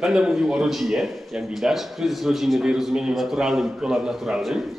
Będę mówił o rodzinie, jak widać. Kryzys rodziny w jej rozumieniu naturalnym i ponadnaturalnym.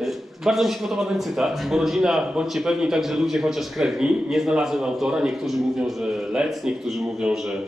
E, Bardzo mi się podoba ten cytat, bo rodzina, bądźcie pewni, także ludzie chociaż krewni. Nie znalazłem autora. Niektórzy mówią, że Lec, niektórzy mówią, że...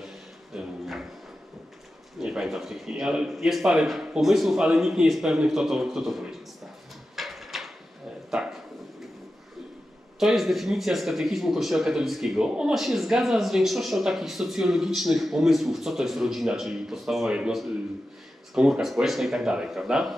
nie pamiętam w tej chwili, ale jest parę pomysłów, ale nikt nie jest pewny, kto to, kto to powiedział. E, Tak. To jest definicja z katechizmu Kościoła katolickiego. Ona się zgadza z większością takich socjologicznych pomysłów, co to jest rodzina, czyli podstawowa jednostka, komórka społeczna i tak dalej, prawda?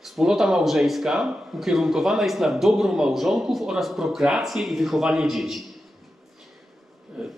Wspólnota małżeńska ukierunkowana jest na dobro małżonków oraz prokreację i wychowanie dzieci.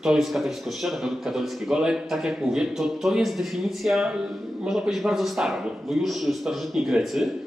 To jest katechizm Kościoła katolickiego, ale tak jak mówię, to, to jest definicja, y, można powiedzieć, bardzo stara, bo, bo już starożytni Grecy,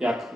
jak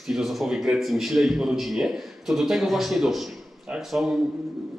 filozofowie greccy myśleli o rodzinie, to do tego właśnie doszli. Tak? Są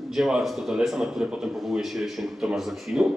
dzieła Arystotelesa, na które potem powołuje się święty Tomasz z Akwinu,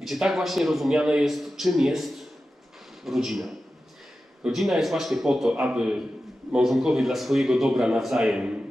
gdzie tak właśnie rozumiane jest, czym jest rodzina. Rodzina jest właśnie po to, aby małżonkowie dla swojego dobra nawzajem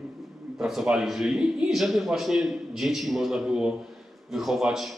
pracowali, żyli i żeby właśnie dzieci można było wychować,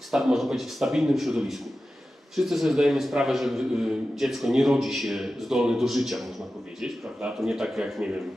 w można powiedzieć, w stabilnym środowisku. Wszyscy sobie zdajemy sprawę, że y, dziecko nie rodzi się zdolne do życia, można powiedzieć, prawda? To nie tak jak, nie wiem,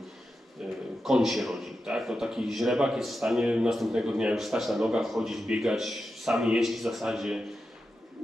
y, koń się rodzi, tak? No taki źrebak jest w stanie następnego dnia już stać na nogach, chodzić, biegać, sam jeść w zasadzie.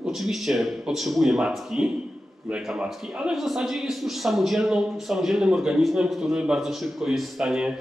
Oczywiście potrzebuje matki, mleka matki, ale w zasadzie jest już samodzielną, samodzielnym organizmem, który bardzo szybko jest w stanie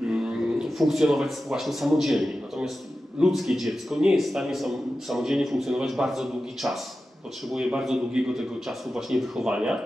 mm, funkcjonować właśnie samodzielnie. Natomiast ludzkie dziecko nie jest w stanie sam, samodzielnie funkcjonować bardzo długi czas. Potrzebuje bardzo długiego tego czasu właśnie wychowania.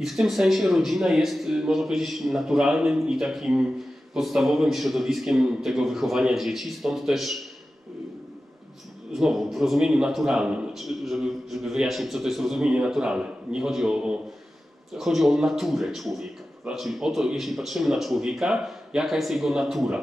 I w tym sensie rodzina jest, y, można powiedzieć, naturalnym i takim podstawowym środowiskiem tego wychowania dzieci. Stąd też y, znowu w rozumieniu naturalnym, znaczy, żeby, żeby wyjaśnić, co to jest rozumienie naturalne. Nie chodzi o, o chodzi o naturę człowieka. Czyli o to, jeśli patrzymy na człowieka, jaka jest jego natura.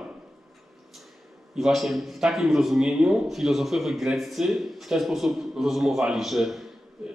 I właśnie w takim rozumieniu filozofowie greccy w ten sposób rozumowali, że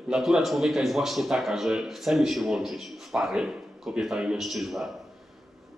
natura człowieka jest właśnie taka, że chcemy się łączyć w pary, kobieta i mężczyzna.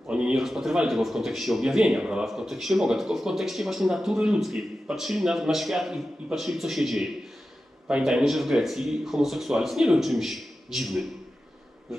Oni nie rozpatrywali tego w kontekście objawienia, prawda? w kontekście Boga, tylko w kontekście właśnie natury ludzkiej. Patrzyli na, na świat i, i patrzyli, co się dzieje. Pamiętajmy, że w Grecji homoseksualizm nie był czymś dziwnym.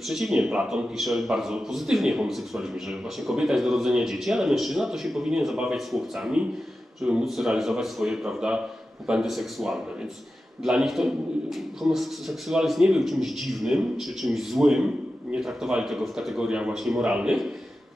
Przeciwnie, Platon pisze bardzo pozytywnie o homoseksualizmie, że właśnie kobieta jest do rodzenia dzieci, ale mężczyzna to się powinien zabawiać z chłopcami, żeby móc realizować swoje, prawda, upędy seksualne. Więc dla nich to homoseksualizm nie był czymś dziwnym czy czymś złym, nie traktowali tego w kategoriach właśnie moralnych,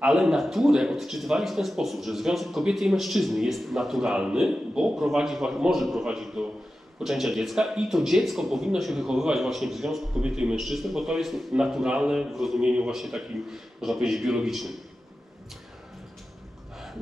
ale naturę odczytywali w ten sposób, że związek kobiety i mężczyzny jest naturalny, bo prowadzi, może prowadzić do poczęcia dziecka i to dziecko powinno się wychowywać właśnie w związku kobiety i mężczyzny, bo to jest naturalne w rozumieniu właśnie takim, można powiedzieć, biologicznym.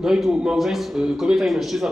No i tu małżeństwo, kobieta i mężczyzna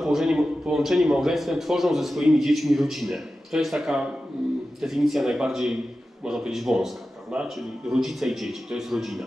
połączeni małżeństwem tworzą ze swoimi dziećmi rodzinę. To jest taka mm, definicja najbardziej, można powiedzieć, wąska, prawda? Czyli rodzice i dzieci, to jest rodzina.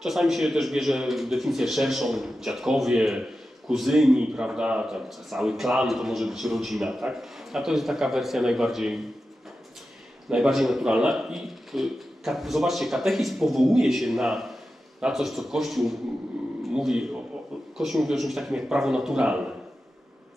Czasami się też bierze definicję szerszą, dziadkowie, kuzyni, prawda, cały klan to może być rodzina, tak? A to jest taka wersja najbardziej, najbardziej naturalna. I y, ka, zobaczcie, katechizm powołuje się na, na coś, co Kościół mm, mówi, o, o, Kościół mówi o czymś takim jak prawo naturalne,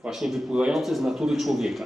właśnie wypływające z natury człowieka.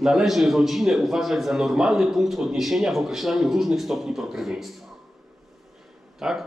Należy rodzinę uważać za normalny punkt odniesienia w określaniu różnych stopni pokrewieństwa. Tak?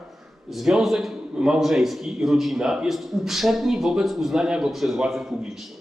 Związek małżeński i rodzina jest uprzedni wobec uznania go przez władzę publiczną.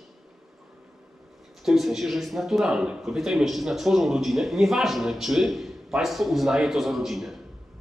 W tym sensie, że jest naturalny. Kobieta i mężczyzna tworzą rodzinę, nieważne czy państwo uznaje to za rodzinę,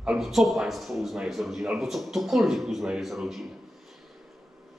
albo co państwo uznaje za rodzinę, albo co ktokolwiek uznaje za rodzinę.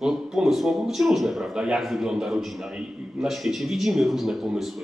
Bo pomysły mogą być różne, prawda? Jak wygląda rodzina. I na świecie widzimy różne pomysły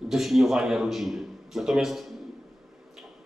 definiowania rodziny. Natomiast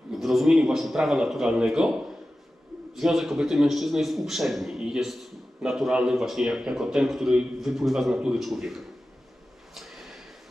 w rozumieniu właśnie prawa naturalnego związek kobiety i mężczyzny jest uprzedni i jest naturalny właśnie jako ten, który wypływa z natury człowieka.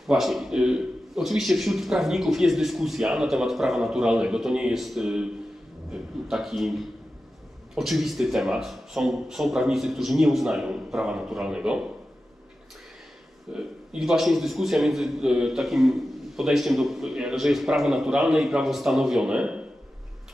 Właśnie. Y, oczywiście wśród prawników jest dyskusja na temat prawa naturalnego. To nie jest y, y, taki oczywisty temat. Są, są prawnicy, którzy nie uznają prawa naturalnego. Y, I właśnie jest dyskusja między y, takim podejściem, do, że jest prawo naturalne i prawo stanowione.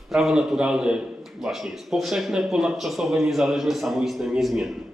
Prawo naturalne właśnie jest powszechne, ponadczasowe, niezależne, samoistne, niezmienne.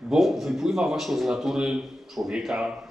Bo wypływa właśnie z natury człowieka,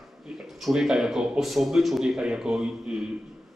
człowieka jako osoby, człowieka jako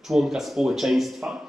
członka społeczeństwa.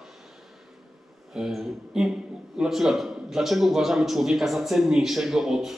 I na przykład, dlaczego uważamy człowieka za cenniejszego od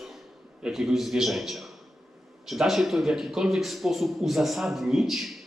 jakiegoś zwierzęcia? Czy da się to w jakikolwiek sposób uzasadnić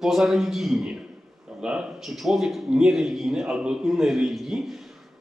pozareligijnie? Prawda? Czy człowiek niereligijny albo innej religii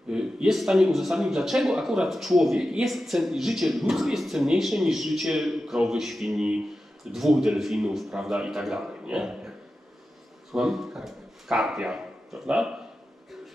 y, jest w stanie uzasadnić, dlaczego akurat człowiek jest, cen, życie ludzkie jest cenniejsze niż życie krowy, świni, dwóch delfinów, prawda, i tak dalej, nie? Słucham? Karpia, prawda?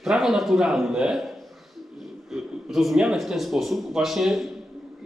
Prawo naturalne, rozumiane w ten sposób, właśnie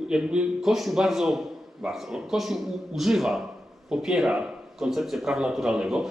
jakby Kościół bardzo, bardzo, no, Kościół używa, popiera koncepcję prawa naturalnego,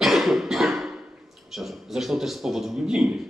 zresztą też z powodów biblijnych,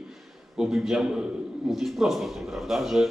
bo Biblia y, mówi wprost o tym, prawda, że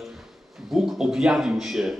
Bóg objawił się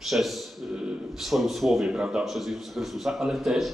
przez, y, w swoim słowie, prawda, przez Jezusa Chrystusa, ale też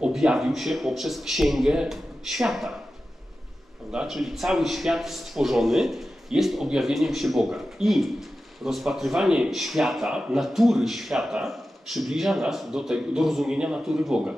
objawił się poprzez Księgę Świata. Prawda? Czyli cały świat stworzony jest objawieniem się Boga. I rozpatrywanie świata, natury świata, przybliża nas do, tego, do rozumienia natury Boga.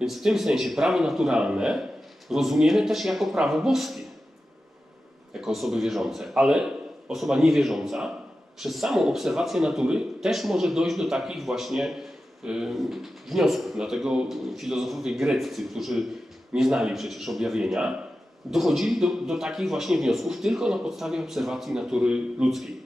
Więc w tym sensie prawo naturalne rozumiemy też jako prawo boskie, jako osoby wierzące, ale osoba niewierząca przez samą obserwację natury też może dojść do takich właśnie y, wniosków. Dlatego filozofowie greccy, którzy nie znali przecież objawienia, dochodzili do, do takich właśnie wniosków tylko na podstawie obserwacji natury ludzkiej.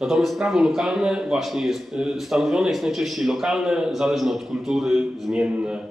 Natomiast prawo lokalne właśnie jest y, stanowione jest najczęściej lokalne, zależne od kultury, zmienne.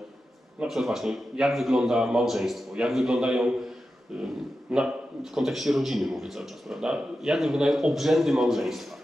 Na przykład właśnie jak wygląda małżeństwo, jak wyglądają na, w kontekście rodziny mówię cały czas, prawda? Jak wyglądają obrzędy małżeństwa.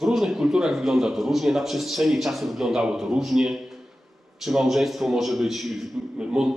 W różnych kulturach wygląda to różnie, na przestrzeni czasu wyglądało to różnie. Czy małżeństwo może być,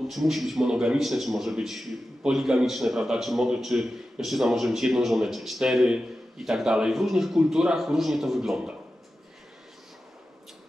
czy musi być monogamiczne, czy może być poligamiczne, prawda? Czy, czy mężczyzna może mieć jedną żonę, czy cztery i tak dalej. W różnych kulturach różnie to wygląda.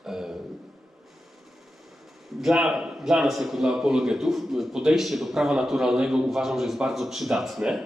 E, dla, dla nas, jako dla apologetów, podejście do prawa naturalnego uważam, że jest bardzo przydatne,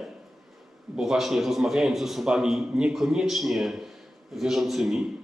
bo właśnie rozmawiając z osobami niekoniecznie wierzącymi,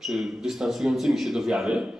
czy dystansującymi się do wiary,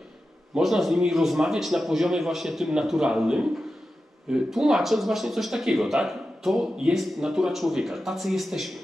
można z nimi rozmawiać na poziomie właśnie tym naturalnym, y, tłumacząc właśnie coś takiego, tak? To jest natura człowieka, tacy jesteśmy.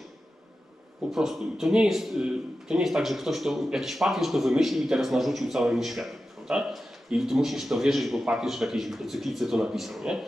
Po prostu. To nie jest, y, to nie jest tak, że ktoś to, jakiś papież to wymyślił i teraz narzucił całemu światu, prawda? I ty musisz to wierzyć, bo papież w jakiejś encyklice to napisał, nie?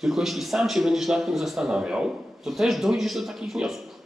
Tylko jeśli sam się będziesz nad tym zastanawiał, to też dojdziesz do takich wniosków.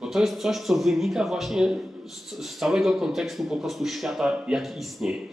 Bo to jest coś, co wynika właśnie z, z całego kontekstu po prostu świata, jaki istnieje.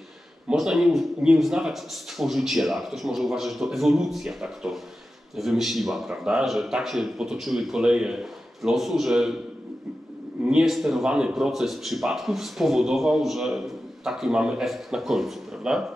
Można nie, nie uznawać stworzyciela. Ktoś może uważać, że to ewolucja tak to wymyśliła, prawda? Że tak się potoczyły koleje losu, że niesterowany proces przypadków spowodował, że taki mamy efekt na końcu, prawda?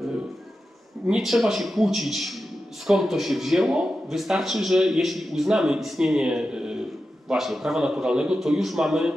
Y, nie trzeba się kłócić, skąd to się wzięło. Wystarczy, że jeśli uznamy istnienie y, właśnie prawa naturalnego, to już mamy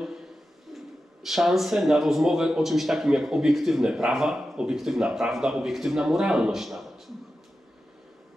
szansę na rozmowę o czymś takim jak obiektywne prawa, obiektywna prawda, obiektywna moralność nawet.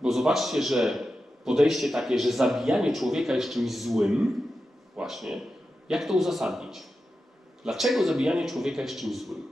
Bo zobaczcie, że podejście takie, że zabijanie człowieka jest czymś złym, właśnie, jak to uzasadnić? Dlaczego zabijanie człowieka jest czymś złym?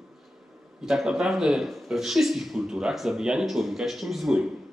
I tak naprawdę we wszystkich kulturach zabijanie człowieka jest czymś złym.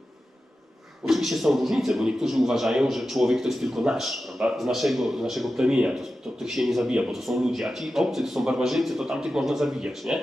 Oczywiście są różnice, bo niektórzy uważają, że człowiek to jest tylko nasz, prawda? Z naszego, z naszego plemienia, to, to tych się nie zabija, bo to są ludzie, a ci obcy to są barbarzyńcy, to tamtych można zabijać, nie?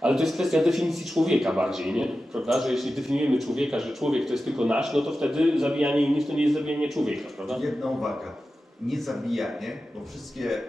Ale to jest kwestia definicji człowieka bardziej, nie? Prawda? Że jeśli definiujemy człowieka, że człowiek to jest tylko nasz, no to wtedy zabijanie innych to nie jest zabijanie człowieka, prawda? Jedna uwaga. Nie zabijanie, bo wszystkie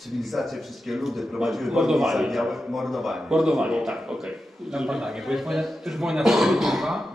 cywilizacje, wszystkie ludy prowadziły mordowanie. Mordowanie. Mordowanie, tak, okej. Okay. Napadanie, bo jest wojna, też wojna.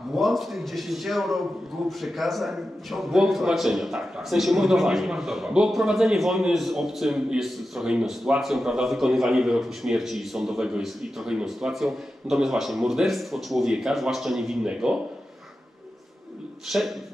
Błąd w tych 10 euro przykazań ciągle... Błąd tłumaczenia, tak, tak. W sensie mordowanie. Bo prowadzenie wojny z obcym jest trochę inną sytuacją, prawda? Wykonywanie wyroku śmierci sądowego jest i trochę inną sytuacją. Natomiast właśnie morderstwo człowieka, zwłaszcza niewinnego,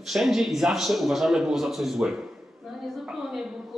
wszędzie i zawsze uważane było za coś złego. No nie zupełnie, bo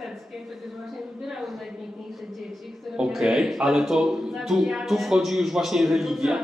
azteckie przecież właśnie wybierały najpiękniejsze dzieci, które Okej, okay, ale to tu, tu wchodzi już właśnie religia.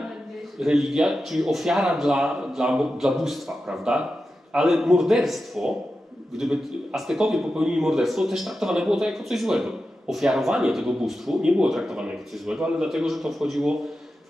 Religia, czyli ofiara dla, dla, dla bóstwa, prawda? Ale morderstwo, gdyby Aztekowie popełnili morderstwo, też traktowane było to jako coś złego. Ofiarowanie tego bóstwu nie było traktowane jako coś złego, ale dlatego, że to wchodziło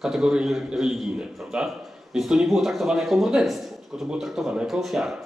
kategorie religijne, prawda? Więc to nie było traktowane jako morderstwo, tylko to było traktowane jako ofiara.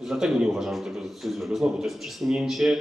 Dlatego nie uważamy tego za coś złego. Znowu, to jest przesunięcie,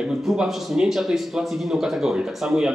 jakby próba przesunięcia tej sytuacji w inną kategorię. Tak samo jak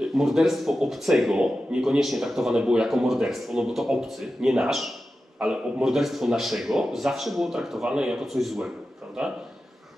y, morderstwo obcego niekoniecznie traktowane było jako morderstwo, no bo to obcy, nie nasz, ale morderstwo naszego zawsze było traktowane jako coś złego, prawda?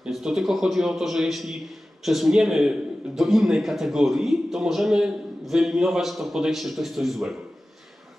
Więc to tylko chodzi o to, że jeśli przesuniemy do innej kategorii, to możemy wyeliminować to podejście, że to jest coś złego.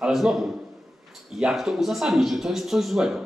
Ale znowu, jak to uzasadnić, że to jest coś złego?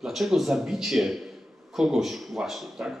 Dlaczego zabicie kogoś właśnie, tak?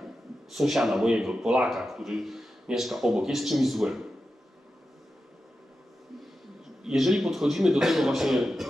Sąsiada mojego, Polaka, który mieszka obok, jest czymś złym? Jeżeli podchodzimy do tego właśnie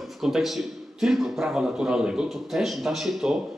w kontekście tylko prawa naturalnego, to też da się to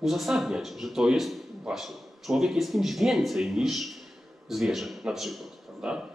uzasadniać, że to jest właśnie, człowiek jest kimś więcej niż zwierzę na przykład, prawda?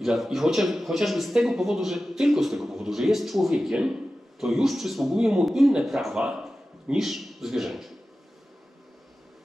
I, dla, i chociaż, chociażby z tego powodu, że tylko z tego powodu, że jest człowiekiem, to już przysługują mu inne prawa niż zwierzęciu.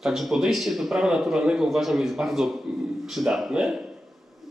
Także podejście do prawa naturalnego uważam jest bardzo mm, przydatne,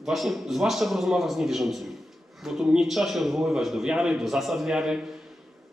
właśnie zwłaszcza w rozmowach z niewierzącymi. Bo tu nie trzeba się odwoływać do wiary, do zasad wiary.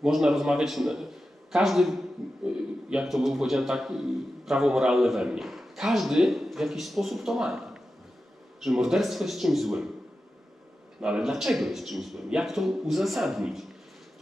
Można rozmawiać. Każdy, y, jak to było powiedziane, tak, y, prawo moralne we mnie. Każdy w jakiś sposób to ma. Że morderstwo jest czymś złym. No ale dlaczego jest czymś złym? Jak to uzasadnić?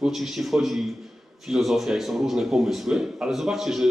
Tu oczywiście wchodzi filozofia i są różne pomysły, ale zobaczcie, że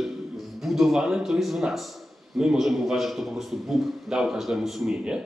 wbudowane to jest w nas. My możemy uważać, że to po prostu Bóg dał każdemu sumienie.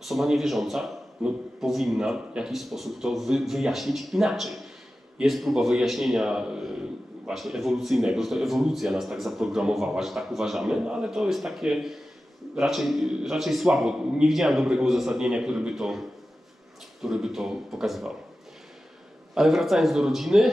Osoba niewierząca no, powinna w jakiś sposób to wy, wyjaśnić inaczej. Jest próba wyjaśnienia y, właśnie ewolucyjnego, że to ewolucja nas tak zaprogramowała, że tak uważamy, no, ale to jest takie raczej, raczej słabo. Nie widziałem dobrego uzasadnienia, które by to, które by to pokazywało. Ale wracając do rodziny,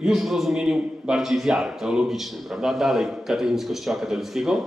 już w rozumieniu bardziej wiary teologicznym, prawda? Dalej katechizm Kościoła katolickiego.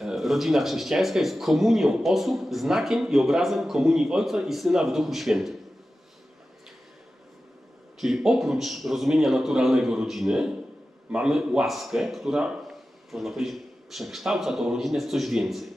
E, Rodzina chrześcijańska jest komunią osób, znakiem i obrazem komunii Ojca i Syna w Duchu Świętym. Czyli oprócz rozumienia naturalnego rodziny, mamy łaskę, która, można powiedzieć, przekształca tą rodzinę w coś więcej.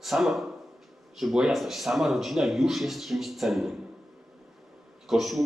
Sama, żeby była jasność, sama rodzina już jest czymś cennym. Kościół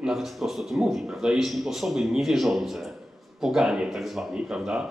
nawet wprost o tym mówi, prawda? Jeśli osoby niewierzące, poganie tak zwani, prawda,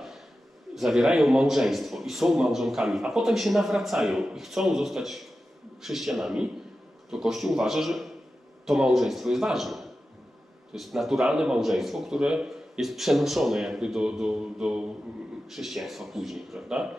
zawierają małżeństwo i są małżonkami, a potem się nawracają i chcą zostać chrześcijanami, to Kościół uważa, że to małżeństwo jest ważne. To jest naturalne małżeństwo, które jest przenoszone jakby do, do, do chrześcijaństwa później, prawda?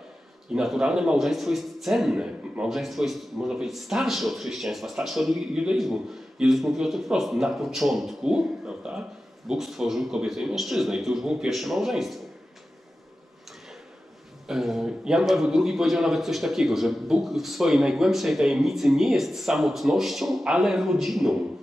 I naturalne małżeństwo jest cenne. Małżeństwo jest, można powiedzieć, starsze od chrześcijaństwa, starsze od judaizmu. Jezus mówi o tym wprost. Na początku, prawda, Bóg stworzył kobietę i mężczyznę i to już było pierwsze małżeństwo. E, Jan Paweł II powiedział nawet coś takiego, że Bóg w swojej najgłębszej tajemnicy nie jest samotnością, ale rodziną.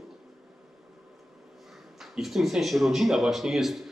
I w tym sensie rodzina właśnie jest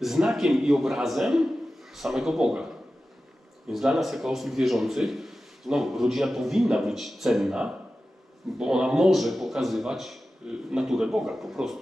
znakiem i obrazem samego Boga. Więc dla nas, jako osób wierzących, znowu, rodzina powinna być cenna, bo ona może pokazywać naturę Boga po prostu.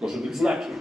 Może być znakiem.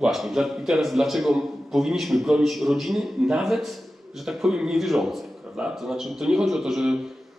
Właśnie. I teraz dlaczego powinniśmy bronić rodziny, nawet, że tak powiem, niewierzącej, prawda? To znaczy, to nie chodzi o to, że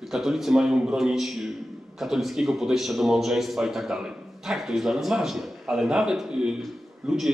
katolicy mają bronić y, katolickiego podejścia do małżeństwa i tak dalej. Tak, to jest dla nas ważne, ale nawet y, ludzie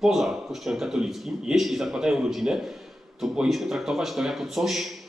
poza Kościołem katolickim, jeśli zakładają rodzinę, to powinniśmy traktować to jako coś y,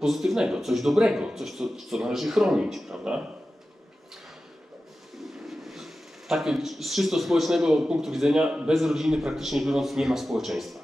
pozytywnego, coś dobrego, coś, co, co należy chronić, prawda? Tak, z czysto społecznego punktu widzenia, bez rodziny praktycznie biorąc nie ma społeczeństwa.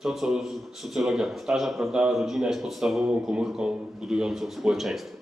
To, co socjologia powtarza, prawda, rodzina jest podstawową komórką budującą społeczeństwo.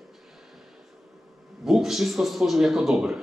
Bóg wszystko stworzył jako dobre.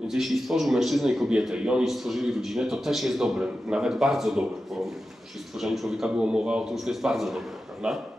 Więc jeśli stworzył mężczyznę i kobietę i oni stworzyli rodzinę, to też jest dobre, nawet bardzo dobre, bo przy stworzeniu człowieka było mowa o tym, że to jest bardzo dobre, prawda?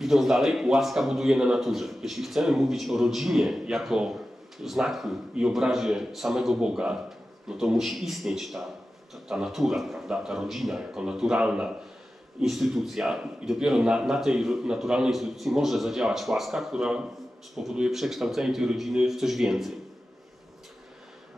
Idąc dalej, łaska buduje na naturze. Jeśli chcemy mówić o rodzinie jako znaku i obrazie samego Boga, no to musi istnieć ta, ta, ta natura, prawda? Ta rodzina jako naturalna instytucja i dopiero na, na tej naturalnej instytucji może zadziałać łaska, która spowoduje przekształcenie tej rodziny w coś więcej.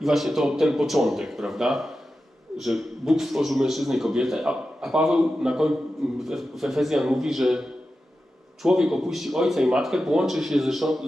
I właśnie to ten początek, prawda? Że Bóg stworzył mężczyznę i kobietę, a, a Paweł na koń, w, w Efezjan mówi, że Człowiek opuści ojca i matkę, połączy się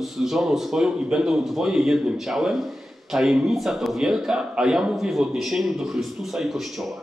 z żoną swoją i będą dwoje jednym ciałem. Tajemnica to wielka, a ja mówię w odniesieniu do Chrystusa i Kościoła.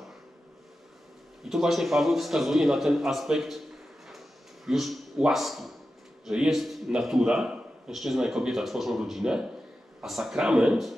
I tu właśnie Paweł wskazuje na ten aspekt już łaski, że jest natura, mężczyzna i kobieta tworzą rodzinę, a sakrament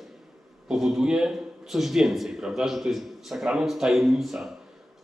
powoduje coś więcej, prawda? Że to jest sakrament, tajemnica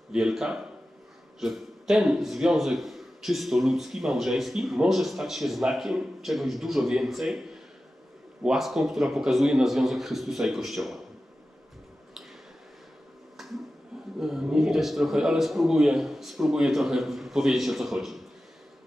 wielka, że ten związek czysto ludzki, małżeński może stać się znakiem czegoś dużo więcej, łaską, która pokazuje na związek Chrystusa i Kościoła. Nie widać trochę, ale spróbuję, spróbuję trochę powiedzieć o co chodzi.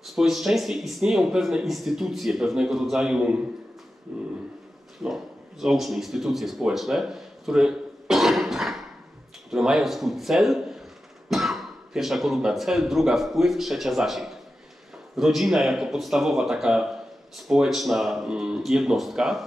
W społeczeństwie istnieją pewne instytucje, pewnego rodzaju, mm, no, załóżmy instytucje społeczne, które, które mają swój cel. Pierwsza kolumna cel, druga wpływ, trzecia zasięg. Rodzina jako podstawowa taka społeczna mm, jednostka.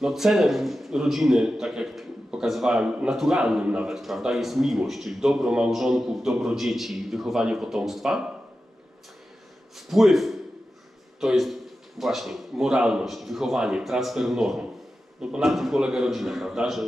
No celem rodziny, tak jak pokazywałem, naturalnym nawet, prawda, jest miłość, czyli dobro małżonków, dobro dzieci, wychowanie potomstwa. Wpływ to jest właśnie moralność, wychowanie, transfer norm. No bo na tym polega rodzina, prawda, że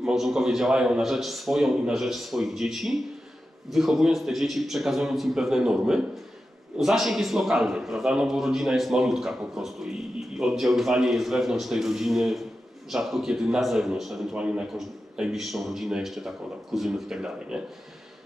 małżonkowie działają na rzecz swoją i na rzecz swoich dzieci, wychowując te dzieci, przekazując im pewne normy. Zasięg jest lokalny, prawda? No bo rodzina jest malutka po prostu i, i oddziaływanie jest wewnątrz tej rodziny, rzadko kiedy na zewnątrz, ewentualnie na jakąś najbliższą rodzinę, jeszcze taką tam kuzynów i tak dalej, nie?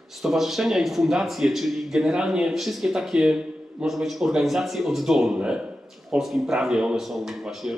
Stowarzyszenia i fundacje, czyli generalnie wszystkie takie, można powiedzieć, organizacje oddolne, w polskim prawie one są właśnie y,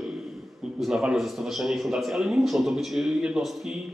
uznawane za stowarzyszenia i fundacje, ale nie muszą to być y, jednostki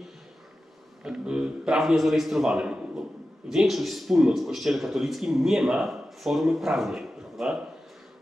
prawnie zarejestrowane. No, większość wspólnot w Kościele katolickim nie ma formy prawnej, prawda?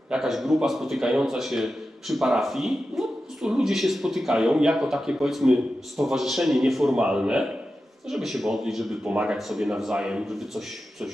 Jakaś grupa spotykająca się przy parafii, no po prostu ludzie się spotykają jako takie powiedzmy stowarzyszenie nieformalne, żeby się modlić, żeby pomagać sobie nawzajem, żeby coś, coś,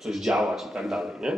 coś działać i tak dalej, nie?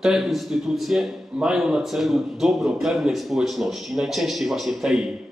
Te instytucje mają na celu dobro pewnej społeczności, najczęściej właśnie tej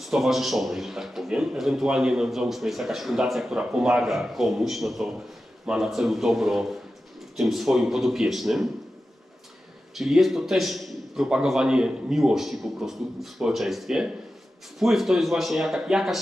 stowarzyszonej, że tak powiem. Ewentualnie, no, załóżmy, jest jakaś fundacja, która pomaga komuś, no to ma na celu dobro tym swoim podopiecznym. Czyli jest to też propagowanie miłości po prostu w społeczeństwie. Wpływ to jest właśnie jaka, jakaś,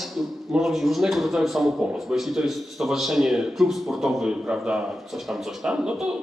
można być różnego rodzaju samopomoc, bo jeśli to jest stowarzyszenie, klub sportowy, prawda, coś tam, coś tam, no to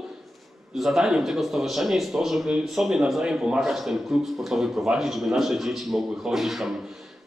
zadaniem tego stowarzyszenia jest to, żeby sobie nawzajem pomagać ten klub sportowy prowadzić, żeby nasze dzieci mogły chodzić tam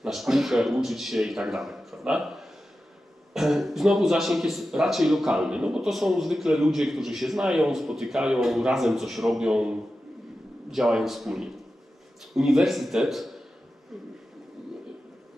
na szkółkę, uczyć się i tak dalej, prawda? Znowu zasięg jest raczej lokalny, no bo to są zwykle ludzie, którzy się znają, spotykają, razem coś robią, działają wspólnie. Uniwersytet,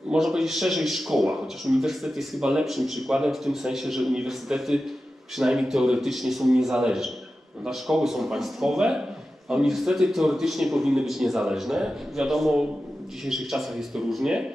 można powiedzieć szerzej szkoła, chociaż uniwersytet jest chyba lepszym przykładem w tym sensie, że uniwersytety przynajmniej teoretycznie są niezależne. Prawda? Szkoły są państwowe, a uniwersytety teoretycznie powinny być niezależne. Wiadomo, w dzisiejszych czasach jest to różnie.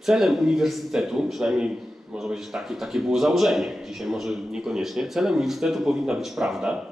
Celem uniwersytetu, przynajmniej może powiedzieć takie, takie było założenie, dzisiaj może niekoniecznie, celem uniwersytetu powinna być prawda,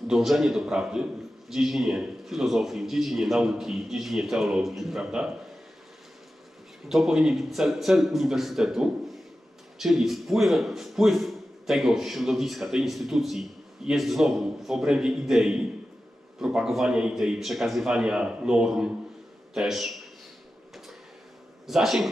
dążenie do prawdy w dziedzinie filozofii, w dziedzinie nauki, w dziedzinie teologii, prawda? To powinien być cel, cel uniwersytetu, czyli wpływ, wpływ tego środowiska, tej instytucji jest znowu w obrębie idei, propagowania idei, przekazywania norm też. Zasięg,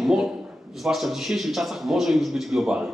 zwłaszcza w dzisiejszych czasach, może już być globalny.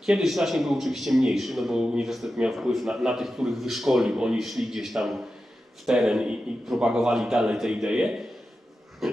Kiedyś zasięg był oczywiście mniejszy, no bo uniwersytet miał wpływ na, na tych, których wyszkolił. Oni szli gdzieś tam w teren i, i propagowali dalej te idee.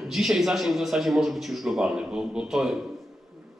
Dzisiaj zasięg w zasadzie może być już globalny, bo, bo to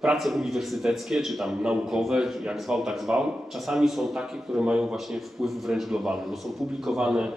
prace uniwersyteckie, czy tam naukowe, jak zwał, tak zwał, czasami są takie, które mają właśnie wpływ wręcz globalny, bo są publikowane,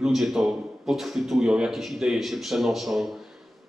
ludzie to podchwytują, jakieś idee się przenoszą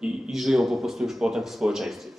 i, i żyją po prostu już potem w społeczeństwie.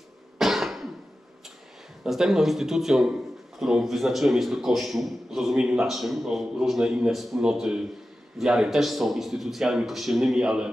Następną instytucją, którą wyznaczyłem jest to Kościół w rozumieniu naszym, bo różne inne wspólnoty wiary też są instytucjami kościelnymi, ale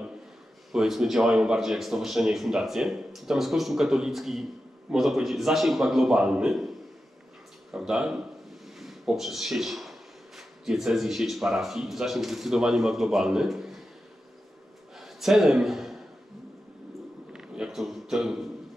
powiedzmy działają bardziej jak stowarzyszenia i fundacje. Natomiast Kościół katolicki można powiedzieć, zasięg ma globalny, prawda? Poprzez sieć diecezji, sieć parafii, zasięg zdecydowanie ma globalny. Celem, jak to te,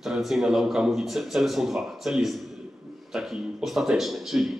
tradycyjna nauka mówi, ce- cele są dwa. Cel jest taki ostateczny, czyli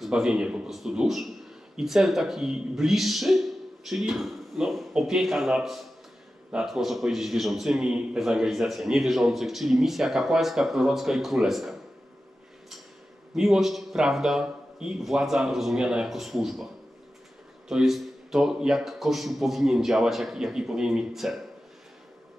zbawienie po prostu dusz i cel taki bliższy, czyli no, opieka nad, nad, można powiedzieć, wierzącymi, ewangelizacja niewierzących, czyli misja kapłańska, prorocka i królewska. Miłość, prawda i władza rozumiana jako służba. To jest to, jak Kościół powinien działać, jak, jaki powinien mieć cel.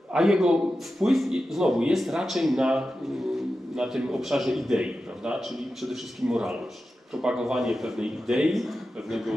A jego wpływ znowu jest raczej na, mm, na tym obszarze idei, prawda? czyli przede wszystkim moralność. Propagowanie pewnej idei, pewnego,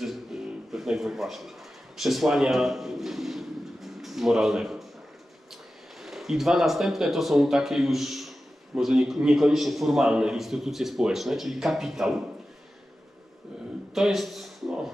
y, pewnego właśnie przesłania y, moralnego. I dwa następne to są takie już może nie- niekoniecznie formalne instytucje społeczne, czyli kapitał. Y, To jest no,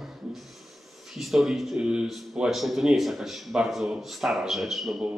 w historii y, społecznej to nie jest jakaś bardzo stara rzecz, no bo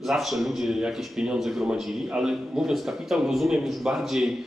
zawsze ludzie jakieś pieniądze gromadzili, ale mówiąc kapitał rozumiem już bardziej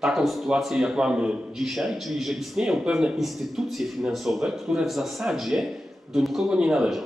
taką sytuację, jak mamy dzisiaj, czyli że istnieją pewne instytucje finansowe, które w zasadzie do nikogo nie należą.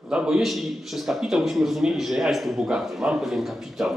Prawda? Bo jeśli przez kapitał byśmy rozumieli, że ja jestem bogaty, mam pewien kapitał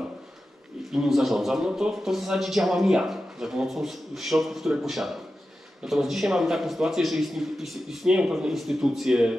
i nim zarządzam, no to, to w zasadzie działam ja za pomocą środków, które posiadam. Natomiast dzisiaj mamy taką sytuację, że istnie- is- istnieją pewne instytucje,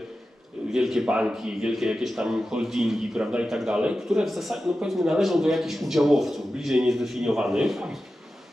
wielkie banki, wielkie jakieś tam holdingi, prawda, i tak dalej, które w zasadzie, no powiedzmy, należą do jakichś udziałowców, bliżej niezdefiniowanych.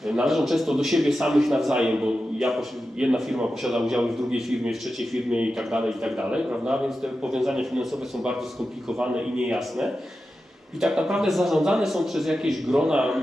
Należą często do siebie samych nawzajem, bo ja, jedna firma posiada udziały w drugiej firmie, w trzeciej firmie i tak dalej, i tak dalej, prawda, więc te powiązania finansowe są bardzo skomplikowane i niejasne. I tak naprawdę zarządzane są przez jakieś grona,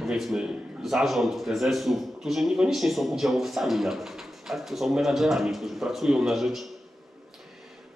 powiedzmy, zarząd, prezesów, którzy niekoniecznie są udziałowcami nawet. Tak? To są menadżerami, którzy pracują na rzecz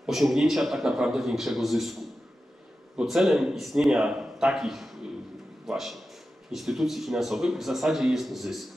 osiągnięcia tak naprawdę większego zysku. Bo celem istnienia takich y, właśnie instytucji finansowych w zasadzie jest zysk.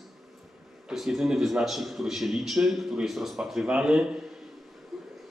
To jest jedyny wyznacznik, który się liczy, który jest rozpatrywany.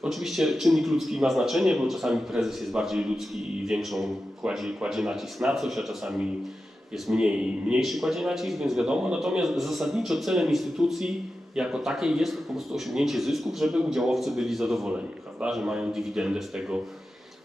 Oczywiście czynnik ludzki ma znaczenie, bo czasami prezes jest bardziej ludzki i większą kładzie, kładzie nacisk na coś, a czasami jest mniej, mniejszy kładzie nacisk, więc wiadomo. Natomiast zasadniczo celem instytucji jako takiej jest po prostu osiągnięcie zysków, żeby udziałowcy byli zadowoleni, prawda? że mają dywidendę z tego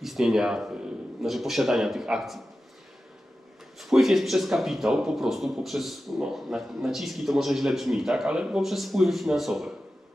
istnienia, yy, znaczy posiadania tych akcji. Wpływ jest przez kapitał, po prostu poprzez no, na- naciski to może źle brzmi, tak? ale poprzez wpływy finansowe.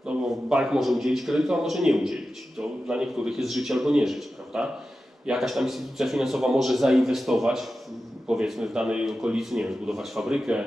No bo bank może udzielić kredytu, a może nie udzielić. To dla niektórych jest żyć albo nie żyć, prawda? Jakaś tam instytucja finansowa może zainwestować, w, powiedzmy, w danej okolicy, nie wiem, zbudować fabrykę, e,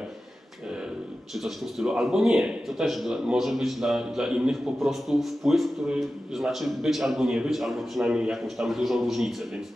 czy coś w tym stylu, albo nie. To też dla, może być dla, dla innych po prostu wpływ, który znaczy być albo nie być, albo przynajmniej jakąś tam dużą różnicę. Więc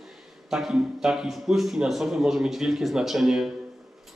taki, taki wpływ finansowy może mieć wielkie znaczenie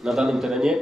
na danym terenie.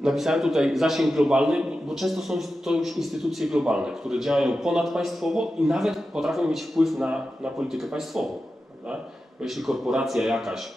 Napisałem tutaj zasięg globalny, bo często są to już instytucje globalne, które działają ponadpaństwowo i nawet potrafią mieć wpływ na, na politykę państwową. Prawda? Bo jeśli korporacja jakaś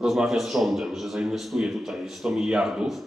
rozmawia z rządem, że zainwestuje tutaj 100 miliardów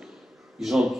i rząd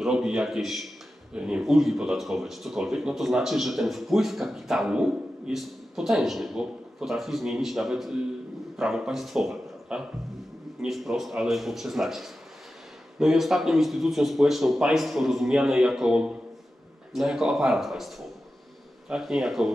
robi jakieś nie wiem, ulgi podatkowe czy cokolwiek, no to znaczy, że ten wpływ kapitału jest potężny, bo potrafi zmienić nawet y, prawo państwowe, prawda? Nie wprost, ale poprzez nacisk. No i ostatnią instytucją społeczną państwo rozumiane jako, no jako aparat państwowy. Tak? Nie jako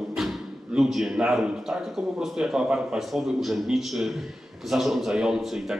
ludzie, naród, tak? tylko po prostu jako aparat państwowy, urzędniczy, zarządzający i tak.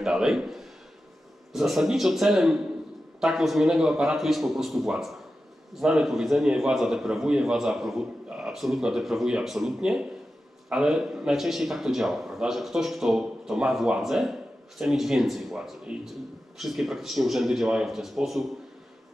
Zasadniczo celem tak rozumianego aparatu jest po prostu władza. Znane powiedzenie, władza deprawuje, władza absolutna deprawuje absolutnie, ale najczęściej tak to działa, prawda? że ktoś, kto, kto ma władzę, chce mieć więcej władzy. I wszystkie praktycznie urzędy działają w ten sposób,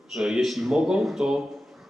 że jeśli mogą, to,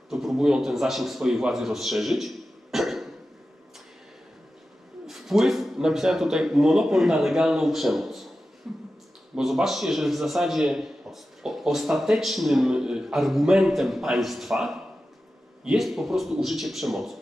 to próbują ten zasięg swojej władzy rozszerzyć. Wpływ, napisałem tutaj, monopol na legalną przemoc. Bo zobaczcie, że w zasadzie ostatecznym y, argumentem państwa jest po prostu użycie przemocy.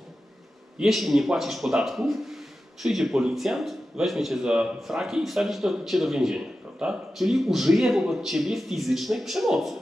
Jeśli nie płacisz podatków, przyjdzie policjant, weźmie cię za fraki i wsadzi cię do więzienia, prawda? Czyli użyje wobec ciebie fizycznej przemocy.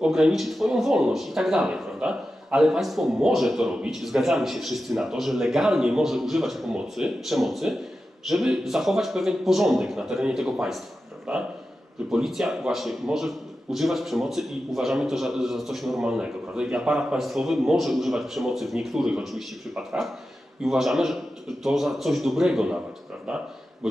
Ograniczy twoją wolność i tak dalej, prawda? Ale państwo może to robić, zgadzamy się wszyscy na to, że legalnie może używać pomocy, przemocy, żeby zachować pewien porządek na terenie tego państwa, prawda? Że policja właśnie może używać przemocy i uważamy to za, za coś normalnego, prawda? I aparat państwowy może używać przemocy w niektórych oczywiście przypadkach i uważamy, że to za coś dobrego nawet, prawda? Bo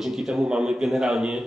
dzięki temu mamy generalnie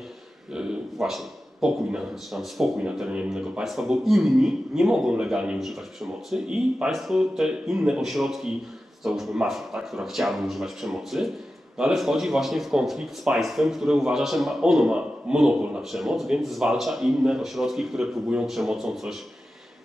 yy, właśnie pokój, na, czy tam spokój na terenie innego państwa, bo inni nie mogą legalnie używać przemocy i państwo te inne ośrodki, załóżmy mafia, tak, która chciałaby używać przemocy, no ale wchodzi właśnie w konflikt z państwem, które uważa, że ma, ono ma monopol na przemoc, więc zwalcza inne ośrodki, które próbują przemocą coś,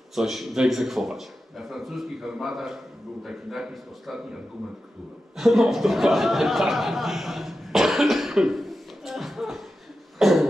coś wyegzekwować. Na francuskich armatach był taki napis ostatni argument który. No, dokładnie, tak.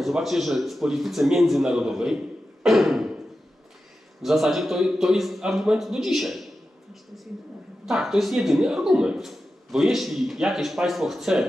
Zobaczcie, że w polityce międzynarodowej w zasadzie to, to jest argument do dzisiaj. Tak, to jest jedyny argument. Bo jeśli jakieś państwo chce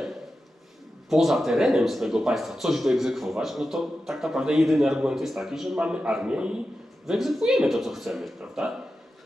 poza terenem swojego państwa coś wyegzekwować, no to tak naprawdę jedyny argument jest taki, że mamy armię i wyegzekwujemy to, co chcemy, prawda?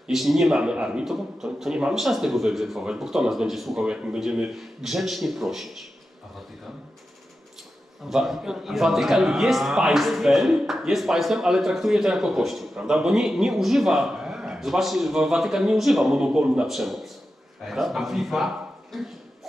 Jeśli nie mamy armii, to, to, to nie mamy szans tego wyegzekwować, bo kto nas będzie słuchał, jak my będziemy grzecznie prosić? A Watykan? Wa Watykan jest państwem, jest państwem, ale traktuje to jako kościół, prawda? Bo nie, nie używa, zobaczcie, że Watykan nie używa monopolu na przemoc. A FIFA?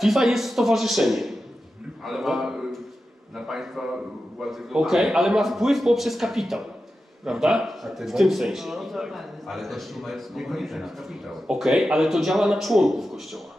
FIFA jest stowarzyszeniem, Ale ma y, na państwa władzę globalną. ok, ale ma wpływ poprzez kapitał, prawda? W tym sensie. Ale Kościół ma jest Niekoniecznie na kapitał. Ok, ale to działa na członków Kościoła.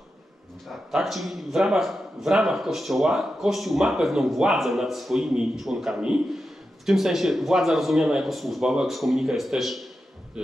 No tak. Tak? Czyli w ramach, w ramach Kościoła Kościół ma pewną władzę nad swoimi członkami. W tym sensie władza rozumiana jako służba, bo ekskomunika jest też y,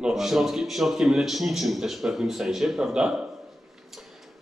no, środkiem, środkiem leczniczym też w pewnym sensie, prawda?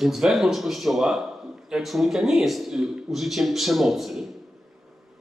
Więc wewnątrz Kościoła ekskomunika nie jest y, użyciem przemocy,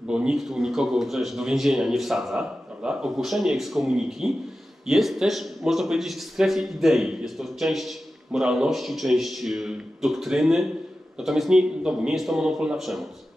bo nikt tu nikogo przecież do więzienia nie wsadza, prawda? Ogłoszenie ekskomuniki jest też, można powiedzieć, w strefie idei. Jest to część moralności, część y, doktryny, natomiast nie, no, nie jest to monopol na przemoc.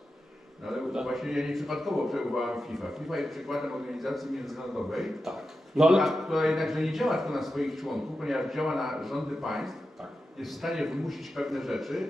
No ale Tak. właśnie ja nieprzypadkowo przełowałem FIFA. FIFA jest przykładem organizacji międzynarodowej, Tak. No ale która, która jednakże nie działa tylko na swoich członków, ponieważ działa na rządy państw, Tak. jest w stanie wymusić pewne rzeczy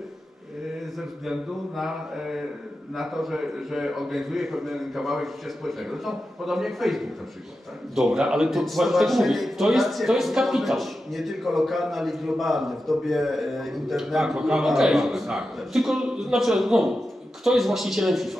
ze względu na, yy, na to, że, że organizuje pewien kawałek życia społecznego. Zresztą podobnie jak Facebook na przykład. Tak? dobra, ale to właśnie tak mówię, stowarzyszenie i to jest, to jest kapitał. Nie tylko lokalne, ale i globalne. W dobie e, internetu. Tak, lokalne, Okej. globalne, tak. Tylko, znaczy, no, kto jest właścicielem FIFA?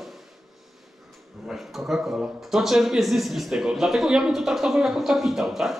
No właśnie. Coca-Cola. Kto czerpie zyski z tego? Dlatego ja bym to traktował jako kapitał, tak?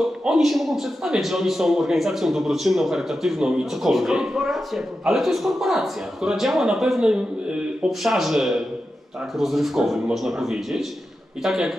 To oni się mogą przedstawiać, że oni są organizacją dobroczynną, charytatywną i cokolwiek. Korporacja po prostu. Ale to jest korporacja, która działa na pewnym y, obszarze tak, rozrywkowym, można powiedzieć. I tak jak y,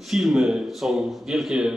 filmy są wielkie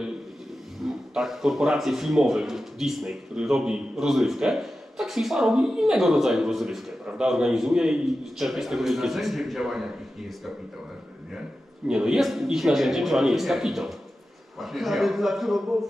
tak, korporacje filmowe, Disney, który robi rozrywkę, tak FIFA robi innego rodzaju rozrywkę, prawda? Organizuje i czerpie z tego Ale wielkie narzędziem działania ich nie jest kapitał, nie? Nie no, jest ich narzędziem działania jest kapitał. Właśnie nie. Kary dla klubów.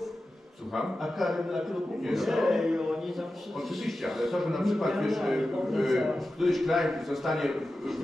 Słucham? A kary dla klubów? Nie, Ej, oni tam wszyscy... Oczywiście, ale to, że na przykład wiesz, y, y, któryś kraj zostanie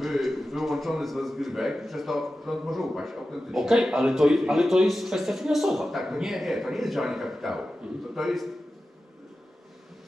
wy, wyłączony z rozgrywek, przez to rząd może upaść autentycznie. Okej, ale, to, ale to jest kwestia finansowa. Tak, to nie, nie, to nie jest działanie kapitału. Mhm. To, to jest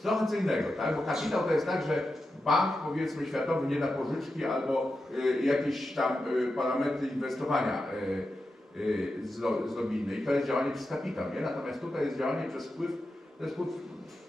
trochę co innego, tak? Bo kapitał to jest tak, że bank powiedzmy światowy nie da pożyczki albo y, jakieś tam y, parametry inwestowania y, y, zrobimy. I to jest działanie przez kapitał, nie? Natomiast tutaj jest działanie przez wpływ, to jest wpływ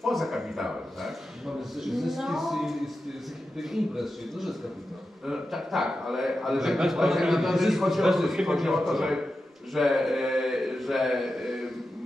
poza kapitałem, tak? Mamy zyski z, z, z, z, z tych imprez, czyli to, że jest kapitał. No, tak, tak, ale, ale bez- ale- bez- chodzi chodzi o to, że, że, e, że e,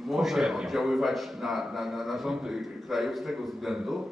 może oddziaływać na, na, na, na rządy krajów z tego względu,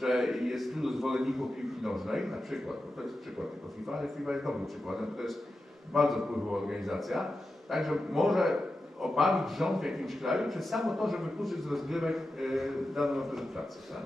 że jest tylu zwolenników piłki nożnej, na przykład, bo to jest przykład tylko FIFA, ale FIFA jest dobrym przykładem, to jest bardzo wpływowa organizacja, także może obawić rząd w jakimś kraju przez samo to, że wypuszczyć z rozgrywek e, daną reprezentację. Tak?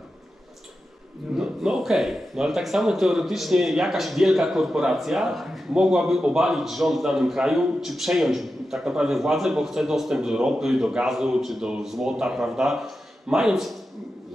No, no okej, no ale tak samo teoretycznie jakaś wielka korporacja mogłaby obalić rząd w danym kraju, czy przejąć tak naprawdę władzę, bo chce dostęp do ropy, do gazu, czy do złota, prawda? Mając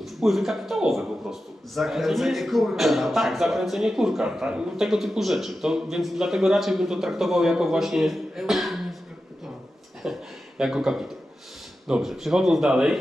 wpływy kapitałowe po prostu. Zakręcenie kurka Tak, zakręcenie kurka, tak? Tego typu rzeczy. To, więc dlatego raczej bym to traktował jako właśnie jako kapitał. Dobrze, przechodząc dalej.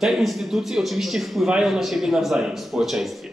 Te instytucje oczywiście wpływają na siebie nawzajem w społeczeństwie.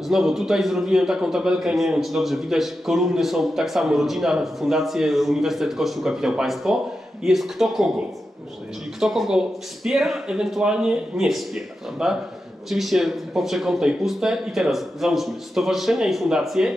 Znowu tutaj zrobiłem taką tabelkę, nie wiem czy dobrze widać, kolumny są tak samo rodzina, fundacje, Uniwersytet Kościół, Kapitał Państwo jest kto kogo. Czyli kto kogo wspiera, ewentualnie nie wspiera, prawda? Oczywiście po przekątnej puste i teraz załóżmy, stowarzyszenia i fundacje,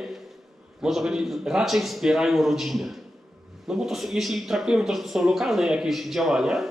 można powiedzieć, raczej wspierają rodzinę. No bo to, jeśli traktujemy to, że to są lokalne jakieś działania,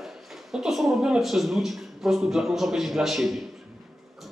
no to są robione przez ludzi po prostu, dla, można powiedzieć, dla siebie.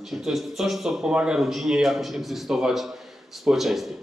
Czyli to jest coś, co pomaga rodzinie jakoś egzystować w społeczeństwie.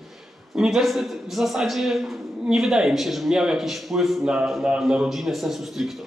Uniwersytet w zasadzie nie wydaje mi się, żeby miał jakiś wpływ na, na, na rodzinę sensu stricto.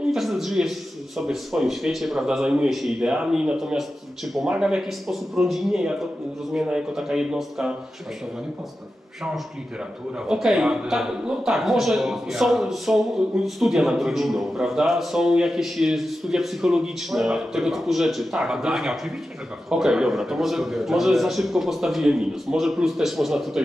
Uniwersytet żyje w- sobie w swoim świecie, prawda, zajmuje się ideami, natomiast czy pomaga w jakiś sposób rodzinie, jako, rozumiana jako taka jednostka? Kształtowanie postaw. Książki, literatura, Okej, wykłady. tak, no tak, może są, są studia nad rodziną, prawda? Są jakieś e, studia psychologiczne, Chyba, tego chyba. typu rzeczy. Tak, Badania, oczywiście, że tak. Okej, dobra, to może, może za szybko postawiłem minus. Może plus też można tutaj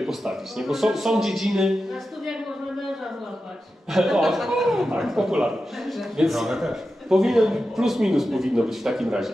postawić, nie? Bo są, są dziedziny, Na studiach można męża złapać. o, tak, popularne. Więc powinien, plus minus powinno być w takim razie.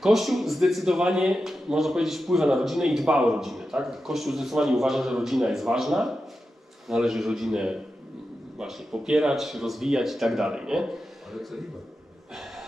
Kościół zdecydowanie, można powiedzieć, wpływa na rodzinę i dba o rodzinę, tak? Kościół zdecydowanie uważa, że rodzina jest ważna, należy rodzinę właśnie popierać, rozwijać i tak dalej, nie? Ale celibat.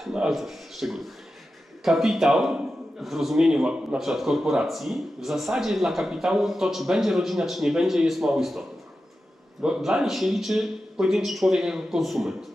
No ale to szczególnie. Kapitał w rozumieniu na przykład korporacji, w zasadzie dla kapitału to, czy będzie rodzina, czy nie będzie, jest mało istotne. Bo dla nich się liczy pojedynczy człowiek jako konsument.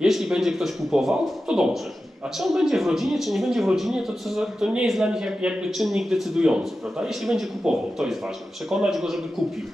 Jeśli będzie ktoś kupował, to dobrze. A czy on będzie w rodzinie, czy nie będzie w rodzinie, to, co, to nie jest dla nich jak, jakby czynnik decydujący, prawda? Jeśli będzie kupował, to jest ważne. Przekonać go, żeby kupił.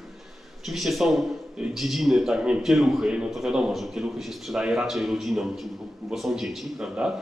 Oczywiście są y, dziedziny, tak, nie wiem, pieluchy, no to wiadomo, że pieluchy się sprzedaje raczej rodzinom, bo są dzieci, prawda?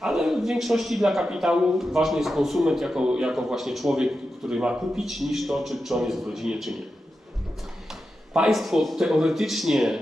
Ale w większości dla kapitału ważny jest konsument jako, jako właśnie człowiek, który ma kupić, niż to, czy, czy on jest w rodzinie, czy nie. Państwo teoretycznie y,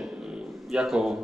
jako,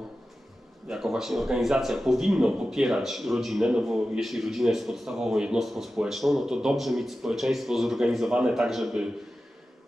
jako właśnie organizacja powinno popierać rodzinę, no bo jeśli rodzina jest podstawową jednostką społeczną, no to dobrze mieć społeczeństwo zorganizowane tak, żeby,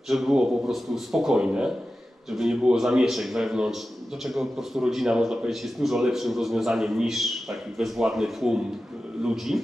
żeby było po prostu spokojne, żeby nie było zamieszek wewnątrz, do czego po prostu rodzina, można powiedzieć, jest dużo lepszym rozwiązaniem niż taki bezwładny tłum ludzi.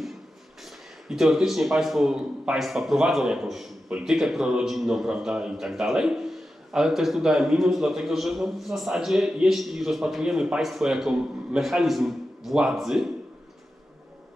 I teoretycznie państwo, państwa prowadzą jakąś politykę prorodzinną, prawda, i tak dalej, ale też tu dałem minus, dlatego że no, w zasadzie, jeśli rozpatrujemy państwo jako mechanizm władzy,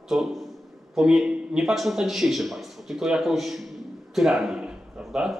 to nie patrząc na dzisiejsze państwo, tylko jakąś tyranię, prawda?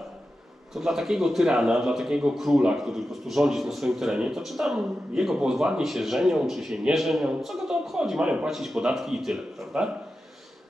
To dla takiego tyrana, dla takiego króla, który po prostu rządzi na swoim terenie, to czy tam jego podwładni się żenią, czy się nie żenią, co go to obchodzi, mają płacić podatki i tyle, prawda?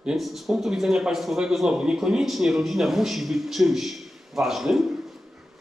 Więc z punktu widzenia państwowego znowu, niekoniecznie rodzina musi być czymś ważnym,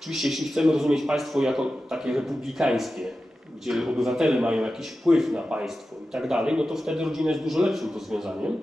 Oczywiście, jeśli chcemy rozumieć państwo jako takie republikańskie, gdzie obywatele mają jakiś wpływ na państwo i tak dalej, no to wtedy rodzina jest dużo lepszym rozwiązaniem.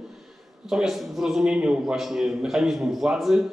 Natomiast w rozumieniu właśnie mechanizmu władzy,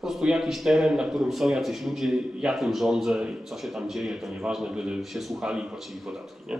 po prostu jakiś teren, na którym są jacyś ludzie, ja tym rządzę i co się tam dzieje, to nieważne, byle się słuchali i płacili podatki, nie?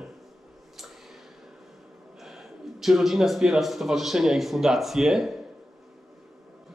Czy rodzina wspiera stowarzyszenia i fundacje?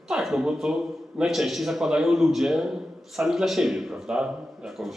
Tak, no bo to najczęściej zakładają ludzie sami dla siebie, prawda? Jakąś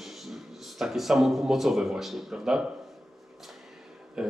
takie samopomocowe właśnie, prawda? Yy,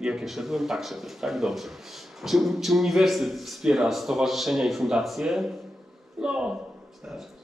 yy, jak ja szedłem? Tak, szedłem, tak? Dobrze. Czy, czy uniwersytet wspiera stowarzyszenia i fundacje? No,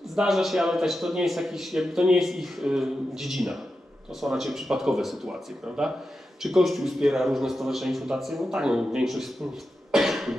zdarza się, ale też to nie jest jakiś, to nie jest ich y, dziedzina. To są raczej przypadkowe sytuacje, prawda? Czy Kościół wspiera różne stowarzyszenia i fundacje? No tak, no, większość,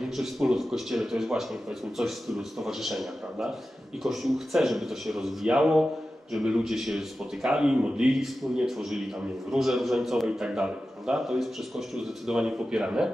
większość wspólnot w Kościele to jest właśnie powiedzmy coś w stylu stowarzyszenia, prawda? I Kościół chce, żeby to się rozwijało, żeby ludzie się spotykali, modlili wspólnie, tworzyli tam nie wiem, róże różańcowe i tak dalej, prawda? To jest przez Kościół zdecydowanie popierane.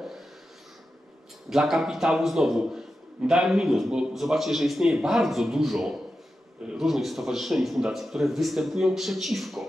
Dla kapitału znowu dałem minus, bo zobaczcie, że istnieje bardzo dużo y, różnych stowarzyszeń i fundacji, które występują przeciwko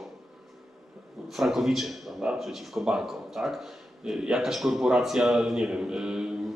frankowicze, prawda? przeciwko bankom, tak? Y, Jakaś korporacja, nie wiem, y,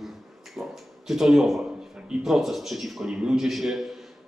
no, tytoniowa i proces przeciwko nim. Ludzie się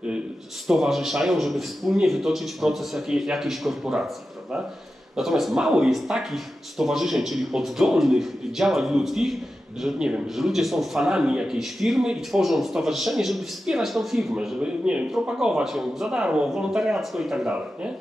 y, stowarzyszają, żeby wspólnie wytoczyć proces jakiej, jakiejś korporacji, prawda? Natomiast mało jest takich stowarzyszeń, czyli oddolnych działań ludzkich, że nie wiem, że ludzie są fanami jakiejś firmy i tworzą stowarzyszenie, żeby wspierać tą firmę, żeby, nie wiem, propagować ją za darmo, wolontariacko i tak dalej, nie?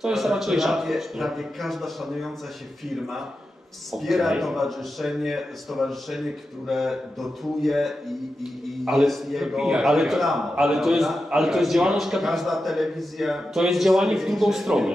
To jest raczej prawie, rzadkość. nie? prawie każda szanująca się firma wspiera Okej. towarzyszenie, stowarzyszenie, które dotuje i, i, i Ale- jest jego ale to- reklamą. Ale to jest, ale to jest działalność kapitału. Każda telewizja... To jest działanie w drugą stronę.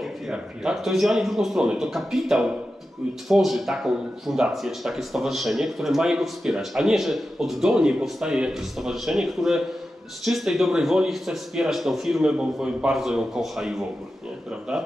Tak? To jest działanie w drugą stronę. To kapitał y, tworzy taką fundację, czy takie stowarzyszenie, które ma jego wspierać, a nie, że oddolnie powstaje jakieś stowarzyszenie, które z czystej dobrej woli chce wspierać tą firmę, bo bo bardzo ją kocha i w ogóle, nie? prawda?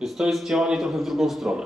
Więc to jest działanie trochę w drugą stronę.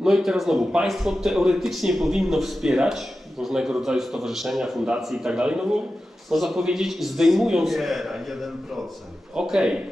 No i teraz znowu, państwo teoretycznie powinno wspierać różnego rodzaju stowarzyszenia, fundacje i tak dalej, no bo można powiedzieć, zdejmując Wspiera 1%. Okej,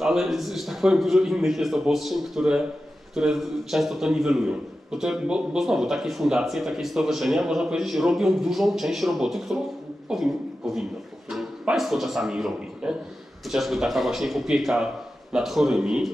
ale że tak powiem, dużo innych jest obostrzeń, które, które często to niwelują. Bo, to, bo, bo znowu, takie fundacje, takie stowarzyszenia, można powiedzieć, robią dużą część roboty, którą powin, powinno, którą państwo czasami robi. Nie? Chociażby taka właśnie opieka nad chorymi.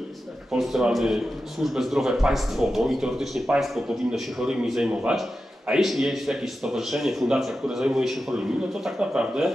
W Polsce mamy służbę zdrowia państwową i teoretycznie państwo powinno się chorymi zajmować, a jeśli jest jakieś stowarzyszenie, fundacja, które zajmuje się chorymi, no to tak naprawdę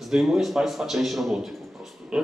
zdejmuje z państwa część roboty po prostu. Nie?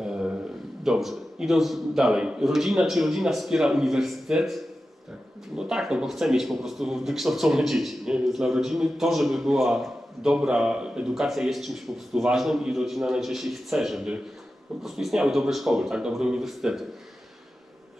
E, Dobrze, idąc dalej. Rodzina, czy rodzina wspiera uniwersytet? Tak. No tak, no bo chce mieć po prostu wykształcone dzieci. Nie? Więc dla rodziny to, żeby była dobra edukacja jest czymś po prostu ważnym i rodzina najczęściej chce, żeby po prostu istniały dobre szkoły, tak, dobre uniwersytety.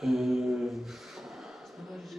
Yy,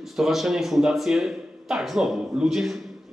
Stowarzyszenia i fundacje, tak, znowu, ludzie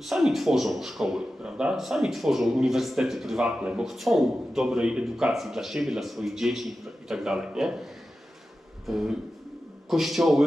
sami tworzą szkoły, prawda? Sami tworzą uniwersytety prywatne, bo chcą dobrej edukacji dla siebie, dla swoich dzieci i tak dalej, nie? Yy, Kościoły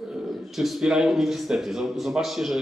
yy, czy wspierają uniwersytety? Zo- Zobaczcie, że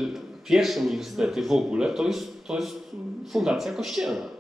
pierwsze uniwersytety w ogóle to jest, to jest fundacja kościelna.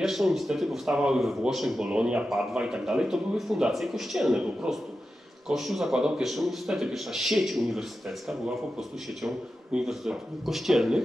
Pierwsze uniwersytety powstawały we Włoszech, Bolonia, Padwa i tak dalej, to były fundacje kościelne po prostu. Kościół zakładał pierwsze uniwersytety. Pierwsza sieć uniwersytecka była po prostu siecią uniwersytetów kościelnych.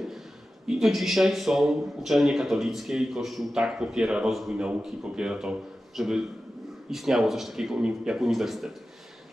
I do dzisiaj są uczelnie katolickie i Kościół tak popiera rozwój nauki, popiera to, żeby istniało coś takiego jak uniwersytet.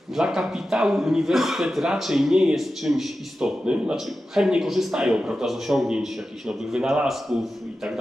Dla kapitału uniwersytet raczej nie jest czymś istotnym, znaczy chętnie korzystają prawda, z osiągnięć jakichś nowych wynalazków i tak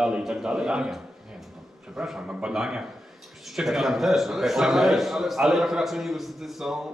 przepraszam, no badania. Tak Szczepionki. nam też. Ale, okej, ale, ale- ale w ale- Stanach raczej uniwersytety są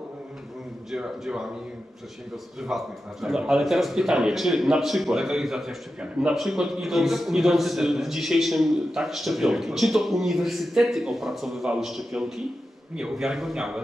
mm, dzieła, dziełami przedsiębiorstw prywatnych. Znaczy, No, ale teraz pytanie, czy na przykład Legalizacja szczepionek. Na przykład idąc, idąc w dzisiejszym, tak, szczepionki. Czy to uniwersytety opracowywały szczepionki? Nie, uwiarygodniały.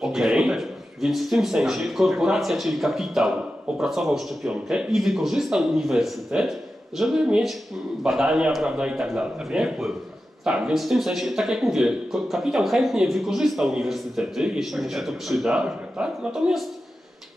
Okej. skuteczność. Więc w tym sensie korporacja, czyli kapitał, opracował szczepionkę i wykorzystał uniwersytet, żeby mieć mm, badania, prawda, i tak dalej. Nie? nie wpływ. Tak, więc w tym sensie, tak jak mówię, kapitał chętnie wykorzysta uniwersytety, jeśli mu się to przyda, tak? Natomiast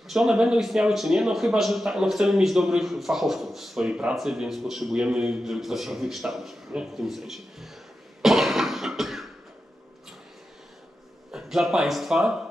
czy one będą istniały, czy nie, no chyba, że tak, no chcemy mieć dobrych fachowców w swojej pracy, więc potrzebujemy, żeby ktoś ich wykształcił, nie? w tym sensie. Dla państwa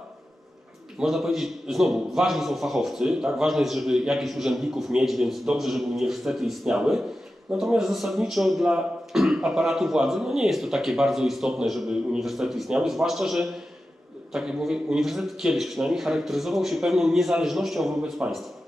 można powiedzieć, znowu, ważni są fachowcy, tak? ważne jest, żeby jakichś urzędników mieć, więc dobrze, żeby uniwersytety istniały. Natomiast zasadniczo dla aparatu władzy no nie jest to takie bardzo istotne, żeby uniwersytety istniały, zwłaszcza, że tak jak mówię, uniwersytet kiedyś przynajmniej charakteryzował się pewną niezależnością wobec państwa.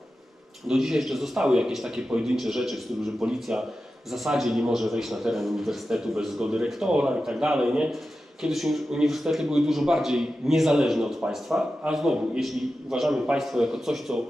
Do dzisiaj jeszcze zostały jakieś takie pojedyncze rzeczy, w stylu, że policja w zasadzie nie może wejść na teren uniwersytetu bez zgody rektora i tak dalej, nie? Kiedyś uni- uniwersytety były dużo bardziej niezależne od państwa, a znowu, jeśli uważamy państwo jako coś, co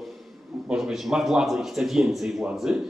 można powiedzieć ma władzę i chce więcej władzy,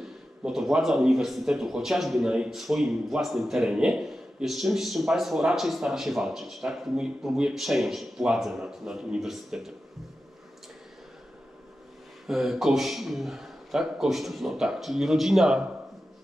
no to władza uniwersytetu chociażby na swoim własnym terenie jest czymś, z czym państwo raczej stara się walczyć, tak? Próbuje, przejąć władzę nad, nad uniwersytetem. E, Koś, tak? Kościół, no tak, czyli rodzina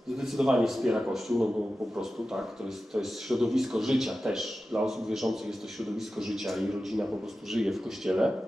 zdecydowanie wspiera Kościół, no bo po prostu tak, to jest, to jest środowisko życia też. Dla osób wierzących jest to środowisko życia i rodzina po prostu żyje w Kościele.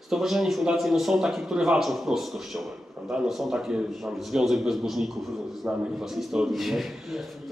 Stowarzyszenia i fundacje no, są takie, które walczą wprost z Kościołem, prawda? No, są takie, tam Związek Bezbożników, znany chyba z historii, nie?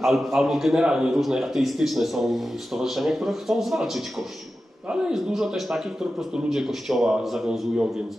Al, albo generalnie różne ateistyczne są stowarzyszenia, które chcą zwalczyć Kościół. Ale jest dużo też takich, które po prostu ludzie Kościoła zawiązują, więc,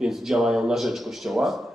więc działają na rzecz Kościoła.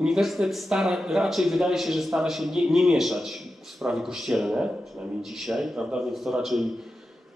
Uniwersytet stara, raczej wydaje się, że stara się nie, nie mieszać w sprawy kościelne, przynajmniej dzisiaj, prawda? Więc to raczej,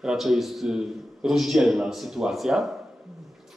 raczej jest y, rozdzielna sytuacja.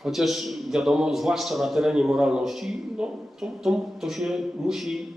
Chociaż wiadomo, zwłaszcza na terenie moralności, no, to, to, to się musi,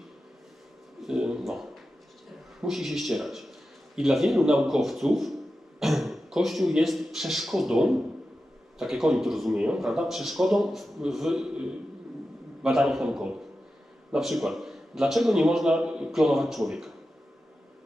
y, no, musi się ścierać. I dla wielu naukowców Kościół jest przeszkodą, tak jak oni to rozumieją, prawda? Przeszkodą w, w y, badaniach naukowych. Na przykład, dlaczego nie można klonować człowieka?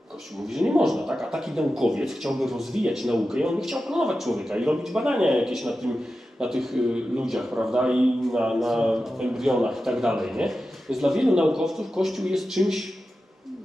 Kościół mówi, że nie można, tak? A taki naukowiec chciałby rozwijać naukę i on by chciał klonować człowieka i robić badania jakieś na, tym, na tych y, ludziach, prawda? I na, na embrionach i tak dalej, nie? Więc dla wielu naukowców Kościół jest czymś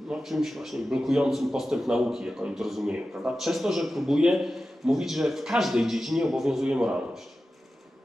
no, czymś właśnie blokującym postęp nauki, jak oni to rozumieją, prawda? Przez to, że próbuje mówić, że w każdej dziedzinie obowiązuje moralność.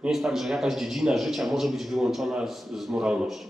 Nie jest tak, że jakaś dziedzina życia może być wyłączona z, z moralnością.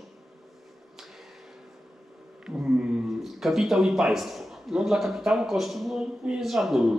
Mm, Kapitał i państwo. No dla kapitału Kościół no, nie jest żadnym,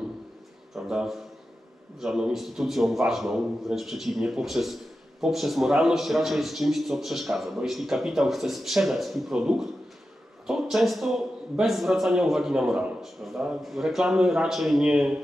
prawda, żadną instytucją ważną, wręcz przeciwnie, poprzez, poprzez moralność raczej jest czymś, co przeszkadza. Bo jeśli kapitał chce sprzedać swój produkt, to często bez zwracania uwagi na moralność. Prawda? Reklamy raczej nie,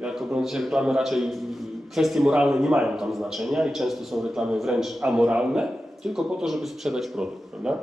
jak oglądacie reklamy, raczej kwestie moralne nie mają tam znaczenia i często są reklamy wręcz amoralne, tylko po to, żeby sprzedać produkt. Prawda?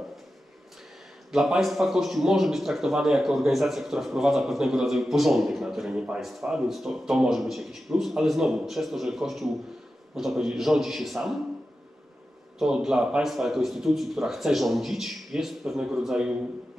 Dla państwa Kościół może być traktowany jako organizacja, która wprowadza pewnego rodzaju porządek na terenie państwa, więc to, to może być jakiś plus, ale znowu przez to, że Kościół, można powiedzieć, rządzi się sam, to dla państwa jako instytucji, która chce rządzić, jest pewnego rodzaju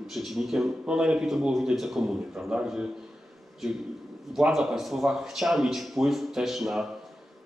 przeciwnikiem. No najlepiej to było widać za komuny, prawda? Gdzie, gdzie władza państwowa chciała mieć wpływ też na,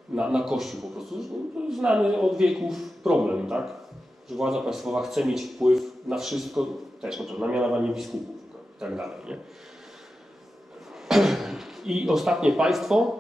na, na Kościół po prostu. Znany od wieków problem, tak? Że władza państwowa chce mieć wpływ na wszystko, też na przykład na mianowanie biskupów i tak dalej, nie? I ostatnie państwo,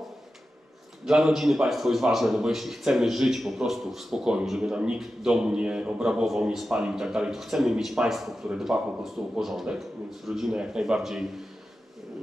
dla rodziny państwo jest ważne, no bo jeśli chcemy żyć po prostu w spokoju, żeby nam nikt domu nie obrabował, nie spalił i tak dalej, to chcemy mieć państwo, które dba po prostu o porządek, więc rodzina jak najbardziej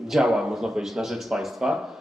działa, można powiedzieć, na rzecz państwa.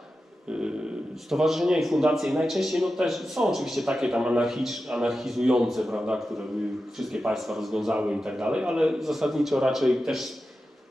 Y, Stowarzyszenia i fundacje najczęściej no też są oczywiście takie tam anarchicz, anarchizujące, prawda, które by wszystkie państwa rozwiązały i tak dalej, ale zasadniczo raczej też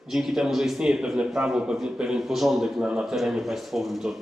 dzięki temu, że istnieje pewne prawo, pewien, pewien porządek na, na terenie państwowym, to,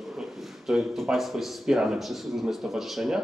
to, to państwo jest wspierane przez różne stowarzyszenia.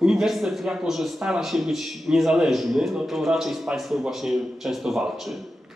Uniwersytet, jako że stara się być niezależny, no to raczej z państwem właśnie często walczy,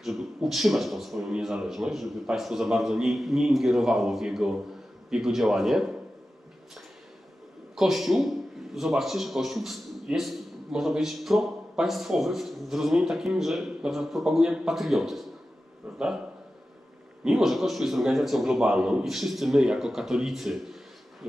żeby utrzymać tą swoją niezależność, żeby państwo za bardzo nie, nie ingerowało w jego, jego działanie. Kościół, zobaczcie, że Kościół jest, można powiedzieć, propaństwowy w, rozumieniu takim, że na przykład propaguje patriotyzm. Prawda? Mimo, że Kościół jest organizacją globalną i wszyscy my, jako katolicy,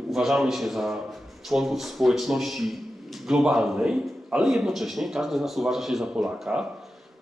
uważamy się za członków społeczności globalnej, ale jednocześnie każdy z nas uważa się za Polaka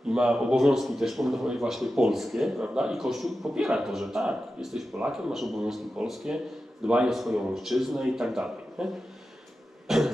i ma obowiązki też właśnie polskie, prawda? I Kościół popiera to, że tak, jesteś Polakiem, masz obowiązki polskie, dbaj o swoją ojczyznę i tak dalej. Nie?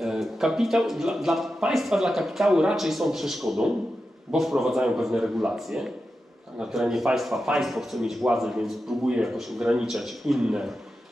E, Kapitał, dla, dla państwa, dla kapitału raczej są przeszkodą, bo wprowadzają pewne regulacje. Na terenie państwa państwo chce mieć władzę, więc próbuje jakoś ograniczać inne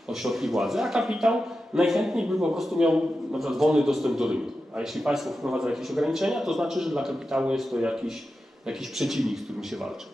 ośrodki władzy, a kapitał najchętniej by po prostu miał na przykład wolny dostęp do rynku. A jeśli państwo wprowadza jakieś ograniczenia, to znaczy, że dla kapitału jest to jakiś, jakiś przeciwnik, z którym się walczy.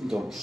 Dobrze.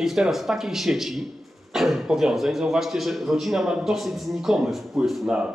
I teraz w takiej sieci powiązań zauważcie, że rodzina ma dosyć znikomy wpływ na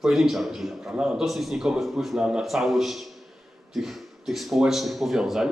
pojedyncza rodzina, prawda? Ma dosyć znikomy wpływ na, na całość tych, tych społecznych powiązań.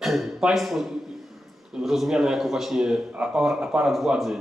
Państwo rozumiane jako właśnie aparat, władzy,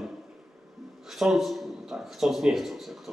chcąc, tak, chcąc, nie chcąc, jak to,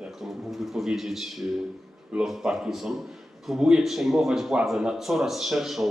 jak to mógłby powiedzieć y, Lord Parkinson, próbuje przejmować władzę nad coraz szerszą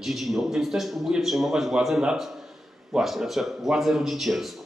dziedziną, więc też próbuje przejmować władzę nad właśnie na przykład władzę rodzicielską.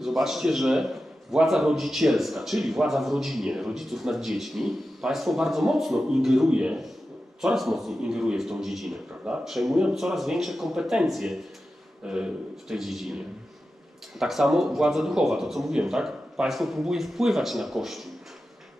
Zobaczcie, że władza rodzicielska, czyli władza w rodzinie, rodziców nad dziećmi, państwo bardzo mocno ingeruje, coraz mocniej ingeruje w tą dziedzinę, prawda? Przejmując coraz większe kompetencje y, w tej dziedzinie. Tak samo władza duchowa, to co mówiłem, tak? Państwo próbuje wpływać na Kościół.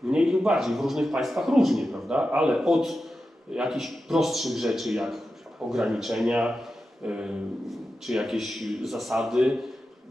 Mniej lub bardziej, w różnych państwach różnie, prawda? Ale od jakichś prostszych rzeczy, jak ograniczenia, y, czy jakieś zasady,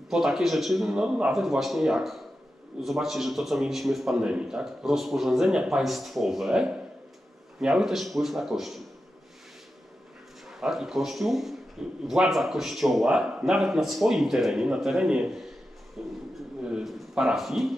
po takie rzeczy, no nawet właśnie jak, zobaczcie, że to co mieliśmy w pandemii, tak? Rozporządzenia państwowe miały też wpływ na Kościół. Tak? I Kościół, władza Kościoła, nawet na swoim terenie, na terenie y, parafii,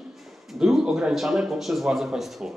był ograniczany poprzez władze państwowe.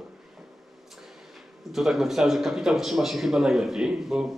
Tu tak napisałem, że kapitał trzyma się chyba najlepiej, bo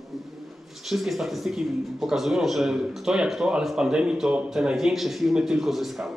wszystkie statystyki pokazują, że kto jak to, ale w pandemii to te największe firmy tylko zyskały.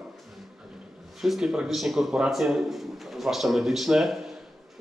Wszystkie praktycznie korporacje, zwłaszcza medyczne,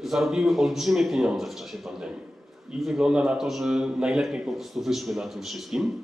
zarobiły olbrzymie pieniądze w czasie pandemii. I wygląda na to, że najlepiej po prostu wyszły na tym wszystkim.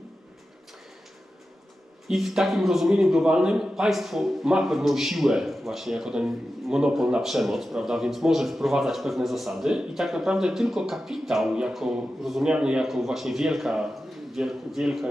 I w takim rozumieniu globalnym państwo ma pewną siłę, właśnie jako ten monopol na przemoc, prawda? więc może wprowadzać pewne zasady i tak naprawdę tylko kapitał, jako, rozumiany jako właśnie wielka, wiel, wielka,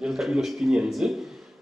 wielka ilość pieniędzy,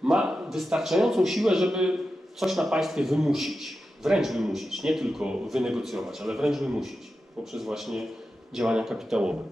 ma wystarczającą siłę, żeby coś na państwie wymusić. Wręcz wymusić, nie tylko wynegocjować, ale wręcz wymusić poprzez właśnie działania kapitałowe.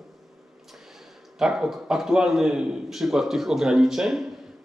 Tak, aktualny przykład tych ograniczeń.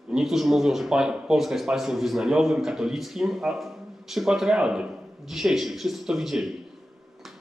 Niektórzy mówią, że Polska jest państwem wyznaniowym, katolickim, a przykład realny, dzisiejszy, wszyscy to widzieli.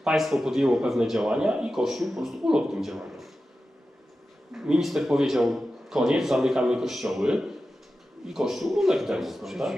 Państwo podjęło pewne działania i Kościół po prostu uległ tym działaniom. Minister powiedział, koniec, zamykamy kościoły i Kościół uległ temu, prawda?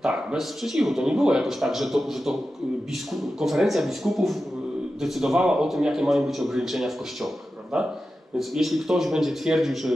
Tak, bez sprzeciwu. To nie było jakoś tak, że to, że to y, biskup, konferencja biskupów y, decydowała o tym, jakie mają być ograniczenia w kościołach, prawda? Więc jeśli ktoś będzie twierdził, że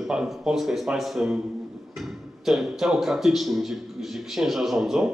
Polska jest państwem te, teokratycznym, gdzie, gdzie księża rządzą,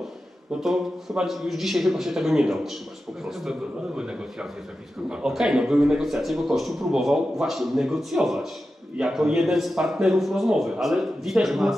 no to chyba już dzisiaj chyba się tego nie da utrzymać po prostu. To by- Były negocjacje z episkopatą. Okej, no były negocjacje, bo Kościół próbował właśnie negocjować jako jeden z partnerów rozmowy, ale widać było,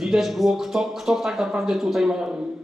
widać było kto, kto tak naprawdę tutaj ma,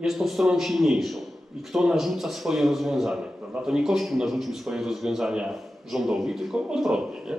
jest tą stroną silniejszą i kto narzuca swoje rozwiązania. Prawda? To nie Kościół narzucił swoje rozwiązania rządowi, tylko odwrotnie. Nie?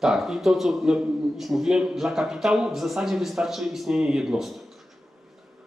Tak, i to, co no, już mówiłem, dla kapitału w zasadzie wystarczy istnienie jednostek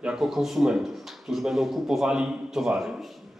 jako konsumentów, którzy będą kupowali towary.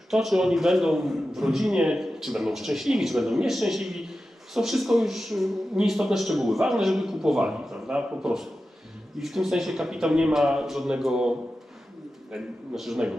To, czy oni będą w rodzinie, czy będą szczęśliwi, czy będą nieszczęśliwi, są wszystko już y, nieistotne szczegóły. Ważne, żeby kupowali, prawda? Po prostu. I w tym sensie kapitał nie ma żadnego, znaczy żadnego,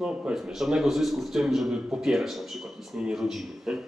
no powiedzmy, żadnego zysku w tym, żeby popierać na przykład istnienie rodziny. Nie?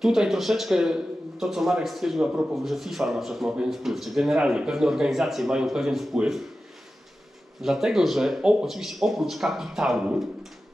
Tutaj troszeczkę to, co Marek stwierdził a propos, że FIFA na przykład ma pewien wpływ, czy generalnie pewne organizacje mają pewien wpływ, dlatego że o, oczywiście oprócz kapitału,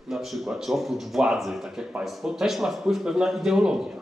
na przykład, czy oprócz władzy, tak jak państwo, też ma wpływ pewna ideologia.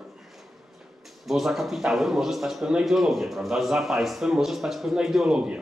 Bo za kapitałem może stać pewna ideologia, prawda? Za państwem może stać pewna ideologia.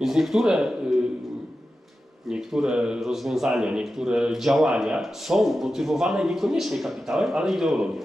Więc niektóre, y, niektóre rozwiązania, niektóre działania są motywowane niekoniecznie kapitałem, ale ideologią.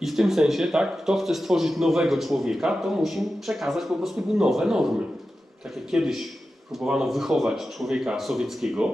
I w tym sensie, tak, kto chce stworzyć nowego człowieka, to musi przekazać po prostu nowe normy. Tak jak kiedyś próbowano wychować człowieka sowieckiego,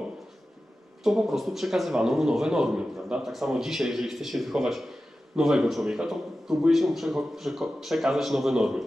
to po prostu przekazywano mu nowe normy, prawda? Tak samo dzisiaj, jeżeli chce się wychować nowego człowieka, to próbuje się przekazać nowe normy.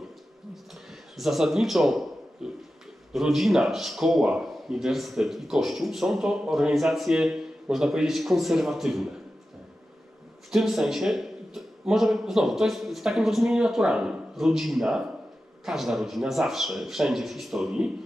Zasadniczo y, rodzina, szkoła, uniwersytet i kościół są to organizacje, można powiedzieć, konserwatywne. W tym sensie, to, możemy, znowu, to jest w takim rozumieniu naturalnym. Rodzina, każda rodzina, zawsze, wszędzie w historii,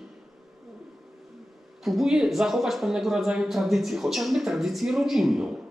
próbuje zachować pewnego rodzaju tradycję, chociażby tradycję rodzinną.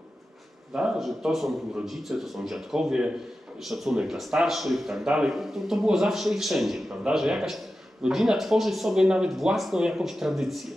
Da? Że to są tu rodzice, to są dziadkowie, szacunek dla starszych i tak dalej. To, to było zawsze i wszędzie, prawda? Że jakaś rodzina tworzy sobie nawet własną jakąś tradycję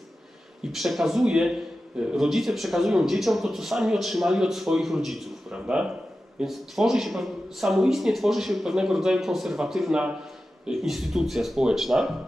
i przekazuje, e, rodzice przekazują dzieciom to, co sami otrzymali od swoich rodziców, prawda? Więc tworzy się, samoistnie tworzy się pewnego rodzaju konserwatywna e, instytucja społeczna,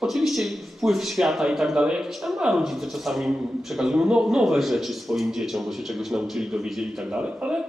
Oczywiście wpływ świata i tak dalej jakiś tam ma. Rodzice czasami przekazują no, nowe rzeczy swoim dzieciom, bo się czegoś nauczyli, dowiedzieli i tak dalej, ale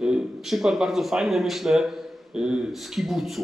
y, przykład bardzo fajny myślę y, z kibucu.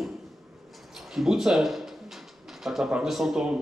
Kibuce tak naprawdę są to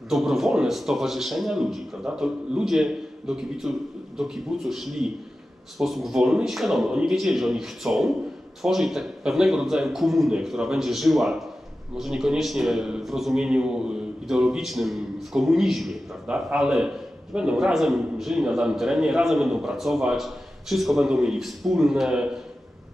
dobrowolne stowarzyszenia ludzi, prawda? To ludzie do kibicu, do kibucu szli w sposób wolny i świadomy. Oni wiedzieli, że oni chcą tworzyć te, pewnego rodzaju komunę, która będzie żyła może niekoniecznie w rozumieniu y, ideologicznym, w komunizmie, prawda? ale będą razem żyli na danym terenie, razem będą pracować, wszystko będą mieli wspólne.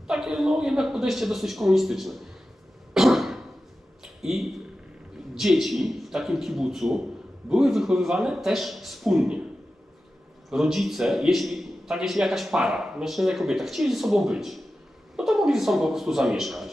Takie no, jednak podejście dosyć komunistyczne. I dzieci w takim kibucu były wychowywane też wspólnie. Rodzice, jeśli, tak jeśli jakaś para, mężczyzna i kobieta, chcieli ze sobą być, no to mogli ze sobą po prostu zamieszkać.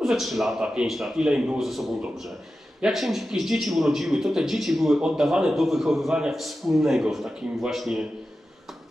No ze 3 lata, 5 lat, ile im było ze sobą dobrze. Jak się jakieś dzieci urodziły, to te dzieci były oddawane do wychowywania wspólnego w takim właśnie,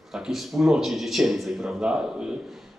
w takiej wspólnocie dziecięcej, prawda?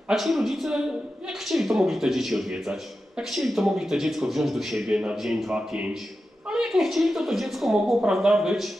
A ci rodzice, jak chcieli, to mogli te dzieci odwiedzać. Jak chcieli, to mogli to dziecko wziąć do siebie na dzień, dwa, pięć. Ale jak nie chcieli, to to dziecko mogło, prawda, być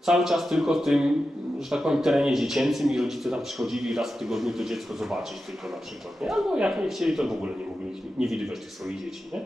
cały czas tylko w tym, że tak powiem, terenie dziecięcym i rodzice tam przychodzili raz w tygodniu to dziecko zobaczyć tylko na przykład, nie? Albo jak nie chcieli, to w ogóle nie mogli nie widywać tych swoich dzieci, nie?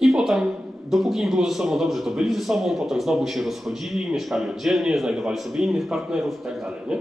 I potem, dopóki im było ze sobą dobrze, to byli ze sobą, potem znowu się rozchodzili, mieszkali oddzielnie, znajdowali sobie innych partnerów i tak dalej, nie?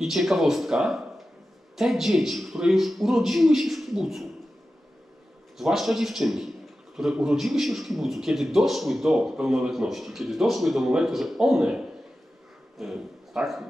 I ciekawostka, te dzieci, które już urodziły się w kibucu, zwłaszcza dziewczynki, które urodziły się w kibucu, kiedy doszły do pełnoletności, kiedy doszły do momentu, że one, y, tak,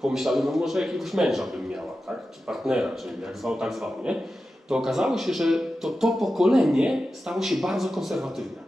pomyślały, no może jakiegoś męża bym miała, tak, czy partnera, czy jak zwał, tak zwał, nie? To okazało się, że to, to pokolenie stało się bardzo konserwatywne.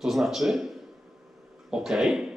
To znaczy, okej,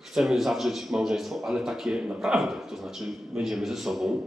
chcemy zawrzeć małżeństwo, ale takie naprawdę, to znaczy będziemy ze sobą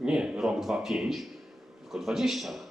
nie rok, dwa, pięć, tylko 20 lat.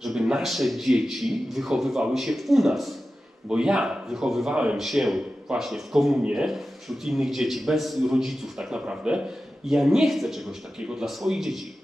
Żeby nasze dzieci wychowywały się u nas. Bo ja wychowywałem się właśnie w komunie, wśród innych dzieci, bez rodziców tak naprawdę. I ja nie chcę czegoś takiego dla swoich dzieci.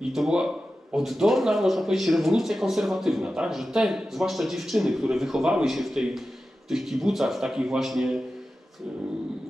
I to była oddolna, można powiedzieć, rewolucja konserwatywna, tak? Że te, zwłaszcza dziewczyny, które wychowały się w, tej, w tych kibucach, w takich właśnie y,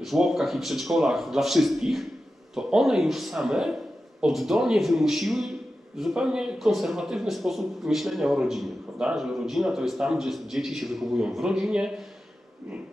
żłobkach i przedszkolach dla wszystkich, to one już same oddolnie wymusiły zupełnie konserwatywny sposób myślenia o rodzinie, prawda? Że rodzina to jest tam, gdzie dzieci się wychowują w rodzinie,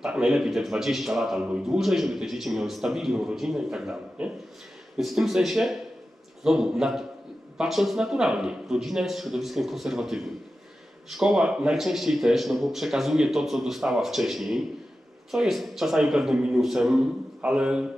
tak najlepiej te 20 lat albo i dłużej, żeby te dzieci miały stabilną rodzinę i tak dalej. Nie? Więc w tym sensie, znowu, nat patrząc naturalnie, rodzina jest środowiskiem konserwatywnym. Szkoła najczęściej też, no bo przekazuje to, co dostała wcześniej, co jest czasami pewnym minusem, ale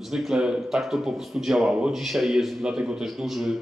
zwykle tak to po prostu działało. Dzisiaj jest dlatego też duży,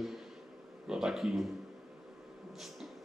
no taki,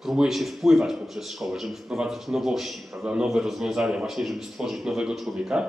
próbuje się wpływać poprzez szkołę, żeby wprowadzać nowości, prawda, nowe rozwiązania, właśnie żeby stworzyć nowego człowieka.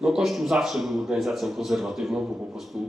No Kościół zawsze był organizacją konserwatywną, bo po prostu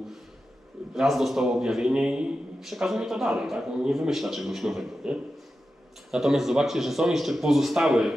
raz dostał objawienie i przekazuje to dalej, tak? On nie wymyśla czegoś nowego, nie? Natomiast zobaczcie, że są jeszcze pozostałe y,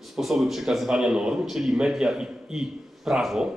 sposoby przekazywania norm, czyli media i, i prawo.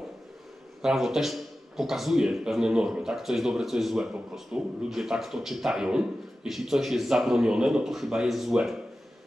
Prawo też pokazuje pewne normy, tak? co jest dobre, co jest złe po prostu. Ludzie tak to czytają. Jeśli coś jest zabronione, no to chyba jest złe.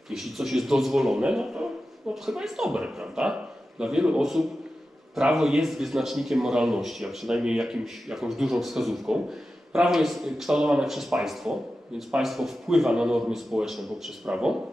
Jeśli coś jest dozwolone, no to, no to chyba jest dobre, prawda? Dla wielu osób prawo jest wyznacznikiem moralności, a przynajmniej jakimś, jakąś dużą wskazówką. Prawo jest kształtowane przez państwo, więc państwo wpływa na normy społeczne poprzez prawo.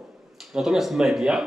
Natomiast media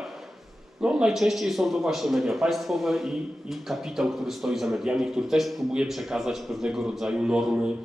no, najczęściej są to właśnie media państwowe i, i kapitał, który stoi za mediami, który też próbuje przekazać pewnego rodzaju normy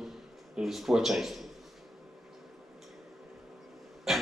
y, społeczeństwu.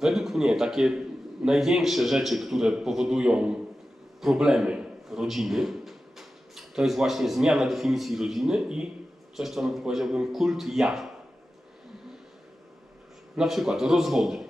Według mnie takie największe rzeczy, które powodują problemy rodziny, to jest właśnie zmiana definicji rodziny i coś, co powiedziałbym, kult ja. Na przykład rozwody.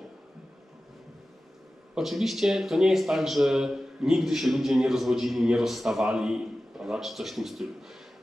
Oczywiście to nie jest tak, że nigdy się ludzie nie rozwodzili, nie rozstawali, prawda, czy coś w tym stylu.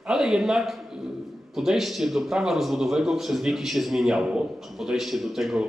Ale jednak y, podejście do prawa rozwodowego przez wieki się zmieniało, podejście do tego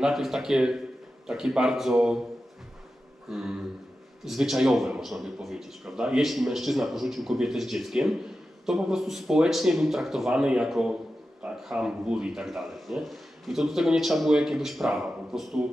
najpierw takie, takie bardzo hmm, zwyczajowe, można by powiedzieć, prawda? Jeśli mężczyzna porzucił kobietę z dzieckiem, to po prostu społecznie był traktowany jako tak, ham, bur i tak dalej. Nie? I to do tego nie trzeba było jakiegoś prawa, po prostu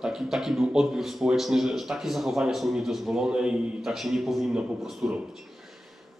Taki, taki był odbiór społeczny, że, że takie zachowania są niedozwolone i tak się nie powinno po prostu robić.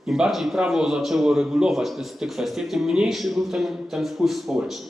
Im bardziej prawo zaczęło regulować te, te kwestie, tym mniejszy był ten, ten wpływ społeczny.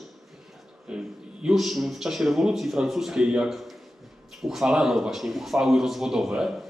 Już w czasie rewolucji francuskiej, jak uchwalano właśnie uchwały rozwodowe,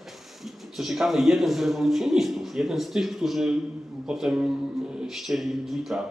co ciekawe, jeden z rewolucjonistów, jeden z tych, którzy potem ścieli Ludwika,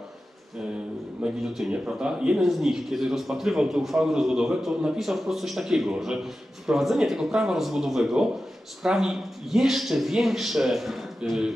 na gilotynie, prawda? Jeden z nich, kiedy rozpatrywał te uchwały rozwodowe, to napisał wprost coś takiego, że wprowadzenie tego prawa rozwodowego sprawi jeszcze większe y,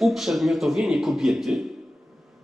uprzedmiotowienie kobiety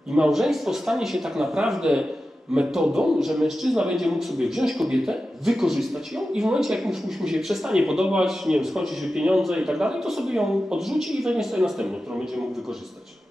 i małżeństwo stanie się tak naprawdę metodą, że mężczyzna będzie mógł sobie wziąć kobietę, wykorzystać ją i w momencie, jak już mu się przestanie podobać, nie wiem, skończy się pieniądze i tak dalej, to sobie ją odrzuci i weźmie sobie następną, którą będzie mógł wykorzystać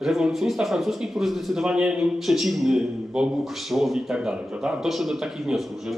rewolucjonista francuski, który zdecydowanie był przeciwny Bogu, Kościołowi i tak prawda? Doszedł do takich wniosków, że,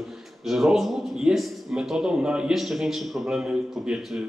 że rozwód jest metodą na jeszcze większe problemy kobiety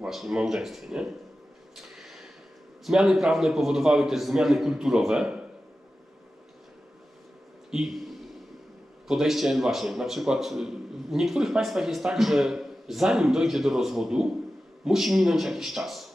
właśnie w małżeństwie, nie? Zmiany prawne powodowały też zmiany kulturowe i podejście właśnie, na przykład w niektórych państwach jest tak, że zanim dojdzie do rozwodu, musi minąć jakiś czas.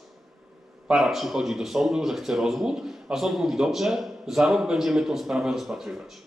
Para przychodzi do sądu, że chce rozwód, a sąd mówi, dobrze, za rok będziemy tą sprawę rozpatrywać.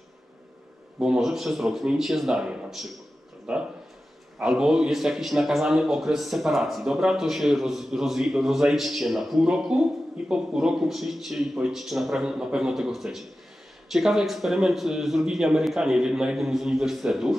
Bo może przez rok zmienić się zdanie na przykład, prawda? Albo jest jakiś nakazany okres separacji. Dobra, to się roz, roz, rozejdźcie na pół roku i po pół roku przyjdźcie i powiedzcie, czy na pewno, na pewno tego chcecie. Ciekawy eksperyment y, zrobili Amerykanie na jednym z uniwersytetów.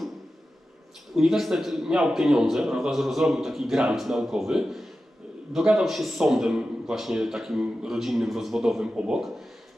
Uniwersytet miał pieniądze, prawda, zrobił taki grant naukowy, dogadał się z sądem właśnie takim rodzinnym, rozwodowym obok.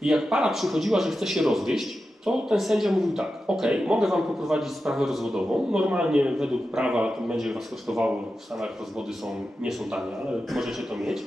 I jak para przychodziła, że chce się rozwieść, to ten sędzia mówił tak, ok, mogę Wam poprowadzić sprawę rozwodową, normalnie według prawa to będzie Was kosztowało, w Stanach rozwody są, nie są tanie, ale możecie to mieć,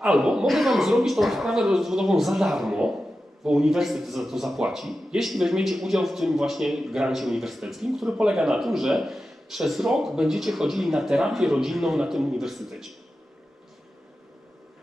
albo mogę Wam zrobić tą sprawę rozwodową za darmo, bo uniwersytet za to zapłaci, jeśli weźmiecie udział w tym właśnie grancie uniwersyteckim, który polega na tym, że przez rok będziecie chodzili na terapię rodzinną na tym uniwersytecie.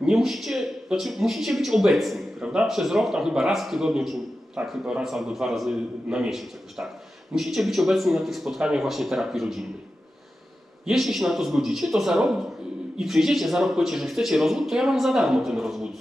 Nie musicie, znaczy musicie być obecni, prawda? Przez rok, tam chyba raz w tygodniu, czy tak, chyba raz albo dwa razy na miesiąc, jakoś tak. Musicie być obecni na tych spotkaniach właśnie terapii rodzinnej. Jeśli się na to zgodzicie, to za rok i przyjdziecie za rok, powiecie, że chcecie rozwód, to ja wam za darmo ten rozwód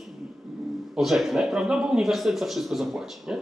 orzeknę, prawda? Bo uniwersytet za wszystko zapłaci, nie?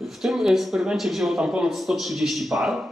W tym eksperymencie wzięło tam ponad 130 par.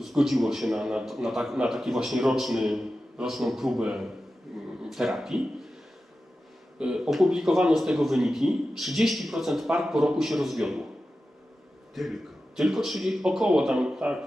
Zgodziło się na, na, na, tak, na taki właśnie roczny, roczną próbę terapii. Y, Opublikowano z tego wyniki. 30% par po roku się rozwiodło. Tylko. Tylko 30, około tam, tak,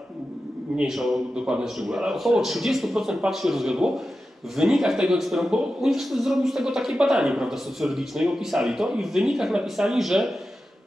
mniejsza o dokładne szczegóły, ale około 30% par się rozwiodło. W wynikach tego eksperymentu, bo uniwersytet zrobił z tego takie badanie prawda, socjologiczne i opisali to, i w wynikach napisali, że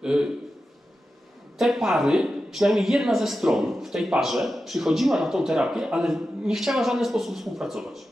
y, te pary, przynajmniej jedna ze stron w tej parze przychodziła na tą terapię, ale nie chciała w żaden sposób współpracować.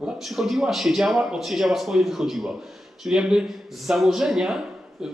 Ona przychodziła, siedziała, odsiedziała swoje, wychodziła. Czyli jakby z założenia y, y,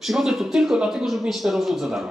przychodzę tu tylko dlatego, żeby mieć ten rozwód za darmo.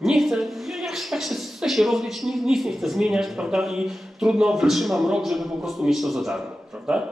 Nie chcę, ja- się, chcę się rozwijać, nic, nic nie chcę zmieniać, prawda? I trudno, wytrzymam rok, żeby po prostu mieć to za darmo, prawda?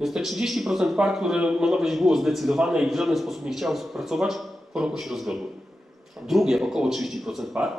Więc te 30% par, które można powiedzieć było zdecydowane i w żaden sposób nie chciało współpracować, po roku się rozwiodły. Drugie, około 30% par,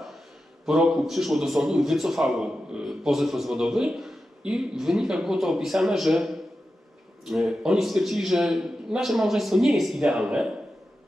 po roku przyszło do sądu i wycofało y, pozew rozwodowy i w wynikach było to opisane, że y, oni stwierdzili, że nasze małżeństwo nie jest idealne,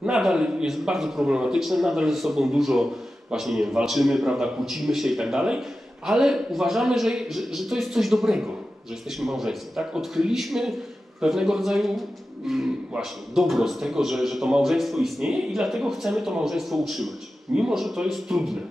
nadal jest bardzo problematyczne, nadal ze sobą dużo właśnie nie wiem, walczymy, prawda, kłócimy się i tak dalej, ale uważamy, że, że, że to jest coś dobrego, że jesteśmy małżeństwem. Tak? Odkryliśmy pewnego rodzaju mm, właśnie dobro z tego, że, że to małżeństwo istnieje i dlatego chcemy to małżeństwo utrzymać, mimo że to jest trudne.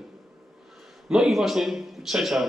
No i właśnie trzecia,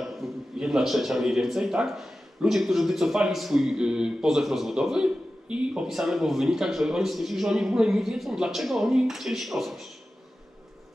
jedna trzecia mniej więcej, tak? Ludzie, którzy wycofali swój y, pozew rozwodowy i opisane było w wynikach, że oni stwierdzili, że oni w ogóle nie wiedzą, dlaczego oni chcieli się rozwieść.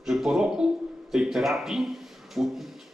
Że po roku tej terapii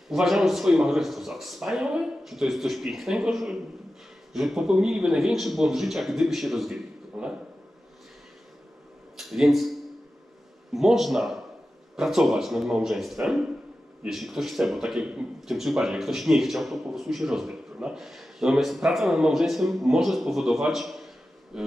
uważają swoje małżeństwo za wspaniałe, że to jest coś pięknego, że, że popełniliby największy błąd życia, gdyby się rozwiedli. Prawda? Więc można pracować nad małżeństwem, jeśli ktoś chce, bo w tym przykładzie, jak ktoś nie chciał, to po prostu się rozwiódł, prawda? Natomiast praca nad małżeństwem może spowodować yy,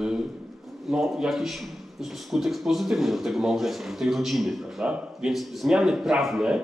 no, jakiś skutek pozytywny do tego małżeństwa, do tej rodziny, prawda? Więc zmiany prawne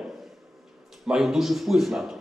mają duży wpływ na to,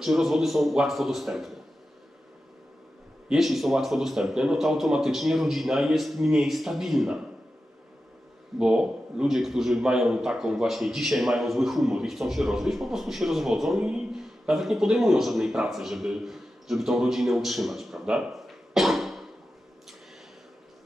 czy rozwody są łatwo dostępne. Jeśli są łatwo dostępne, no to automatycznie rodzina jest mniej stabilna. Bo ludzie, którzy mają taką właśnie, dzisiaj mają zły humor i chcą się rozwieść, po prostu się rozwodzą i nawet nie podejmują żadnej pracy, żeby, żeby tą rodzinę utrzymać, prawda?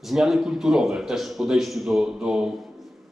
Zmiany kulturowe też w podejściu do, do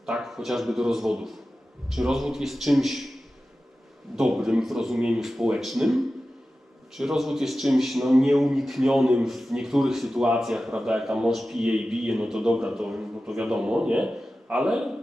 tak, chociażby do rozwodów. Czy rozwód jest czymś dobrym w rozumieniu społecznym, czy rozwód jest czymś no, nieuniknionym w niektórych sytuacjach, prawda, jak tam mąż pije i bije, no to dobra, to, no to wiadomo, nie? Ale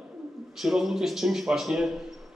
czy rozwód jest czymś właśnie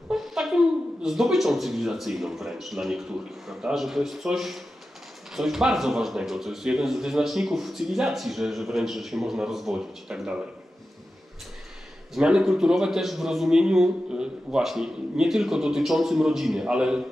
no, takim zdobyczą cywilizacyjną wręcz dla niektórych, prawda, że to jest coś, coś bardzo ważnego, to jest jeden z wyznaczników cywilizacji, że, że wręcz, że się można rozwodzić i tak dalej. Zmiany kulturowe też w rozumieniu y, właśnie nie tylko dotyczącym rodziny, ale y,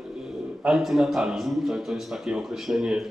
antynatalizm, to, to jest takie określenie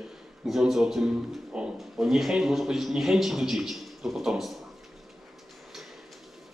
mówiące o tym, o, o można powiedzieć niechęci do dzieci, do potomstwa.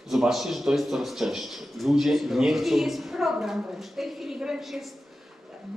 Zobaczcie, że to jest coraz częstsze. Ludzie nie W tej chcą... chwili jest program wręcz. W tej chwili wręcz jest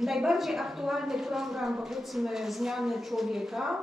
najbardziej aktualny program, powiedzmy, zmiany człowieka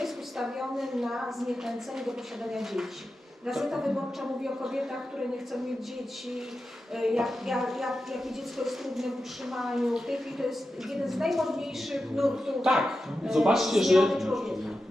jest ustawiony na zniechęcenie do posiadania dzieci. Gazeta Wyborcza mówi o kobietach, które nie chcą mieć dzieci, e, jak, jak, jak, jakie dziecko jest trudne w utrzymaniu. W tej chwili to jest jeden z najmodniejszych nurtów Tak, e, zobaczcie, że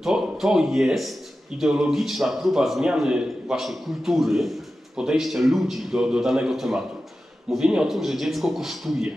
to, to jest ideologiczna próba zmiany właśnie kultury, podejścia ludzi do, do danego tematu. Mówienie o tym, że dziecko kosztuje.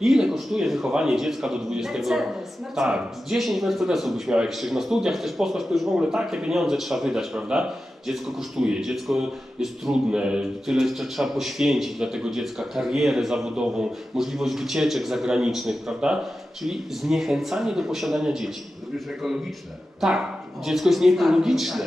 Ile kosztuje wychowanie dziecka do 20 Mercedes, Mercedes. Tak, 10 Mercedesów byś miał jak krzyż. Na studiach chcesz posłać, to już w ogóle takie pieniądze trzeba wydać, prawda? Dziecko kosztuje, dziecko jest trudne, tyle jeszcze trzeba poświęcić dla tego dziecka, karierę zawodową, możliwość wycieczek zagranicznych, prawda? Czyli zniechęcanie do posiadania dzieci. Również ekologiczne. Tak, dziecko jest nieekologiczne,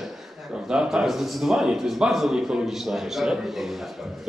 prawda? Tak, zdecydowanie, to jest bardzo nieekologiczna rzecz, nie?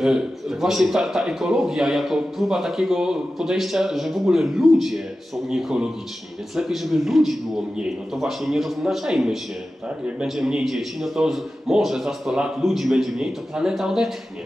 E, Właśnie ta, ta ekologia jako próba takiego podejścia, że w ogóle ludzie są nieekologiczni, więc lepiej, żeby ludzi było mniej. No to właśnie nie rozmnażajmy się, tak? Jak będzie mniej dzieci, no to może za 100 lat ludzi będzie mniej, to planeta odetchnie.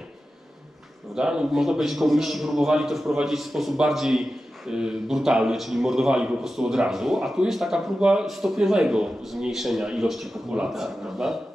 Prawda? No, można powiedzieć, komuniści próbowali to wprowadzić w sposób bardziej y, brutalny, czyli mordowali po prostu od razu, a tu jest taka próba stopniowego zmniejszenia ilości populacji, prawda?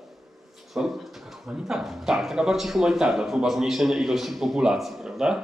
Słucham? Taka humanitarna. Tak, taka bardziej humanitarna próba zmniejszenia ilości populacji, prawda?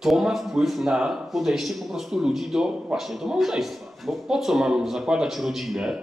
To ma wpływ na podejście po prostu ludzi do właśnie do małżeństwa. Bo po co mam zakładać rodzinę,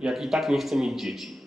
jak i tak nie chcę mieć dzieci?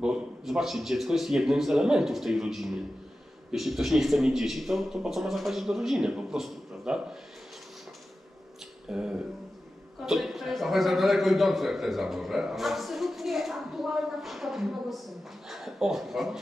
Bo zobaczcie, dziecko jest jednym z elementów tej rodziny. Jeśli ktoś nie chce mieć dzieci, to, to po co ma zakładać do rodziny po prostu, prawda? Konsekwencje- Trochę za daleko idące teza może, ale... Absolutnie aktualna w przypadku mego syna. O, Co?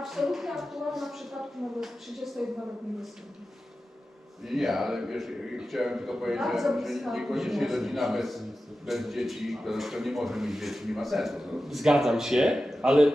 Absolutnie aktualna w przypadku mego 32-letniego syna. Nie, ale wiesz, chciałem tylko powiedzieć, Bardzo że, blisko. niekoniecznie rodzina bez, bez dzieci, to, to nie może mieć dzieci, nie ma sensu. To, Zgadzam się, ale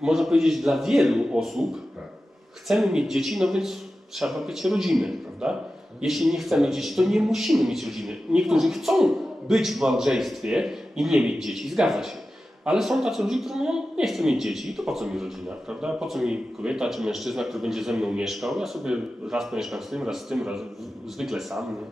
można powiedzieć dla wielu osób tak. chcemy mieć dzieci, no więc trzeba mieć rodzinę, prawda? Jeśli nie chcemy mieć dzieci, to nie musimy mieć rodziny. Niektórzy chcą być w małżeństwie i nie mieć dzieci, zgadza się. Ale są tacy ludzie, którzy mówią, nie chcę mieć dzieci, to po co mi rodzina, prawda? Po co mi kobieta czy mężczyzna, który będzie ze mną mieszkał? Ja sobie raz pomieszkam z tym, raz z tym, raz zwykle sam nie?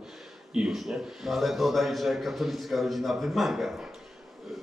i już, nie? No ale dodaj, że katolicka rodzina wymaga.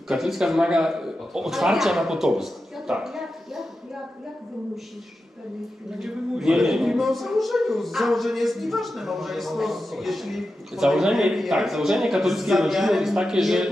Katolicka wymaga e, otwarcia na potomstwo. Tak. jak, jak, jak, jak wymusisz w pewnej chwili? Gdzie? Nie, Ale nie, nie. mówimy o założeniu. Założenie jest nieważne. Małżeństwo, jeśli... Założenie, tak, założenie katolickiej rodziny jest takie, że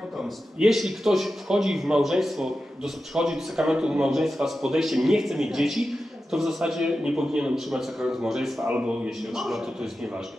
potomstwa. jeśli ktoś wchodzi w małżeństwo, do, przychodzi do sakramentu małżeństwa z podejściem nie chce mieć dzieci, to w zasadzie nie powinien utrzymać sakramentu małżeństwa, albo jeśli otrzyma, to to jest nieważne.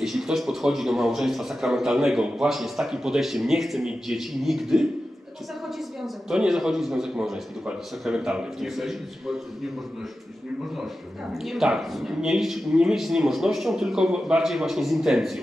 Jeśli ktoś podchodzi do małżeństwa sakramentalnego właśnie z takim podejściem nie chce mieć dzieci nigdy, nie zachodzi związek. to nie zachodzi w związek małżeństwa, dokładnie, sakramentalny. Nie być z niemożność, z niemożnością. Tak. Nie Tak, nie, licz- nie mieć z niemożnością, tylko bardziej właśnie z intencją.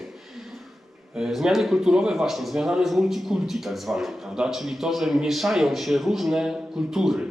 E, Zmiany kulturowe właśnie związane z multikulti tak zwanym, prawda? Czyli to, że mieszają się różne kultury.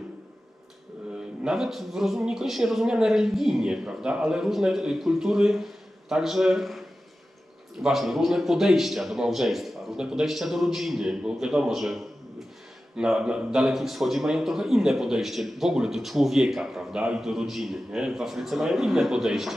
E, Nawet w rozum, niekoniecznie rozumiane religijnie, prawda? Ale różne e, kultury, także właśnie różne podejścia do małżeństwa, różne podejścia do rodziny, bo wiadomo, że na, na Dalekim Wschodzie mają trochę inne podejście w ogóle do człowieka, prawda, i do rodziny. Nie? W Afryce mają inne podejście.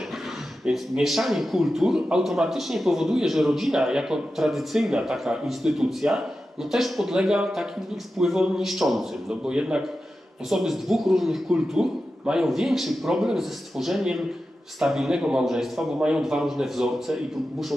Więc mieszanie kultur automatycznie powoduje, że rodzina jako tradycyjna taka instytucja, no też podlega takim wpływom niszczącym, no bo jednak osoby z dwóch różnych kultur mają większy problem ze stworzeniem stabilnego małżeństwa, bo mają dwa różne wzorce i muszą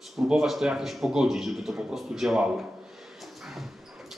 spróbować to jakoś pogodzić, żeby to po prostu działało.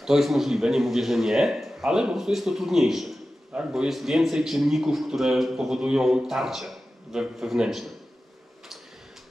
To jest możliwe, nie mówię, że nie, ale po prostu jest to trudniejsze, tak? bo jest więcej czynników, które powodują tarcia we, wewnętrzne.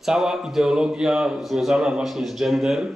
Cała ideologia związana właśnie z gender,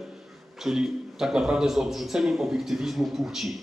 czyli tak naprawdę z odrzuceniem obiektywizmu płci.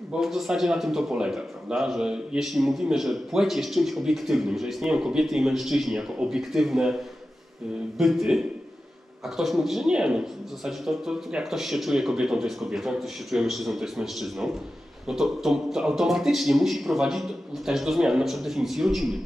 Bo w zasadzie na tym to polega, prawda? Że jeśli mówimy, że płeć jest czymś obiektywnym, że istnieją kobiety i mężczyźni jako obiektywne y, byty, a ktoś mówi, że nie, no w zasadzie to, to jak ktoś się czuje kobietą, to jest kobietą, jak ktoś się czuje mężczyzną, to jest mężczyzną, no to, to, to automatycznie musi prowadzić do, też do zmiany na przykład definicji rodziny.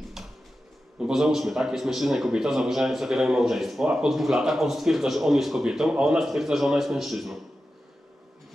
No bo załóżmy, tak, jest mężczyzna i kobieta, zawierają, zawierają małżeństwo, a po dwóch latach on stwierdza, że on jest kobietą, a ona stwierdza, że ona jest mężczyzną.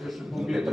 Jeszcze pół biedy.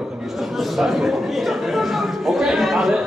Okej, ale.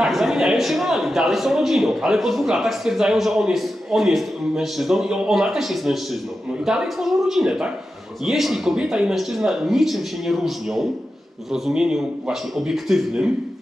Tak, zamieniają się rolami, dalej są rodziną, ale po dwóch latach stwierdzają, że on jest, on jest mężczyzną i ona też jest mężczyzną. No i dalej tworzą rodzinę, tak? Jeśli kobieta i mężczyzna niczym się nie różnią w rozumieniu właśnie obiektywnym,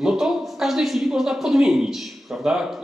no to w każdej chwili można podmienić, prawda,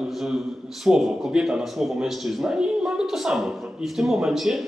słowo kobieta na słowo mężczyzna i mamy to samo. I w tym momencie,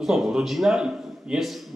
znowu, rodzina jest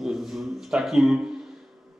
w takim,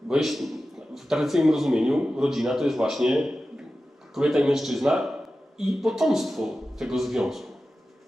bo jeśli, w tradycyjnym rozumieniu rodzina to jest właśnie kobieta i mężczyzna i potomstwo tego związku.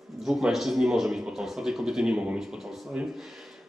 Dwóch mężczyzn nie może mieć potomstwa, tej kobiety nie mogą mieć potomstwa, więc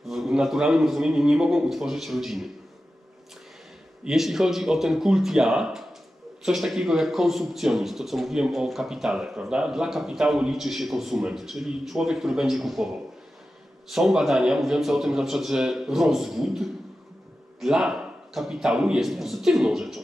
w naturalnym rozumieniu nie mogą utworzyć rodziny. Jeśli chodzi o ten kult ja, coś takiego jak konsumpcjonizm, to co mówiłem o kapitale, prawda? Dla kapitału liczy się konsument, czyli człowiek, który będzie kupował. Są badania mówiące o tym na przykład, że rozwód dla kapitału jest pozytywną rzeczą.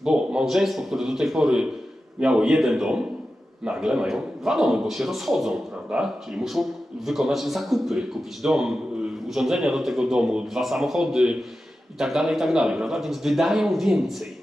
Bo małżeństwo, które do tej pory miało jeden dom, nagle mają dwa domy, bo się rozchodzą, prawda? Czyli muszą wykonać zakupy, kupić dom, y, urządzenia do tego domu, dwa samochody i tak dalej, i tak dalej, prawda? Więc wydają więcej.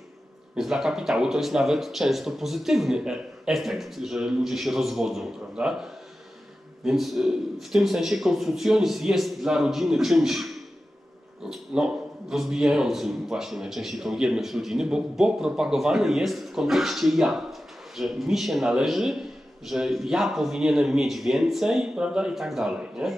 Więc dla kapitału to jest nawet często pozytywny e- efekt, że ludzie się rozwodzą, prawda? Więc y, w tym sensie konsumpcjonizm jest dla rodziny czymś no, rozbijającym właśnie najczęściej tą jedność rodziny, bo, bo propagowany jest w kontekście ja, że mi się należy, że ja powinienem mieć więcej, prawda, i tak dalej, nie?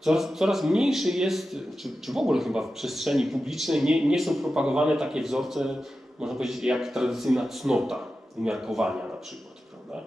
Coraz, coraz mniejszy jest, czy, czy w ogóle chyba w przestrzeni publicznej nie, nie są propagowane takie wzorce, można powiedzieć, jak tradycyjna cnota, umiarkowania na przykład, prawda?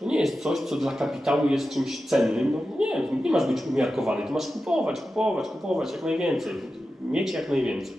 To nie jest coś, co dla kapitału jest czymś cennym. No nie, nie masz być umiarkowany, ty masz kupować, kupować, kupować jak najwięcej, mieć jak najwięcej.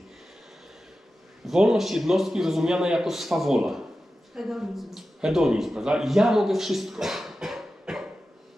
Wolność jednostki rozumiana jako swawola, Hedonizm. hedonizm, prawda? Ja mogę wszystko.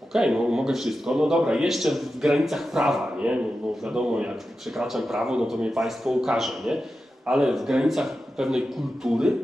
Okej, no mogę wszystko. No dobra, jeszcze w granicach prawa, nie? No, bo wiadomo, jak przekraczam prawo, no to mnie państwo ukaże, nie? Ale w granicach pewnej kultury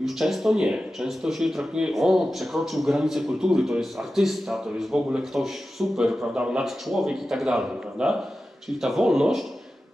już często nie. Często się traktuje, o, przekroczył granicę kultury, to jest artysta, to jest w ogóle ktoś super, prawda, nadczłowiek i tak dalej, prawda? Czyli ta wolność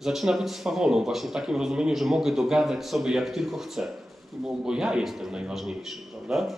zaczyna być swawolą, właśnie w takim rozumieniu, że mogę dogadać sobie jak tylko chcę, bo, bo ja jestem najważniejszy, prawda?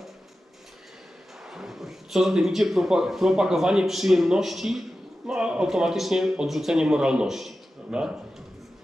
Co za tym idzie, propa- propagowanie przyjemności, no a automatycznie odrzucenie moralności, prawda?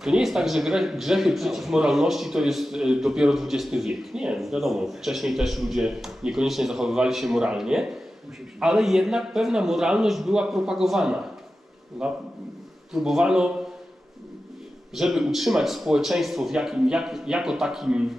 To nie jest tak, że grzechy przeciw moralności to jest y, dopiero XX wiek. Nie, wiadomo, wcześniej też ludzie niekoniecznie zachowywali się moralnie, ale jednak pewna moralność była propagowana. Próbowano, żeby utrzymać społeczeństwo w jakim, jak, jako takim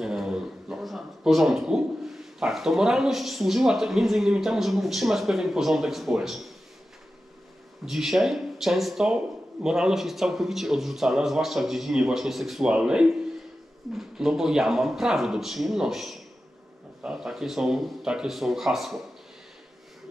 e, no, porządku, tak, to moralność służyła między innymi temu, żeby utrzymać pewien porządek społeczny. Dzisiaj często moralność jest całkowicie odrzucana, zwłaszcza w dziedzinie właśnie seksualnej, no bo ja mam prawo do przyjemności. Prawda? Takie, są, takie są hasła.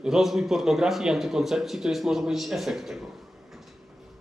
Rozwój pornografii i antykoncepcji to jest, można powiedzieć, efekt tego.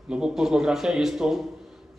No bo pornografia jest to,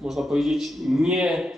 można powiedzieć, nie y,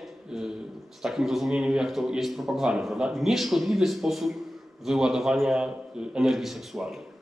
w takim rozumieniu, jak to jest propagowane, prawda? Nieszkodliwy sposób wyładowania y, energii seksualnej.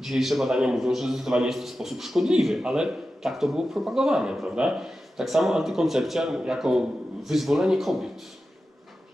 Dzisiejsze badania mówią, że zdecydowanie jest to sposób szkodliwy, ale tak to było propagowane, prawda? Tak samo antykoncepcja jako wyzwolenie kobiet.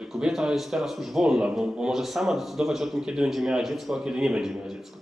Że kobieta jest teraz już wolna, bo, bo może sama decydować o tym, kiedy będzie miała dziecko, a kiedy nie będzie miała dziecko.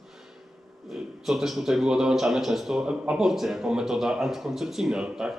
Co też tutaj było dołączane często aborcja jako metoda antykoncepcyjna, tak?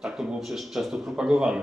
Tak to było przecież często propagowane.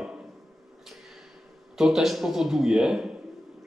To też powoduje,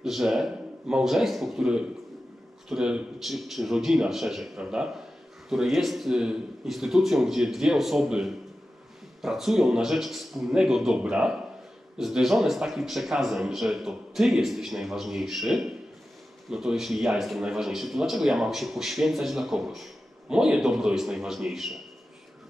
że małżeństwo, które, które czy, czy rodzina szerzej, prawda, które jest y, instytucją, gdzie dwie osoby pracują na rzecz wspólnego dobra, zderzone z takim przekazem, że to ty jesteś najważniejszy, no to jeśli ja jestem najważniejszy, to dlaczego ja mam się poświęcać dla kogoś? Moje dobro jest najważniejsze.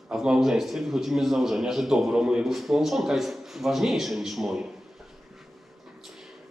A w małżeństwie wychodzimy z założenia, że dobro mojego współmałżonka jest ważniejsze niż moje.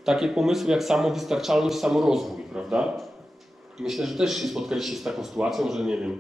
Takie pomysły jak samowystarczalność, samorozwój, prawda? Myślę, że też się spotkaliście z taką sytuacją, że nie wiem,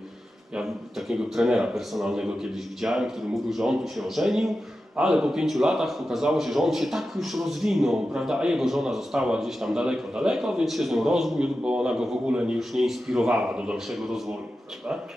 ja takiego trenera personalnego kiedyś widziałem, który mówił, że on tu się ożenił, ale po pięciu latach okazało się, że on się tak już rozwinął, prawda, a jego żona została gdzieś tam daleko, daleko, więc się z nią rozwiódł, bo ona go w ogóle nie, już nie inspirowała do dalszego rozwoju, prawda?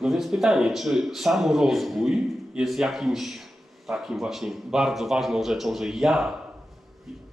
No więc pytanie, czy samorozwój jest jakimś takim właśnie bardzo ważną rzeczą, że ja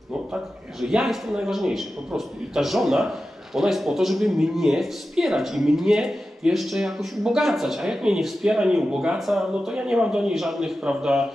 No tak, że ja jestem najważniejszy, po prostu. I ta żona, ona jest po to, żeby mnie wspierać i mnie jeszcze jakoś ubogacać. A jak mnie nie wspiera, nie ubogaca, no to ja nie mam do niej żadnych, prawda,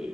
y,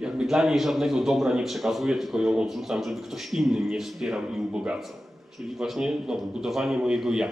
jakby dla niej żadnego dobra nie przekazuję, tylko ją odrzucam, żeby ktoś inny mnie wspierał i ubogacał. Czyli właśnie znowu budowanie mojego ja.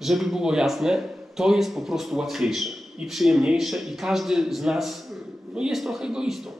Żeby było jasne, to jest po prostu łatwiejsze i przyjemniejsze i każdy z nas no, jest trochę egoistą.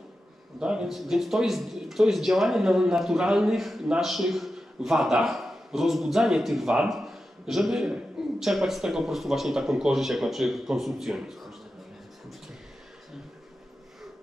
Prawda? Więc, więc to, jest, to jest działanie na naturalnych naszych wadach, rozbudzanie tych wad, żeby czerpać z tego po prostu właśnie taką korzyść, jak na przykład konsumpcjonizm.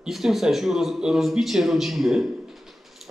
I w tym sensie roz, rozbicie rodziny,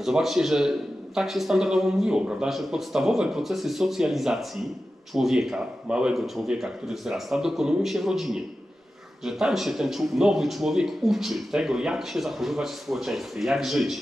zobaczcie, że tak się standardowo mówiło, prawda, że podstawowe procesy socjalizacji człowieka, małego człowieka, który wzrasta, dokonują się w rodzinie. Że tam się ten nowy człowiek uczy tego, jak się zachowywać w społeczeństwie, jak żyć,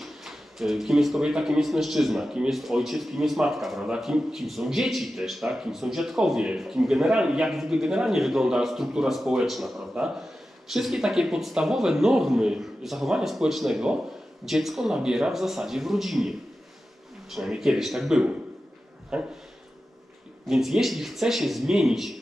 kim jest kobieta, kim jest mężczyzna, kim jest ojciec, kim jest matka, prawda? Kim, kim są dzieci też, tak? kim są dziadkowie, kim generalnie, jak generalnie wygląda struktura społeczna, prawda? Wszystkie takie podstawowe normy zachowania społecznego dziecko nabiera w zasadzie w rodzinie. Przynajmniej kiedyś tak było. Tak? Więc jeśli chce się zmienić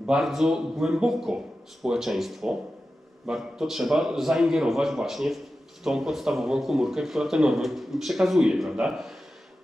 bardzo głęboko społeczeństwo, to trzeba zaingerować właśnie w tą podstawową komórkę, która te normy przekazuje, prawda?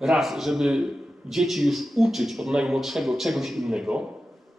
Raz, żeby dzieci już uczyć od najmłodszego czegoś innego,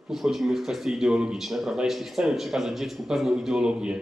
tu wchodzimy w kwestie ideologiczne, prawda? Jeśli chcemy przekazać dziecku pewną ideologię,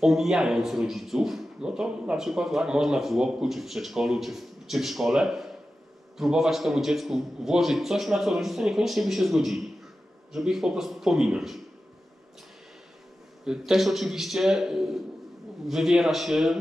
omijając rodziców, no to na przykład tak, można w żłobku, czy w przedszkolu, czy w, czy w szkole próbować temu dziecku włożyć coś, na co rodzice niekoniecznie by się zgodzili, żeby ich po prostu pominąć. Też oczywiście y, wywiera się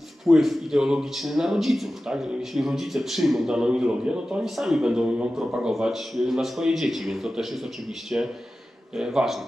wpływ ideologiczny na rodziców. Tak? Jeśli rodzice przyjmą daną ideologię, no to oni sami będą ją propagować y, na swoje dzieci, więc to też jest oczywiście y, ważne.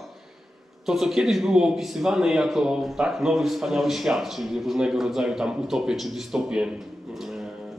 To, co kiedyś było opisywane jako tak, nowy, wspaniały świat, czyli różnego rodzaju tam utopie czy dystopie,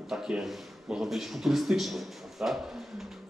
takie można powiedzieć futurystyczne, prawda?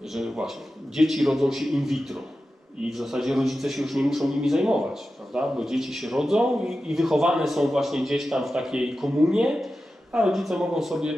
że właśnie dzieci rodzą się in vitro i w zasadzie rodzice się już nie muszą nimi zajmować, prawda? bo dzieci się rodzą i, i wychowane są właśnie gdzieś tam w takiej komunie, a rodzice mogą sobie, y,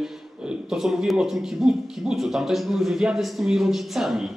to co mówiłem o tym kibu, kibucu, tam też były wywiady z tymi rodzicami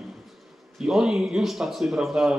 i oni już tacy, prawda,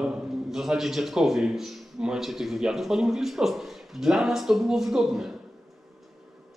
w zasadzie dziadkowie już w momencie tych wywiadów, oni mówili wprost, dla nas to było wygodne.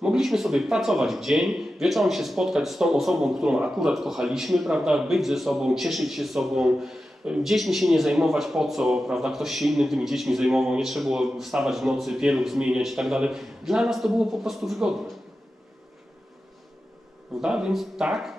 Mogliśmy sobie pracować w dzień, wieczorem się spotkać z tą osobą, którą akurat kochaliśmy, prawda, być ze sobą, cieszyć się sobą, dziećmi się nie zajmować po co, prawda, ktoś się innym tymi dziećmi zajmował, nie trzeba było wstawać w nocy, pieluch zmieniać i tak dalej. Dla nas to było po prostu wygodne. Prawda? Więc tak,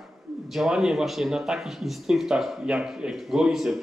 działanie właśnie na takich instynktach jak egoizm,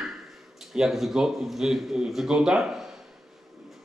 jak wy, wygoda,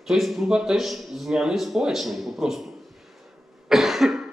to jest próba też zmiany społecznej po prostu.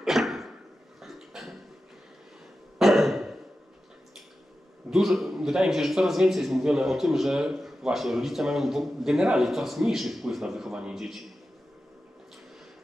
Dużo, wydaje mi się, że coraz więcej jest mówione o tym, że właśnie rodzice mają generalnie coraz mniejszy wpływ na wychowanie dzieci.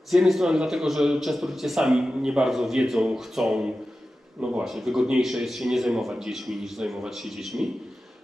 Z jednej strony dlatego, że często rodzice sami nie bardzo wiedzą, chcą, no właśnie, wygodniejsze jest się nie zajmować dziećmi niż zajmować się dziećmi.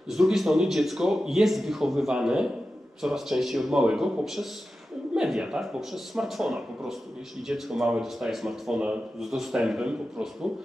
Z drugiej strony dziecko jest wychowywane coraz częściej od małego poprzez media, tak? poprzez smartfona po prostu. Jeśli dziecko małe dostaje smartfona z dostępem po prostu,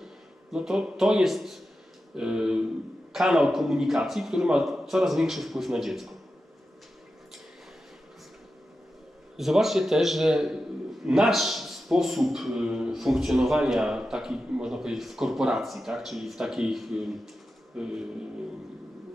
no to to jest yy, kanał komunikacji, który ma coraz większy wpływ na dziecko. Zobaczcie też, że nasz sposób y, funkcjonowania taki, można powiedzieć, w korporacji, tak? czyli w takiej y, y,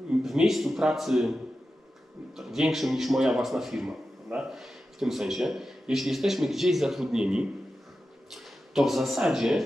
w miejscu pracy większym niż moja własna firma. Prawda? W tym sensie, jeśli jesteśmy gdzieś zatrudnieni, to w zasadzie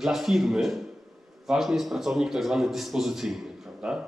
dla firmy ważny jest pracownik tak zwany dyspozycyjny, prawda?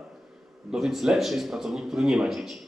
No więc lepszy jest pracownik, który nie ma dzieci.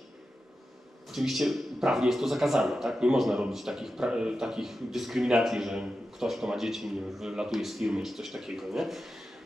Oczywiście prawnie jest to zakazane, tak? Nie można robić takich, takich dyskryminacji, że ktoś, kto ma dzieci, nie wylatuje z firmy czy coś takiego, nie?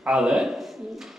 Ale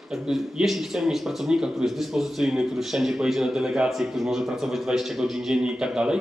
jakby, jeśli chcemy mieć pracownika, który jest dyspozycyjny, który wszędzie pojedzie na delegację, który może pracować 20 godzin dziennie i tak dalej,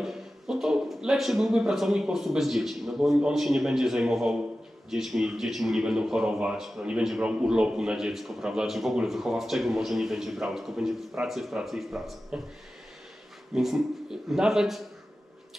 no to lepszy byłby pracownik po prostu bez dzieci, no bo on się nie będzie zajmował dziećmi, dzieci mu nie będą chorować, no nie będzie brał urlopu na dziecko, prawda, czy w ogóle wychowawczego może nie będzie brał, tylko będzie w pracy, w pracy i w pracy. Nie? Więc nawet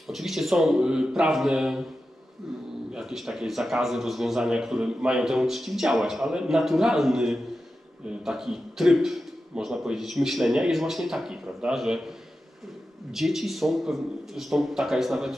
oczywiście są y, prawne, mm, jakieś takie zakazy, rozwiązania, które mają temu przeciwdziałać, ale naturalny y, taki tryb, można powiedzieć, myślenia jest właśnie taki, prawda, że dzieci są pewne, zresztą taka jest nawet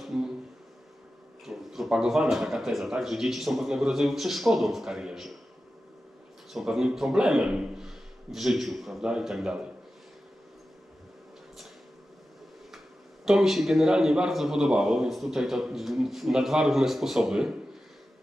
propagowana taka teza, tak, że dzieci są pewnego rodzaju przeszkodą w karierze, są pewnym problemem w życiu, prawda, i tak dalej. To mi się generalnie bardzo podobało, więc tutaj to na dwa różne sposoby.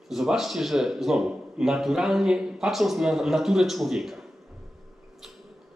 Zobaczcie, że znowu, naturalnie, patrząc na naturę człowieka,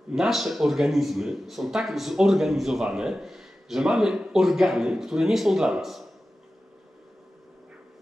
nasze organizmy są tak zorganizowane, że mamy organy, które nie są dla nas.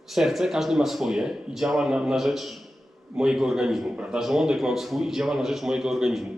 Serce, każdy ma swoje i działa na, na rzecz mojego organizmu, prawda? Żołądek mam swój i działa na rzecz mojego organizmu.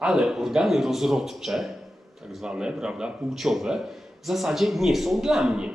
Ale organy rozrodcze, tak zwane, prawda, płciowe, w zasadzie nie są dla mnie.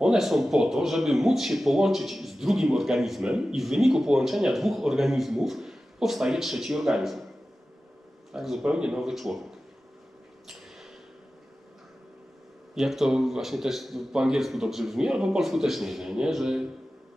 One są po to, żeby móc się połączyć z drugim organizmem i w wyniku połączenia dwóch organizmów powstaje trzeci organizm. Tak, zupełnie nowy człowiek. Jak to właśnie też po angielsku dobrze brzmi, albo po polsku też nieźle, nie? że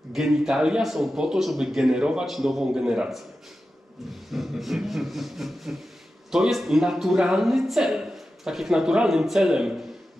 genitalia są po to, żeby generować nową generację. To jest naturalny cel. Tak jak naturalnym celem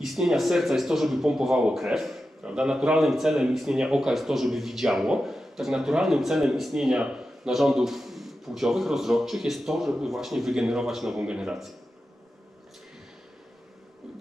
istnienia serca jest to, żeby pompowało krew, prawda? naturalnym celem istnienia oka jest to, żeby widziało, tak naturalnym celem istnienia narządów płciowych, rozrodczych jest to, żeby właśnie wygenerować nową generację.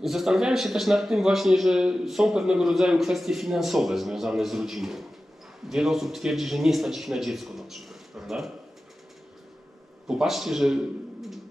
Zastanawiałem się też nad tym właśnie, że są pewnego rodzaju kwestie finansowe związane z rodziną. Wiele osób twierdzi, że nie stać ich na dziecko na przykład, prawda? Popatrzcie, że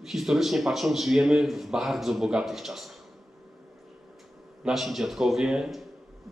historycznie patrząc, żyjemy w bardzo bogatych czasach. Nasi dziadkowie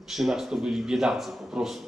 przy nas to byli biedacy po prostu.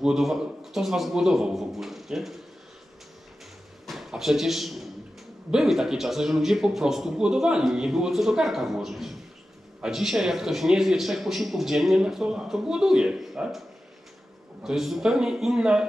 Głodowa... Kto z Was głodował w ogóle? Nie? A przecież były takie czasy, że ludzie po prostu głodowali, nie było co do garka włożyć. A dzisiaj, jak ktoś nie zje trzech posiłków dziennie, no to, to głoduje. Tak? To jest zupełnie inna,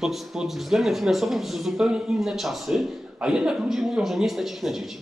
pod, pod względem finansowym to są zupełnie inne czasy, a jednak ludzie mówią, że nie stać ich na dzieci.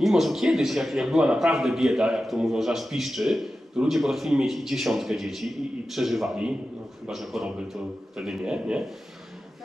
Mimo, że kiedyś, jak, jak była naprawdę bieda, jak to mówią, że aż piszczy, to ludzie potrafili mieć i dziesiątkę dzieci i, i przeżywali, no, chyba, że choroby, to wtedy nie, nie?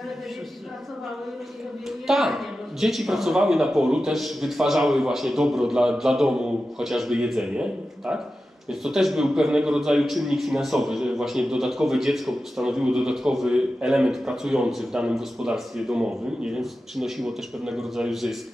Ale te dzieci pracowały i robiły Tak, dzieci pracowały na polu, też wytwarzały właśnie dobro dla, dla domu, chociażby jedzenie, tak? Więc to też był pewnego rodzaju czynnik finansowy, że właśnie dodatkowe dziecko stanowiło dodatkowy element pracujący w danym gospodarstwie domowym, nie? więc przynosiło też pewnego rodzaju zysk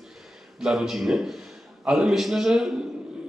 dla rodziny. Ale myślę, że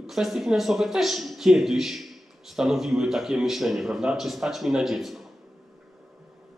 kwestie finansowe też kiedyś stanowiły takie myślenie, prawda? Czy stać mi na dziecko?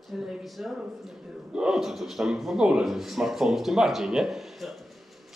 Telewizorów nie było. No to, to już tam w ogóle, smartfonów tym bardziej, nie?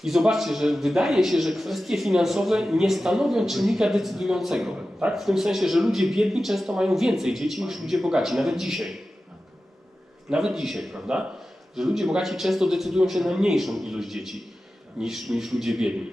I zobaczcie, że wydaje się, że kwestie finansowe nie stanowią czynnika decydującego. Tak? W tym sensie, że ludzie biedni często mają więcej dzieci niż ludzie bogaci, nawet dzisiaj. Nawet dzisiaj, prawda? Że ludzie bogaci często decydują się na mniejszą ilość dzieci niż, niż ludzie biedni.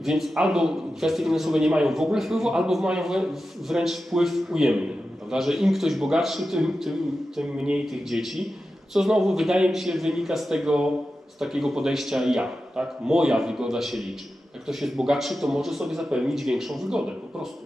Więc albo kwestie finansowe nie mają w ogóle wpływu, albo mają wrę- wręcz wpływ ujemny. Prawda? Że im ktoś bogatszy, tym, tym, tym mniej tych dzieci. Co znowu wydaje mi się wynika z tego, z takiego podejścia ja. Tak? Moja wygoda się liczy. Jak ktoś jest bogatszy, to może sobie zapewnić większą wygodę, po prostu.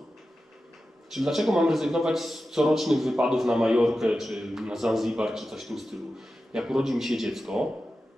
Czy dlaczego mam rezygnować z corocznych wypadów na Majorkę, czy na Zanzibar, czy coś w tym stylu? Jak urodzi mi się dziecko,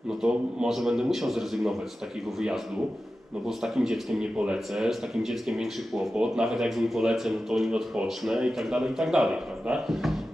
no to może będę musiał zrezygnować z takiego wyjazdu, no bo z takim dzieckiem nie polecę, z takim dzieckiem większy kłopot, nawet jak z nim polecę, no to nim odpocznę i tak dalej, i tak dalej, prawda?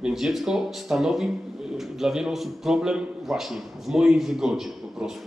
Więc dziecko stanowi dla wielu osób problem właśnie w mojej wygodzie po prostu.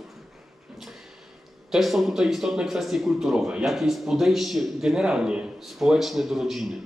Też są tutaj istotne kwestie kulturowe. Jakie jest podejście generalnie społeczne do rodziny?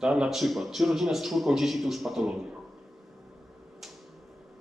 Prawda? Na przykład, czy rodzina z czwórką dzieci to już patologia?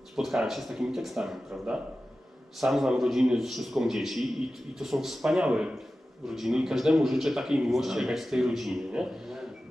Spotkałem się z takimi tekstami, prawda? Sam znam rodziny z szóstką dzieci i, i to są wspaniałe rodziny i każdemu życzę takiej miłości, jak jest w tej rodzinie, nie?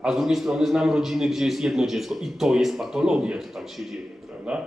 A z drugiej strony znam rodziny, gdzie jest jedno dziecko i to jest patologia, co tam się dzieje, prawda?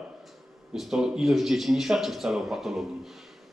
Więc to ilość dzieci nie świadczy wcale o patologii.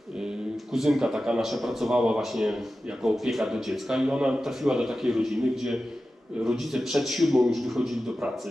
Yy, Kuzynka taka nasza pracowała właśnie jako opieka do dziecka i ona trafiła do takiej rodziny, gdzie rodzice przed siódmą już wychodzili do pracy.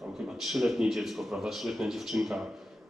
Tam chyba trzyletnie dziecko, prawda, trzyletnia dziewczynka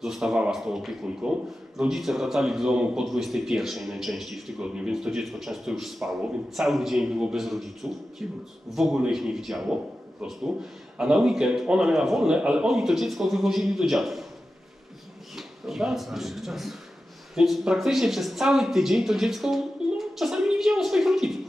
zostawała z tą opiekunką. Rodzice wracali do domu po 21 najczęściej w tygodniu, więc to dziecko często już spało, więc cały dzień było bez rodziców. W ogóle ich nie widziało. prostu, a na weekend ona miała wolne, ale oni to dziecko wywozili do dziadków. Prawda? Więc praktycznie przez cały tydzień to dziecko no, czasami nie widziało swoich rodziców.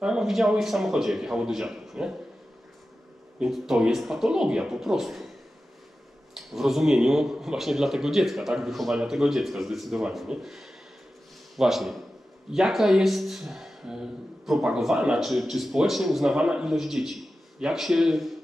Tak? No, widziało ich w samochodzie, jak jechało do dziadków. Nie? Więc to jest patologia po prostu. W rozumieniu właśnie dla tego dziecka, tak? wychowania tego dziecka zdecydowanie. Nie? Właśnie. Jaka jest e, propagowana czy, czy społecznie uznawana ilość dzieci? Jak się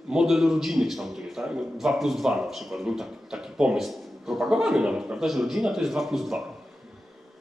model rodziny kształtuje? Tak? 2 plus 2 na przykład. Był taki, taki pomysł propagowany nawet, prawda? że rodzina to jest 2 plus 2.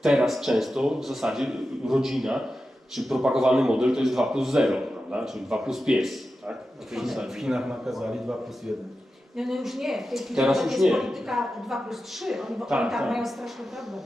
Teraz często w zasadzie rodzina, czy propagowany model to jest 2 plus 0, prawda? czyli 2 plus pies. Tak? Tej zasadzie. W Chinach nakazali 2 plus 1. No, no już nie, w tej chwili Teraz to już jest nie. polityka 2 plus 3, oni, bo Tak, oni tam tak. mają straszny problem.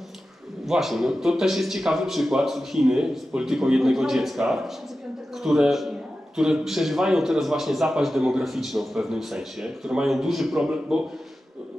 Właśnie, no, to też jest ciekawy przykład Chiny z polityką jednego dziecka. 2005 roku które- już nie. które przeżywają teraz właśnie zapaść demograficzną w pewnym sensie, które mają duży problem, bo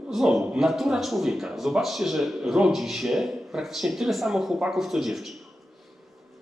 e, znowu, natura człowieka. Zobaczcie, że rodzi się praktycznie tyle samo chłopaków, co dziewczyn.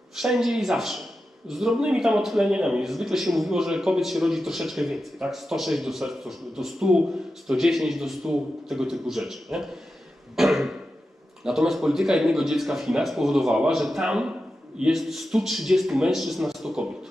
Wszędzie i zawsze. Z drobnymi tam odchyleniami. Zwykle się mówiło, że kobiet się rodzi troszeczkę więcej, tak? 106 do, do 100, 110 do 100, tego typu rzeczy, nie? Natomiast polityka jednego dziecka w Chinach spowodowała, że tam jest 130 mężczyzn na 100 kobiet.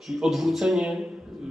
Czyli odwrócenie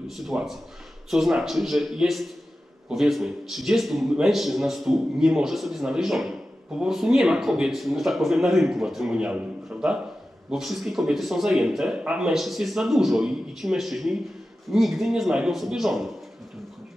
y, sytuacji. Co znaczy, że jest powiedzmy 30 mężczyzn na 100 nie może sobie znaleźć żony. Po prostu nie ma kobiet, że tak powiem, na rynku matrymonialnym, prawda? Bo wszystkie kobiety są zajęte, a mężczyzn jest za dużo i, i ci mężczyźni nigdy nie znajdą sobie żony.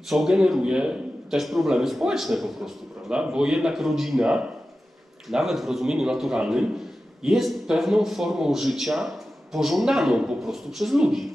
Co generuje też problemy społeczne po prostu, prawda? Bo jednak rodzina, nawet w rozumieniu naturalnym, jest pewną formą życia pożądaną po prostu przez ludzi.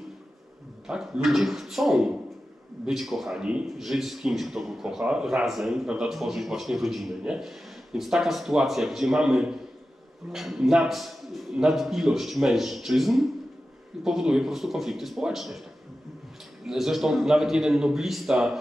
Tak? Ludzie chcą być kochani, żyć z kimś, kto go kocha, razem, prawda, tworzyć właśnie rodzinę. Nie? Więc taka sytuacja, gdzie mamy nad, nad ilość mężczyzn, powoduje po prostu konflikty społeczne. Zresztą nawet jeden noblista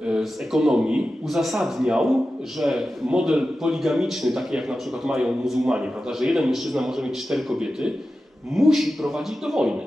e, z ekonomii uzasadniał, że model poligamiczny, taki jak na przykład mają muzułmanie, prawda, że jeden mężczyzna może mieć cztery kobiety, musi prowadzić do wojny.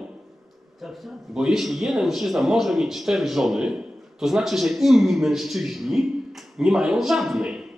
Tak, tak. Bo jeśli jeden mężczyzna może mieć cztery żony, to znaczy, że inni mężczyźni nie mają żadnej.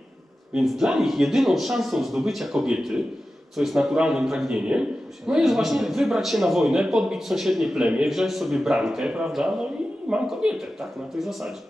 Więc dla nich jedyną szansą zdobycia kobiety, co jest naturalnym pragnieniem, no jest właśnie wybrać się na wojnę, podbić sąsiednie plemię, wziąć sobie brankę, prawda, no i mam kobietę, tak, na tej zasadzie.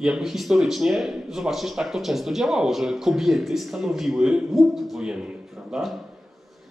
I jakby historycznie, zobaczcie, że tak to często działało, że kobiety stanowiły łup wojenny, prawda?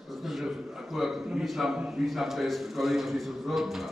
Tym, że akurat islam, islam to jest kolejność jest odwrotna,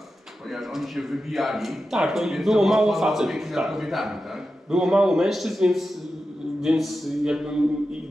ponieważ oni się wybijali. Tak, no i było to mało facetów, tak. tak? Było mało mężczyzn, więc, więc jakby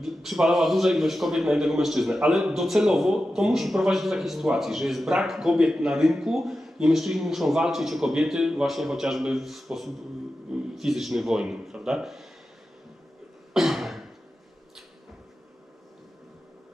i przypadała duża ilość kobiet na jednego mężczyznę. Ale docelowo to musi prowadzić do takiej sytuacji, że jest brak kobiet na rynku i mężczyźni muszą walczyć o kobiety właśnie chociażby w sposób y, fizyczny wojny, prawda?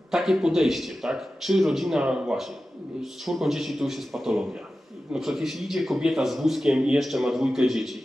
Takie podejście, tak? Czy rodzina właśnie z czwórką dzieci to już jest patologia. Na przykład jeśli idzie kobieta z wózkiem i jeszcze ma dwójkę dzieci,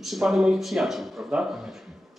przykłady moich przyjaciół, prawda?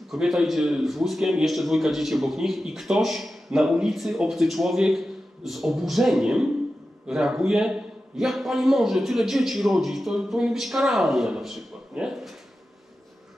Kobieta idzie z wózkiem, jeszcze dwójka dzieci obok nich i ktoś na ulicy, obcy człowiek z oburzeniem reaguje, jak pani może tyle dzieci rodzić, to powinno być karalne na przykład, nie?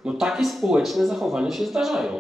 No takie społeczne zachowania się zdarzają.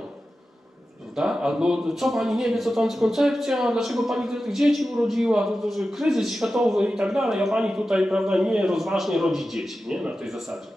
Prawda? Albo co pani nie wie, co to antykoncepcja, dlaczego pani tyle tych dzieci urodziła, to, to, że kryzys światowy i tak dalej, a pani tutaj, prawda, nie rozważnie rodzi dzieci, nie? Na tej zasadzie.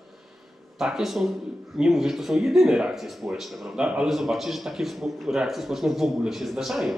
Takie są, nie mówię, że to są jedyne reakcje społeczne, prawda? Ale zobaczcie, że takie reakcje społeczne w ogóle się zdarzają.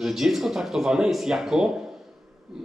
Że dziecko traktowane jest jako,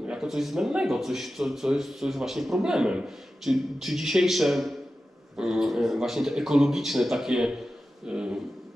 jako coś zbędnego, coś, co, co, jest, co jest właśnie problemem. Czy, czy dzisiejsze mm, właśnie te ekologiczne takie, y,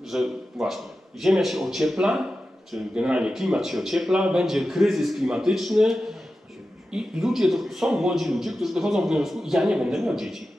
że właśnie Ziemia się ociepla, czy generalnie klimat się ociepla, będzie kryzys klimatyczny i ludzie, są młodzi ludzie, którzy dochodzą do wniosku, ja nie będę miał dzieci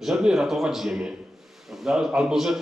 żeby ratować Ziemię. Prawda? Albo że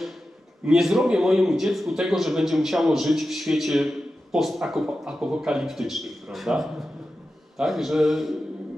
nie zrobię mojemu dziecku tego, że będzie musiało żyć w świecie postapokaliptycznym, prawda? Tak, że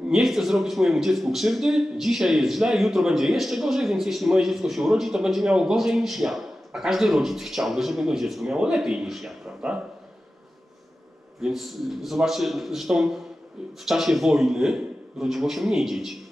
nie chcę zrobić mojemu dziecku krzywdy, dzisiaj jest źle, jutro będzie jeszcze gorzej, więc jeśli moje dziecko się urodzi, to będzie miało gorzej niż ja. A każdy rodzic chciałby, żeby jego dziecko miało lepiej niż ja, prawda? Więc y, zobaczcie, zresztą w czasie wojny rodziło się mniej dzieci.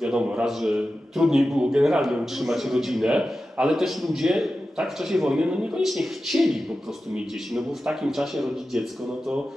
Wiadomo, raz, że trudniej było generalnie utrzymać rodzinę, ale też ludzie tak w czasie wojny no niekoniecznie chcieli po prostu mieć dzieci, no bo w takim czasie rodzić dziecko, no to,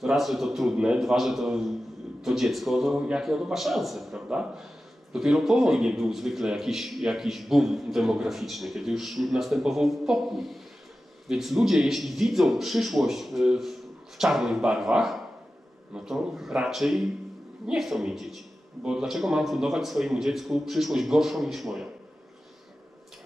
to raz, że to trudne, dwa, że to, to dziecko, to jakie ono ma szanse, prawda? Dopiero po wojnie był zwykle jakiś, jakiś boom demograficzny, kiedy już następował pokój. Więc ludzie, jeśli widzą przyszłość y, w, w czarnych barwach, no to raczej nie chcą mieć dzieci. Bo dlaczego mam fundować swojemu dziecku przyszłość gorszą niż moja?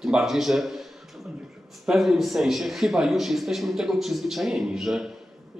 Tym bardziej, że w pewnym sensie chyba już jesteśmy do tego przyzwyczajeni, że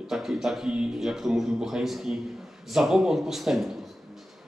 taki, taki jak to mówił Bochański, zabobon postępu,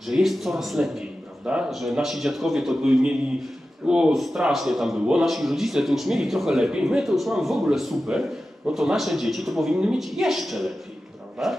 że jest coraz lepiej, prawda? Że nasi dziadkowie to by mieli, o strasznie tam było, nasi rodzice to już mieli trochę lepiej, my to już mamy w ogóle super, no to nasze dzieci to powinny mieć jeszcze lepiej, prawda?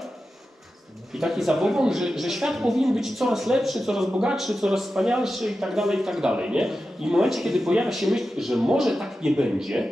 I taki zabobon, że, że świat powinien być coraz lepszy, coraz bogatszy, coraz wspanialszy i tak dalej, i tak dalej, nie? I w momencie, kiedy pojawia się myśl, że może tak nie będzie,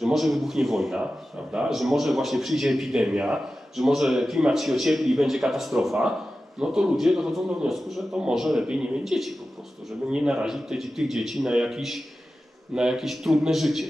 że może wybuchnie wojna, prawda? Że może właśnie przyjdzie epidemia, że może klimat się ociepli i będzie katastrofa, no to ludzie dochodzą do wniosku, że to może lepiej nie mieć dzieci po prostu, żeby nie narazić te, tych dzieci na jakieś, na jakieś trudne życie.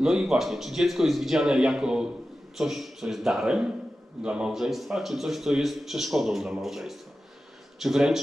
No i właśnie, czy dziecko jest widziane jako coś, co jest darem dla małżeństwa, czy coś, co jest przeszkodą dla małżeństwa? Czy wręcz,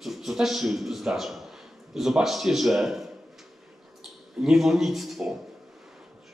co, co też się zdarza, zobaczcie, że niewolnictwo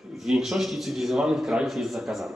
w większości cywilizowanych krajów jest zakazane.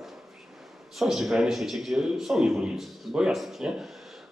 Są jeszcze kraje na świecie, gdzie są niewolnicy, było jasne, nie?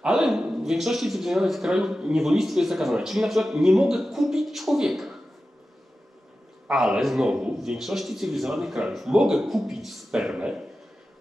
Ale w większości cywilizowanych krajów niewolnictwo jest zakazane. Czyli na przykład nie mogę kupić człowieka. Ale znowu, w większości cywilizowanych krajów mogę kupić spermę,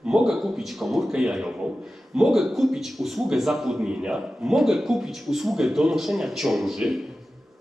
mogę kupić komórkę jajową, mogę kupić usługę zapłodnienia, mogę kupić usługę donoszenia ciąży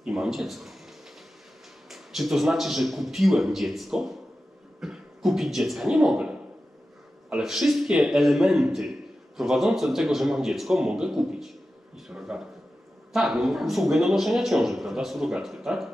i mam dziecko. Czy to znaczy, że kupiłem dziecko? Kupić dziecka nie mogę. Ale wszystkie elementy prowadzące do tego, że mam dziecko, mogę kupić. I surogatkę. Tak, no, usługę donoszenia ciąży, prawda? Surogatkę, tak?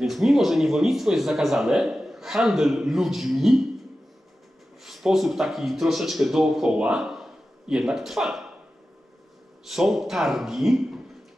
Więc mimo, że niewolnictwo jest zakazane, handel ludźmi w sposób taki troszeczkę dookoła jednak trwa. Są targi,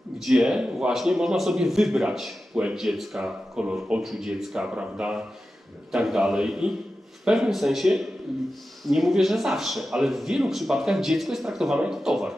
gdzie właśnie można sobie wybrać płeć dziecka, kolor oczu dziecka, prawda? I tak dalej. I w pewnym sensie, nie mówię, że zawsze, ale w wielu przypadkach dziecko jest traktowane jako towar.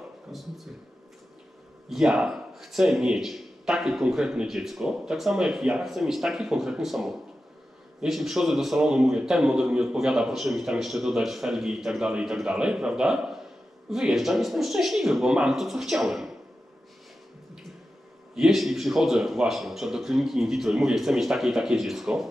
Ja chcę mieć takie konkretne dziecko, tak samo jak ja chcę mieć taki konkretny samochód. Jeśli przychodzę do salonu mówię, ten model mi odpowiada, proszę mi tam jeszcze dodać felgi i tak dalej, i tak dalej, prawda? Wyjeżdżam, jestem szczęśliwy, bo mam to, co chciałem. Jeśli przychodzę właśnie przykład do kliniki in vitro i mówię, chcę mieć takie i takie dziecko,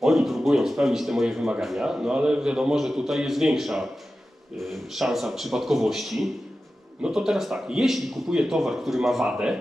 oni próbują spełnić te moje wymagania, no ale wiadomo, że tutaj jest większa y, szansa przypadkowości. No to teraz tak, jeśli kupuję towar, który ma wadę,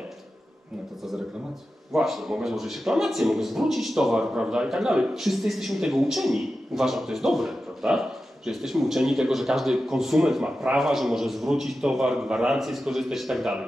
No to co z reklamacją? Właśnie, mogę złożyć reklamację, mogę zwrócić towar, prawda, i tak dalej. Wszyscy jesteśmy tego uczeni. Uważam, że to jest dobre, prawda? Że jesteśmy uczeni tego, że każdy konsument ma prawa, że może zwrócić towar, gwarancję skorzystać i tak dalej.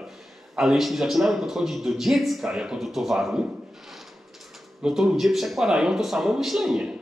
Ale jeśli zaczynamy podchodzić do dziecka jako do towaru, no to ludzie przekładają to samo myślenie.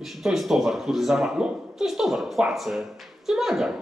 Jeśli to jest towar, który zama... no to jest towar, płacę, wymagam.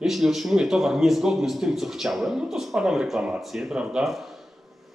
Jeśli otrzymuję towar niezgodny z tym, co chciałem, no to składam reklamację, prawda?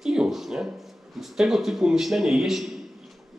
I już, nie? Więc tego typu myślenie, jeśli,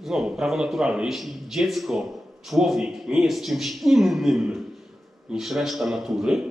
znowu, prawo naturalne, jeśli dziecko, człowiek nie jest czymś innym niż reszta natury,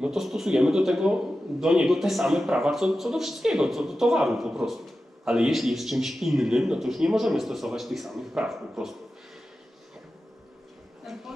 no to stosujemy do tego, do niego te same prawa, co, co do wszystkiego, co do towaru po prostu. Ale jeśli jest czymś innym, no to już nie możemy stosować tych samych praw po prostu.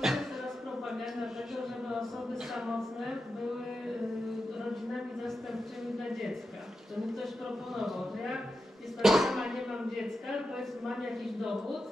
Jest teraz propaganda żeby osoby samotne były y, rodzinami zastępczymi dla dziecka. To mi ktoś proponował, że jak jestem sama, nie mam dziecka, ale powiedzmy mam jakiś dowód,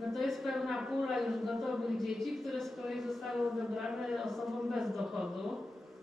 no to jest pewna pula już gotowych dzieci, które z kolei zostały odebrane osobom bez dochodu,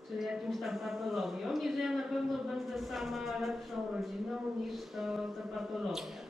czyli jakimś tam patologią i że ja na pewno będę sama lepszą rodziną niż to, ta patologia.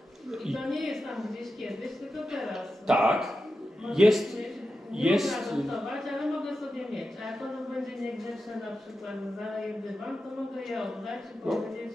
I to nie jest tam gdzieś kiedyś, tylko teraz. Tak, Mogę jest- jest- Nie mogę adoptować, ale mogę sobie mieć. A jak ono będzie niegrzeczne, na przykład zaleje dywan, to mogę je oddać i No. powiedzieć,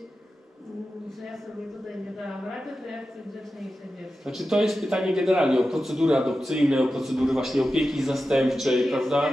że ja sobie tutaj nie dałam rady, to ja chcę grzeczniejsze dziecko. Znaczy to jest pytanie generalnie o procedury adopcyjne, o procedury właśnie opieki zastępczej, Jest prawda?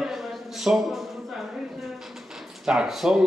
Są- Tak, są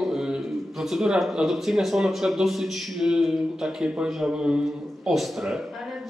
y, procedury adopcyjne są na przykład dosyć y, takie, powiedziałbym, ostre.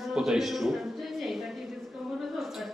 W podejściu.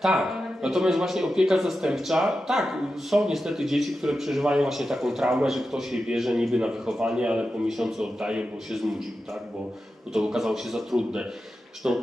Tak, natomiast właśnie opieka zastępcza, tak, są niestety dzieci, które przeżywają właśnie taką traumę, że ktoś je bierze niby na wychowanie, ale po miesiącu oddaje, bo się znudził, tak, bo, bo to okazało się za trudne. Zresztą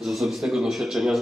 z osobistego doświadczenia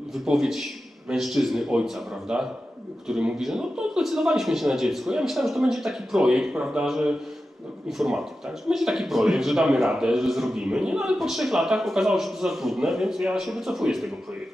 wypowiedź mężczyzny, ojca, prawda, który mówi, że no to zdecydowaliśmy się na dziecko. Ja myślałem, że to będzie taki projekt, prawda, że no, informatyk, tak, że będzie taki projekt, że damy radę, że zrobimy, nie, no ale po trzech latach okazało się to za trudne, więc ja się wycofuję z tego projektu.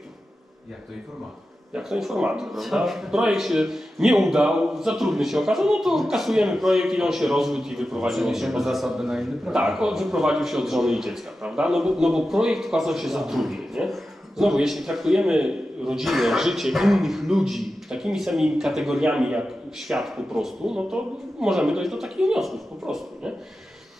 Jak to informatyk? Jak to informatyk, prawda? Projekt się nie udał, za trudny się okazał, no to kasujemy projekt i on się rozwiódł i wyprowadził się. Zasoby na inny projekt. Tak, on wyprowadził się od żony i dziecka, prawda? No bo, no bo projekt okazał się za trudny, nie? Znowu, jeśli traktujemy rodzinę, życie innych ludzi takimi samymi kategoriami jak świat po prostu, no to możemy dojść do takich wniosków po prostu, nie?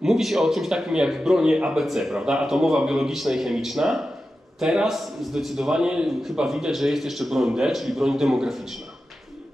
Mówi się o czymś takim jak bronie ABC, prawda? Atomowa, biologiczna i chemiczna. Teraz zdecydowanie chyba widać, że jest jeszcze broń D, czyli broń demograficzna.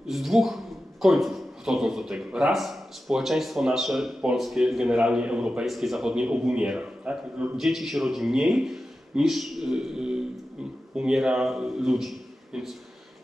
Z dwóch końców wchodząc do tego. Raz, społeczeństwo nasze, polskie, generalnie europejskie, zachodnie obumiera. Tak? Dzieci się rodzi mniej niż y, y, umiera ludzi. Więc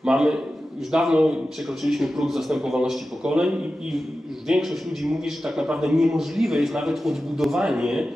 mamy, już dawno przekroczyliśmy próg zastępowalności pokoleń i, i większość ludzi mówi, że tak naprawdę niemożliwe jest nawet odbudowanie y,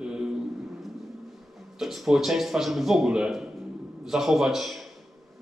to- społeczeństwa, żeby w ogóle zachować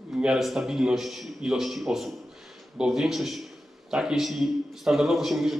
w miarę stabilność ilości osób. Bo większość, tak, jeśli standardowo się mówi, że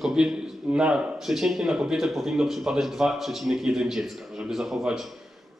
na, przeciętnie na kobietę powinno przypadać 2,1 dziecka, żeby zachować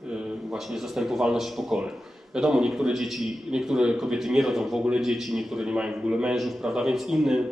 y, właśnie zastępowalność pokoleń. Wiadomo, niektóre dzieci, niektóre kobiety nie rodzą w ogóle dzieci, niektóre nie mają w ogóle mężów, prawda, więc inne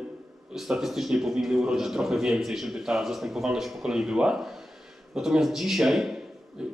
statystycznie powinny urodzić trochę więcej, żeby ta zastępowalność pokoleń była. Natomiast dzisiaj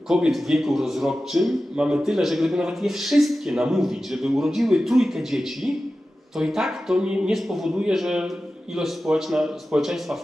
kobiet w wieku rozrodczym mamy tyle, że gdyby nawet je wszystkie namówić, żeby urodziły trójkę dzieci, to i tak to nie, nie spowoduje, że ilość społeczna, społeczeństwa,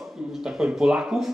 tak powiem, Polaków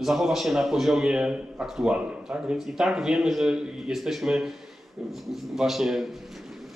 zachowa się na poziomie aktualnym. Tak? Więc i tak wiemy, że jesteśmy właśnie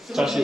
w czasie,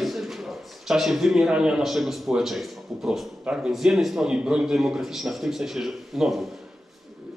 w czasie wymierania naszego społeczeństwa po prostu. Tak? Więc z jednej strony broń demograficzna w tym sensie, że znowu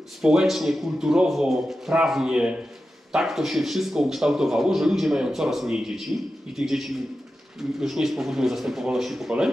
społecznie, kulturowo, prawnie tak to się wszystko ukształtowało, że ludzie mają coraz mniej dzieci i tych dzieci już nie spowodują zastępowalności pokoleń.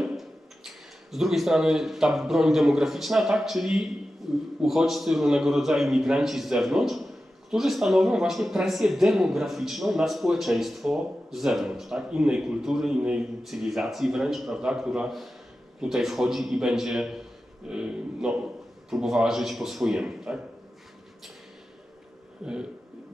Z drugiej strony ta broń demograficzna, tak, czyli uchodźcy, różnego rodzaju migranci z zewnątrz, którzy stanowią właśnie presję demograficzną na społeczeństwo z zewnątrz, tak, innej kultury, innej cywilizacji wręcz, prawda, która tutaj wchodzi i będzie yy, no, próbowała żyć po swojemu. Tak?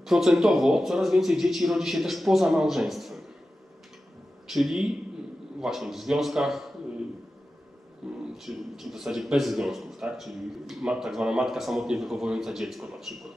Procentowo coraz więcej dzieci rodzi się też poza małżeństwem, czyli właśnie w związkach, yy, czy, czy w zasadzie bez związków, tak? czyli tak zwana matka samotnie wychowująca dziecko na przykład.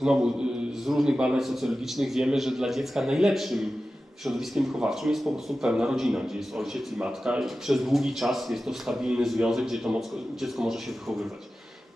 Znowu, yy, z różnych badań socjologicznych wiemy, że dla dziecka najlepszym środowiskiem wychowawczym jest po prostu pełna rodzina, gdzie jest ojciec i matka i przez długi czas jest to stabilny związek, gdzie to dziecko może się wychowywać.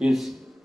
Więc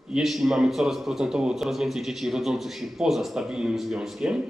jeśli mamy coraz procentowo coraz więcej dzieci rodzących się poza stabilnym związkiem,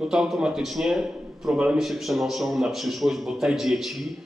no to automatycznie problemy się przenoszą na przyszłość, bo te dzieci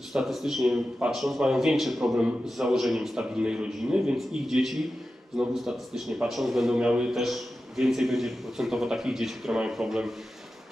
statystycznie patrząc mają większy problem z założeniem stabilnej rodziny, więc ich dzieci znowu statystycznie patrząc będą miały też więcej będzie procentowo takich dzieci, które mają problem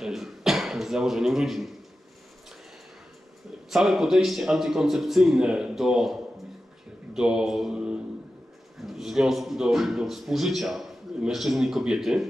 e, z założeniem rodziny. Całe podejście antykoncepcyjne do, do związku, do, do współżycia mężczyzny i kobiety,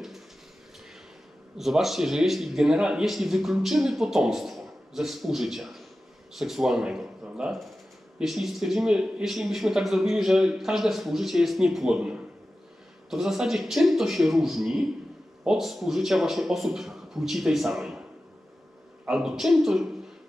zobaczcie, że jeśli, general, jeśli wykluczymy potomstwo ze współżycia seksualnego, prawda? Jeśli stwierdzimy, jeśli byśmy tak zrobili, że każde współżycie jest niepłodne, to w zasadzie czym to się różni od współżycia właśnie osób płci tej samej? Albo czym to,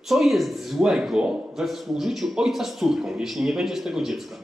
co jest złego we współżyciu ojca z córką, jeśli nie będzie z tego dziecka?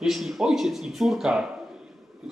Jeśli ojciec i córka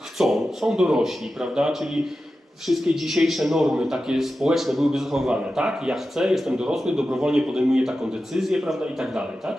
chcą, są dorośli, prawda, czyli wszystkie dzisiejsze normy takie społeczne byłyby zachowane, tak? Ja chcę, jestem dorosły, dobrowolnie podejmuję taką decyzję, prawda, i tak dalej, tak?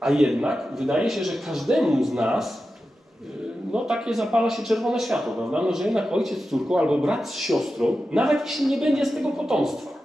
A jednak wydaje się, że każdemu z nas yy, no takie zapala się czerwone światło, prawda? No, że jednak ojciec z córką albo brat z siostrą, nawet jeśli nie będzie z tego potomstwa,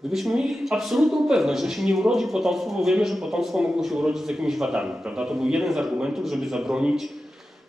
Gdybyśmy mieli absolutną pewność, że się nie urodzi potomstwo, bo wiemy, że potomstwo mogło się urodzić z jakimiś wadami, prawda? To był jeden z argumentów, żeby zabronić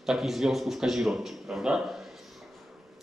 takich związków kazirodczych, prawda?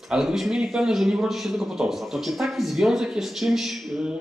Ale gdybyśmy mieli pewność, że nie urodzi się tego potomstwa, to czy taki związek jest czymś yy,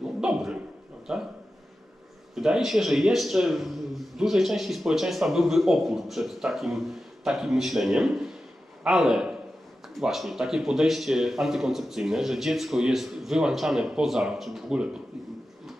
no, dobrym, prawda? Wydaje się, że jeszcze w dużej części społeczeństwa byłby opór przed takim, takim myśleniem, ale właśnie takie podejście antykoncepcyjne, że dziecko jest wyłączane poza, czy w ogóle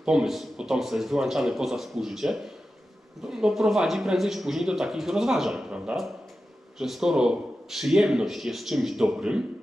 pomysł potomstwa jest wyłączany poza współżycie, no, no prowadzi prędzej czy później do takich rozważań, prawda? Że skoro przyjemność jest czymś dobrym,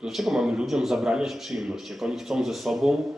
to dlaczego mamy ludziom zabraniać przyjemności? Jak oni chcą ze sobą,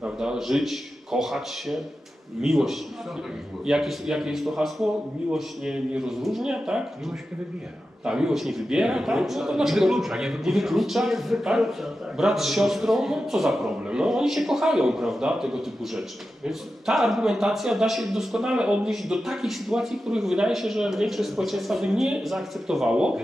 prawda, żyć, kochać się, miłość. Są takie głosy. Jak jest, jakie jest to hasło? Miłość nie, nie rozróżnia, tak? Miłość nie wybiera. Tak, miłość nie wybiera, tak? No to Nie dlaczego? wyklucza, nie Nie wyklucza. wyklucza, Nie tak? wyklucza, tak. Brat z siostrą, no co za problem? No oni się kochają, prawda? Tego typu rzeczy. Więc ta argumentacja da się doskonale odnieść do takich sytuacji, których wydaje się, że większość społeczeństwa by nie zaakceptowało,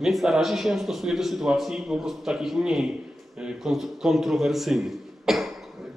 więc na razie się stosuje do sytuacji po prostu takich mniej e, kont- kontrowersyjnych.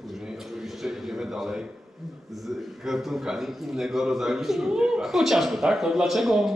Później oczywiście idziemy dalej z gatunkami innego rodzaju niż ludzie, tak? Chociażby, tak? No dlaczego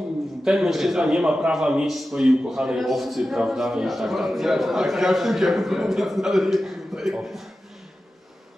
ten mężczyzna nie ma prawa mieć swojej ukochanej owcy, prawda? I tak dalej. Ja, tak, więc dalej tutaj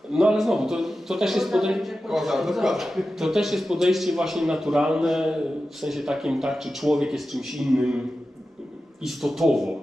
No ale znowu, to, to też jest podejście. To też jest podejście właśnie naturalne, w sensie takim, tak, czy człowiek jest czymś innym istotowo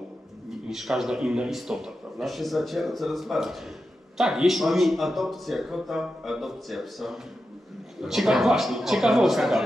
niż każda inna istota, To prawda? się zaciera coraz bardziej. Tak, jeśli adopcja kota, adopcja psa. Cieka, właśnie, ciekawostka.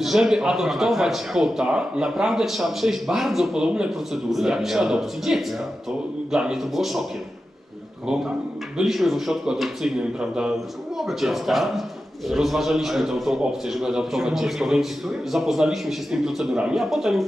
Żeby adoptować kota, naprawdę trzeba przejść bardzo podobne procedury jak przy adopcji dziecka. To dla mnie to było szokiem. Bo byliśmy w ośrodku adopcyjnym, prawda, dziecka, rozważaliśmy tą, tą opcję, żeby adoptować dziecko, więc zapoznaliśmy się z tymi procedurami, a potem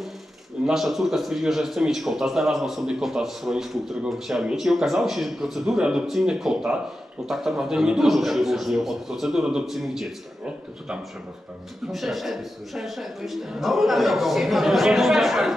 nasza córka stwierdziła, że chce mieć kota, znalazła sobie kota w schronisku, którego chciała mieć i okazało się, że procedury adopcyjne kota, no tak naprawdę niedużo się różnią od procedur adopcyjnych dziecka, nie? To co tam trzeba spełnić? Przeszedł, przeszedłeś ten No, no.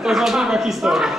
To za długa, to historia.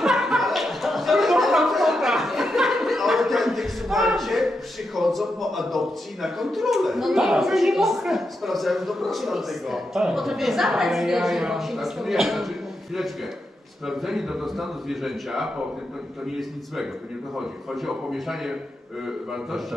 Autentyk, słuchajcie, przychodzą po adopcji na kontrolę. No Tak. nie mogę. Sprawdzają dobrostan tego. Tak. Potrafię zabrać zwierzę, nie nie, spodziewa. znaczy, chwileczkę. Sprawdzenie dobrostanu zwierzęcia po tym, to, to nie jest nic złego, to nie o to chodzi. Chodzi o pomieszanie y, wartości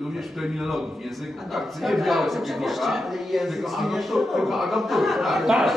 również w terminologii, w języku. Tak, ty nie tak, biorę tak, sobie kota, tylko adoptuję, tak. Tak,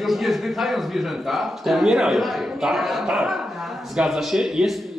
Już nie zdychają zwierzęta, to umierają. Tak, tak. Zgadza się. Jest,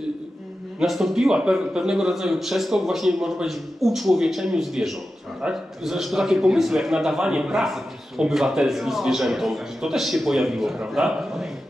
nastąpiła pe- pewnego rodzaju przeskok właśnie, można powiedzieć, w uczłowieczeniu zwierząt. Tak? Zresztą takie pomysły jak nadawanie praw obywatelskich zwierzętom, to też się pojawiło, prawda?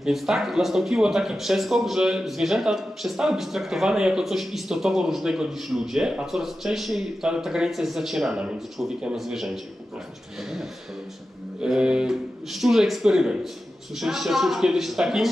Więc tak, nastąpiło taki przeskok, że zwierzęta przestały być traktowane jako coś istotowo różnego niż ludzie, a coraz częściej ta, ta granica jest zacierana między człowiekiem a zwierzęciem po prostu. Yy, szczurzy eksperyment. Słyszeliście o czymś kiedyś takim?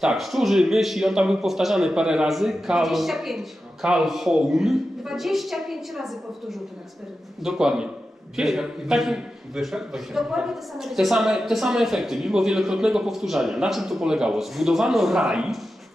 Tak, szczurzy, mysi, on tam był powtarzany parę razy. Carl, 25. Calhoun. 25 razy powtórzył ten eksperyment. Dokładnie. Pie- Taki, Wyszedł? Się... Dokładnie te same te, same, te same efekty, mimo wielokrotnego powtórzenia. Na czym to polegało? Zbudowano raj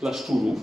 dla szczurów,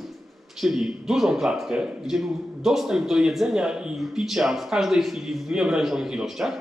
czyli dużą klatkę, gdzie był dostęp do jedzenia i picia w każdej chwili w nieograniczonych ilościach.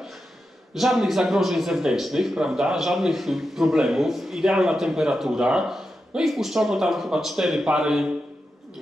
Żadnych zagrożeń zewnętrznych, prawda? Żadnych problemów, idealna temperatura. No i wpuszczono tam chyba cztery pary e,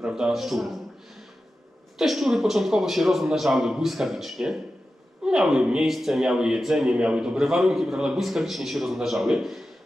prawda, szczurów. Te szczury początkowo się rozmnażały błyskawicznie. Miały miejsce, miały jedzenie, miały dobre warunki, prawda? Błyskawicznie się rozmnażały.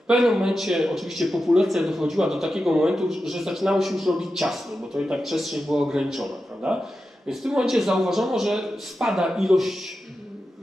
W pewnym momencie oczywiście populacja dochodziła do takiego momentu, że zaczynało się już robić ciasno, bo to jednak przestrzeń była ograniczona, prawda? Więc w tym momencie zauważono, że spada ilość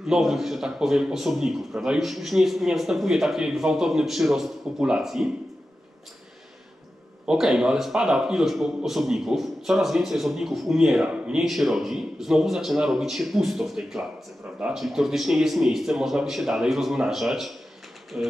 nowych, że tak powiem, osobników, prawda? Już, już nie, nie następuje taki gwałtowny przyrost populacji. Okej, no ale spada ilość osobników, coraz więcej osobników umiera, mniej się rodzi, znowu zaczyna robić się pusto w tej klatce, prawda? Czyli teoretycznie jest miejsce, można by się dalej rozmnażać, yy,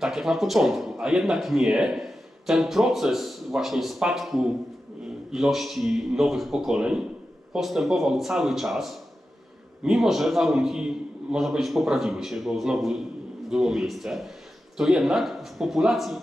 tak jak na początku, a jednak nie. Ten proces właśnie spadku yy, ilości nowych pokoleń postępował cały czas, mimo że warunki, można powiedzieć, poprawiły się, bo znowu było miejsce, to jednak w populacji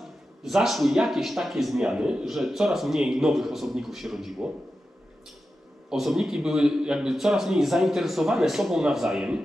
zaszły jakieś takie zmiany, że coraz mniej nowych osobników się rodziło. osobniki były jakby coraz mniej zainteresowane sobą nawzajem,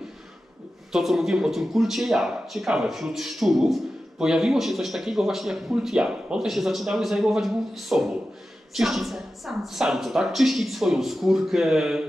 to co mówiłem o tym kulcie ja, ciekawe, wśród szczurów pojawiło się coś takiego właśnie jak kult ja. One się zaczynały zajmować głównie sobą. Czyścić, Samce, samce. Samce, tak? Czyścić swoją skórkę,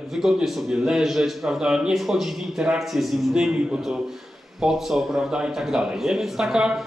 wygodnie sobie leżeć, prawda? Nie wchodzić w interakcje z innymi, bo to po co, prawda? I tak dalej, nie? Więc taka,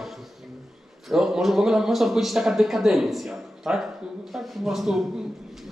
no, może, można, można powiedzieć taka dekadencja, tak? Tak po prostu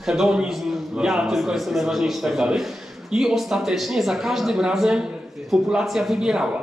hedonizm, ja tylko jestem najważniejszy i tak dalej. I ostatecznie za każdym razem populacja wybierała.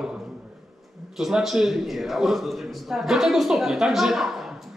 To znaczy do tego stopnia, tak, że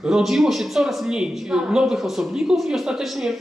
rodziło się coraz mniej nowych osobników i ostatecznie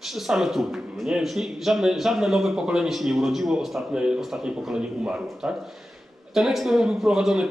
same trupy nie? Już nie, żadne, żadne nowe pokolenie się nie urodziło, ostatnie, ostatnie pokolenie umarło, tak? Ten eksperyment był prowadzony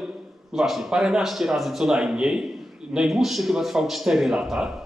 właśnie paręnaście razy co najmniej. Najdłuższy chyba trwał 4 lata,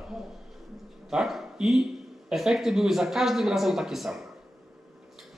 tak? I efekty były za każdym razem takie same.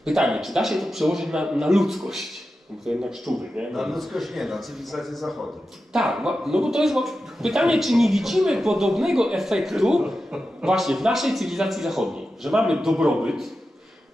Pytanie, czy da się to przełożyć na, na ludzkość? Bo to jednak szczury, nie? Na ludzkość nie, na cywilizację zachodnią. Tak, bo- no bo to jest pytanie, czy nie widzimy podobnego efektu właśnie w naszej cywilizacji zachodniej, że mamy dobrobyt,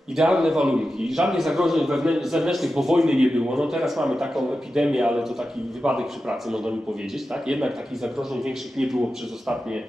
idealne warunki, żadnych zagrożeń zewnętrznych, bo wojny nie było. No teraz mamy taką epidemię, ale to taki wypadek przy pracy, można by powiedzieć, tak? Jednak takich zagrożeń większych nie było przez ostatnie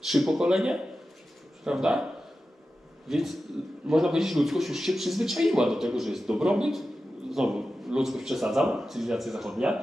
trzy pokolenia, prawda? Więc y, można powiedzieć, ludzkość już się przyzwyczaiła do tego, że jest dobrobyt, znowu ludzkość przesadzam, cywilizacja zachodnia,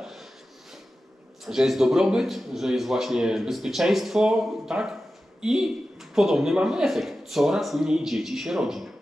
że jest dobrobyt, że jest właśnie bezpieczeństwo, tak? I podobny mamy efekt. Coraz mniej dzieci się rodzi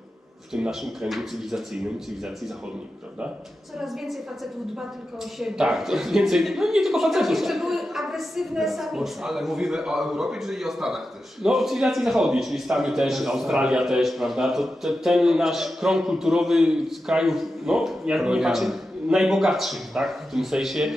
tym naszym kręgu cywilizacyjnym, cywilizacji zachodniej, prawda? Coraz więcej facetów dba tylko o siebie. Tak, coraz więcej, no nie tylko facetów. jeszcze były agresywne samice. Ale mówimy o Europie, czyli o Stanach też. No, o cywilizacji zachodniej, czyli Stany też, Australia też, prawda? To, te, ten nasz krąg kulturowy z krajów, no, jakby nie patrzeć, najbogatszych, tak? W tym sensie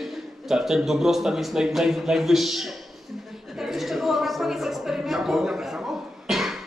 ta, ten dobrostan jest naj, naj, najwyższy. I tak jeszcze było na koniec eksperymentu. Japonia tak samo?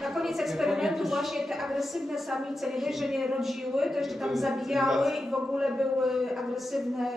Na koniec eksperymentu właśnie te agresywne samice nie dość, że nie rodziły, to jeszcze tam zabijały i w ogóle były agresywne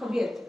kobiety.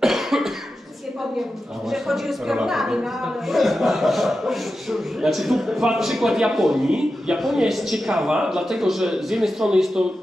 Nic nie powiem, że chodziły z pionami, no ale... Znaczy tu przykład Japonii. Japonia jest ciekawa, dlatego że z jednej strony jest to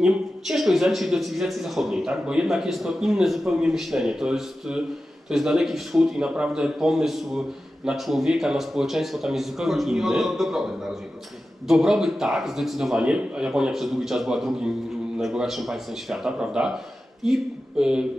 nie, ciężko jest zaliczyć do cywilizacji zachodniej, tak? bo jednak jest to inne zupełnie myślenie. To jest, y, to jest Daleki Wschód i naprawdę pomysł na człowieka, na społeczeństwo tam jest zupełnie Chodzi inny. o dobrobyt na rodzinę. Dobrobyt tak, zdecydowanie. Japonia przez długi czas była drugim najbogatszym państwem świata, prawda? I y,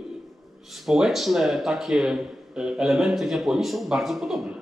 społeczne takie y, elementy w Japonii są bardzo podobne.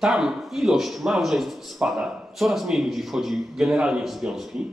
Tam ilość małżeństw spada, coraz mniej ludzi wchodzi generalnie w związki,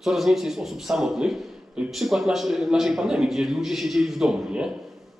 coraz więcej jest osób samotnych. Y, Przykład naszej, naszej pandemii, gdzie ludzie siedzieli w domu, nie?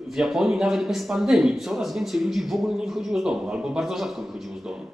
W Japonii nawet bez pandemii coraz więcej ludzi w ogóle nie wychodziło z domu, albo bardzo rzadko wychodziło z domu.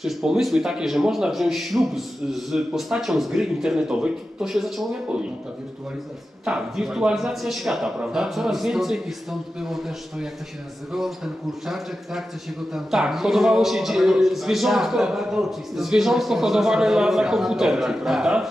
Przecież pomysły takie, że można wziąć ślub z, z postacią z gry internetowej, to się zaczęło w Japonii. Ta wirtualizacja. Tak, wirtualizacja świata, prawda? Coraz I stąd, więcej. I stąd było też to, jak to się nazywało, ten kurczaczek, tak, co się go tam... Tak, hodowało się dzie- Tak, zwierzątko, Tamagotchi, stąd zwierzątko hodowane na, na komputerach, tak. prawda?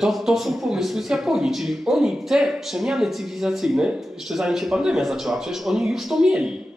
To, to są pomysły z Japonii, czyli oni te przemiany cywilizacyjne, jeszcze zanim się pandemia zaczęła, przecież oni już to mieli.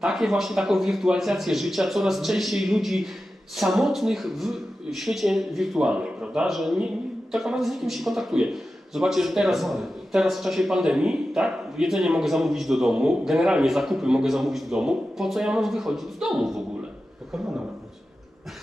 Takie właśnie taką wirtualizację życia, coraz częściej ludzi samotnych w świecie wirtualnym, prawda? Że nie, nie, tak naprawdę z nikim się kontaktuje. Zobaczcie, że teraz, teraz w czasie pandemii, tak, jedzenie mogę zamówić do domu, generalnie zakupy mogę zamówić do domu, po co ja mam wychodzić z domu w ogóle? Pokemony łapać.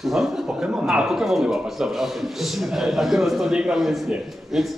Słucham? Pokemony. A, Pokemony łapać, dobra, okej. Akurat to nie gram, więc nie. Więc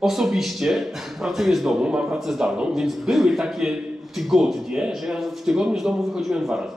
osobiście pracuję z domu, mam pracę zdalną, więc były takie tygodnie, że ja w tygodniu z domu wychodziłem dwa razy.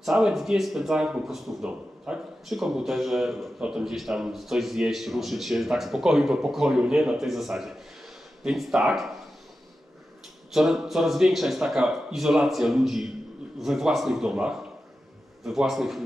Całe dwie spędzałem po prostu w domu, tak? Przy komputerze, potem gdzieś tam coś zjeść, ruszyć się tak z pokoju do pokoju, nie? Na tej zasadzie. Więc tak, coraz, coraz większa jest taka izolacja ludzi we własnych domach, we własnych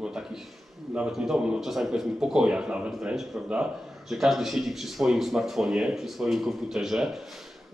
no, takich, nawet nie domu, no, czasami powiedzmy pokojach nawet wręcz, prawda? Że każdy siedzi przy swoim smartfonie, przy swoim komputerze.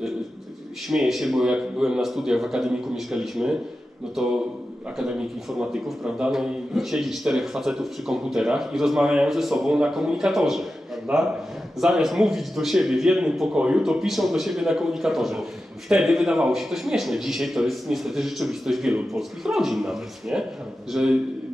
Y, y, Śmieję się, bo jak byłem na studiach w akademiku mieszkaliśmy, no to akademik informatyków, prawda? No i siedzi czterech facetów przy komputerach i rozmawiają ze sobą na komunikatorze, prawda? Zamiast mówić do siebie w jednym pokoju, to piszą do siebie na komunikatorze. Wtedy wydawało się to śmieszne. Dzisiaj to jest niestety rzeczywistość wielu polskich rodzin nawet, nie? Że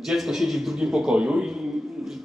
dziecko siedzi w drugim pokoju i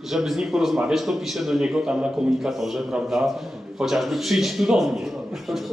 żeby z nim porozmawiać, to piszę do niego tam na komunikatorze, prawda, chociażby przyjdź tu do mnie.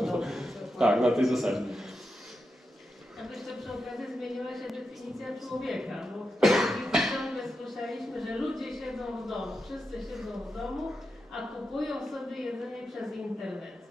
tak, na tej zasadzie. A jeszcze przy okazji zmieniła się definicja człowieka, bo ciągle słyszeliśmy, że ludzie siedzą w domu, wszyscy siedzą w domu, a kupują sobie jedzenie przez internet.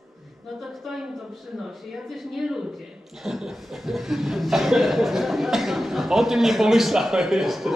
No to kto im to przynosi? Jacyś nie ludzie. O tym nie pomyślałem jeszcze.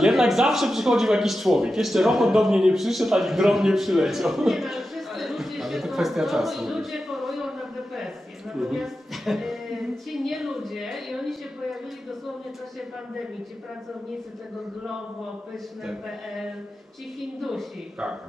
Jednak zawsze przychodził jakiś człowiek. Jeszcze rok do mnie nie przyszedł, ani dron nie przyleciał. Nie no, wszyscy ludzie Ale to siedzą kwestia czasu. i ludzie chorują na depresję. Natomiast e, ci nie ludzie, i oni się pojawili dosłownie w czasie pandemii, ci pracownicy tego Glovo, Pyszne.pl, ci Hindusi. Tak.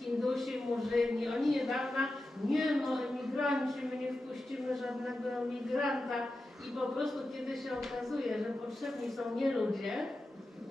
Hindusi, Murzyni, oni niedawno, nie no, emigranci, my nie wpuścimy żadnego emigranta i po prostu kiedy się okazuje, że potrzebni są nie ludzie,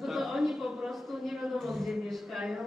no to oni po prostu nie wiadomo gdzie mieszkają,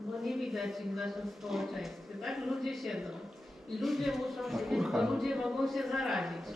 bo nie widać ich w naszym społeczeństwie, tak? Ludzie siedzą i ludzie muszą bo ludzie mogą się zarazić.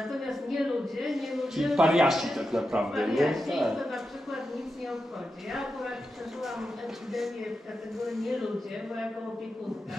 Natomiast nie ludzie, nie ludzie... Czyli pariasi tak naprawdę, nie? Pariasi, Tak. to na przykład nic nie obchodzi. Ja akurat przeżyłam epidemię w kategorii nie ludzie, bo jako opiekunka.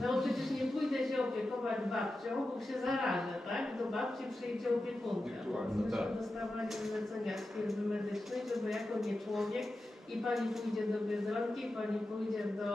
No bo przecież nie pójdę się opiekować babcią, bo się zarażę, tak? Do babci przyjdzie opiekunka. Myśmy tak. dostawali zlecenia z firmy medycznej, żeby jako nie człowiek i pani pójdzie do Biedronki, pani pójdzie do,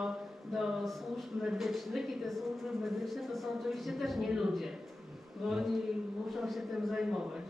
do służb medycznych i te służby medyczne to są oczywiście też nie ludzie, bo oni muszą się tym zajmować.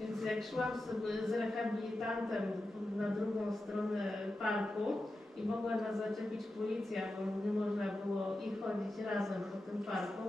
Więc jak szłam sobie z rehabilitantem na drugą stronę parku i mogła nas zaczepić policja, bo nie można było i chodzić razem po tym parku,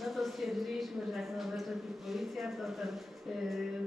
no to stwierdziliśmy, że jak nas zaczepi policja, to ten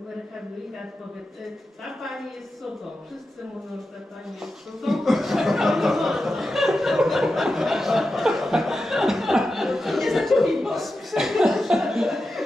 yy, rehabilitant powie, y, ta pani jest suką. Wszyscy mówią, że ta pani jest suką. Nie zaczęli boss.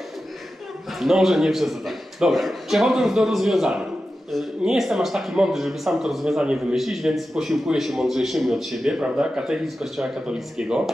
No, że nie przez tak. Dobra, przechodząc do rozwiązania. Y, Nie jestem aż taki mądry, żeby sam to rozwiązanie wymyślić, więc posiłkuję się mądrzejszymi od siebie, prawda? Katechizm Kościoła Katolickiego.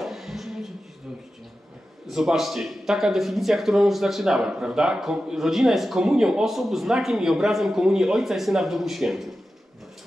Zobaczcie, taka definicja, którą już zaczynałem, prawda? Rodzina jest komunią osób, znakiem i obrazem komunii Ojca i Syna w Duchu Świętym.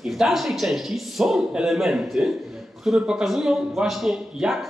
I w dalszej części są elementy, które pokazują właśnie, jak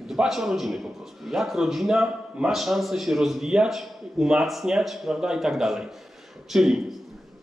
dbać o rodzinę po prostu. Jak rodzina ma szansę się rozwijać, umacniać, prawda, i tak dalej. Czyli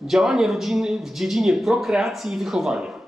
działanie rodziny w dziedzinie prokreacji i wychowania.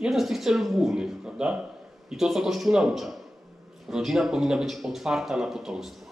Jeden z tych celów głównych, prawda? I to, co Kościół naucza. Rodzina powinna być otwarta na potomstwo.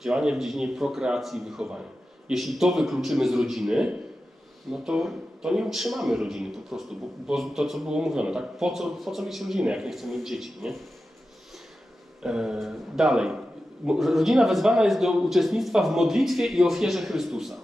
Działanie w dziedzinie prokreacji i wychowania. Jeśli to wykluczymy z rodziny, no to, to nie utrzymamy rodziny po prostu, bo, bo to, co było mówione, tak? Po co, po co mieć rodzinę, jak nie chcemy mieć dzieci, nie? E, dalej. Rodzina wezwana jest do uczestnictwa w modlitwie i ofierze Chrystusa.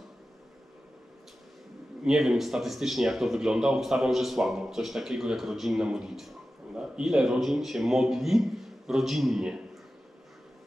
Nie wiem statystycznie, jak to wygląda, obstawiam, że słabo. Coś takiego jak rodzinna modlitwa. Ile rodzin się modli rodzinnie?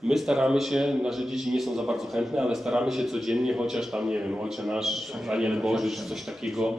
My staramy się, nasze dzieci nie są za bardzo chętne, ale staramy się codziennie, chociaż tam, nie wiem, Ojcze Nasz, Aniel Boży, czy coś takiego,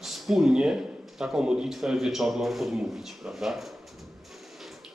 wspólnie taką modlitwę wieczorną odmówić, prawda?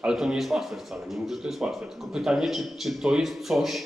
Ale to nie jest łatwe wcale, nie mówię, że to jest łatwe. Tylko pytanie, czy, czy to jest coś,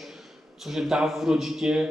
co się da w rodzinie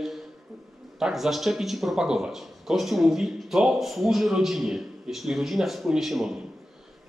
tak zaszczepić i propagować. Kościół mówi, to służy rodzinie, jeśli rodzina wspólnie się modli.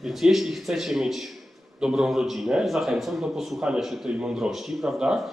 Więc jeśli chcecie mieć dobrą rodzinę, zachęcam do posłuchania się tej mądrości, prawda?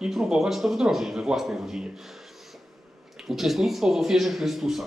I próbować to wdrożyć we własnej rodzinie. Uczestnictwo w ofierze Chrystusa.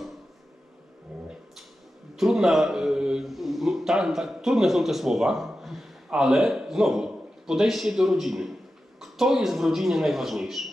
Trudna, y, ta, ta, trudne są te słowa, ale znowu, podejście do rodziny. Kto jest w rodzinie najważniejszy?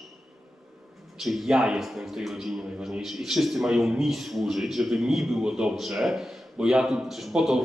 Czy ja jestem w tej rodzinie najważniejszy i wszyscy mają mi służyć, żeby mi było dobrze, bo ja tu przecież po to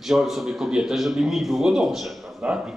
wziąłem sobie kobietę, żeby mi było dobrze, prawda?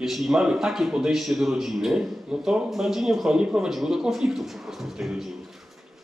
Jeśli mamy takie podejście do rodziny, no to będzie nieuchronnie prowadziło do konfliktów po prostu w tej rodzinie.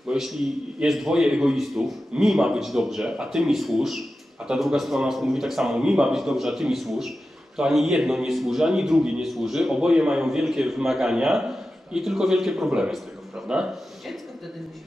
Bo jeśli jest dwoje egoistów, mi ma być dobrze, a ty mi służ, a ta druga strona mówi tak samo, mi ma być dobrze, a ty mi służ, to ani jedno nie służy, ani drugie nie służy, oboje mają wielkie wymagania i tylko wielkie problemy z tego, prawda? Dziecko wtedy musi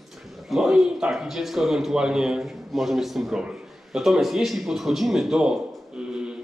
No i tak, i dziecko ewentualnie może mieć z tym problem. Natomiast jeśli podchodzimy do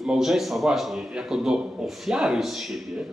y, małżeństwa właśnie jako do ofiary z siebie,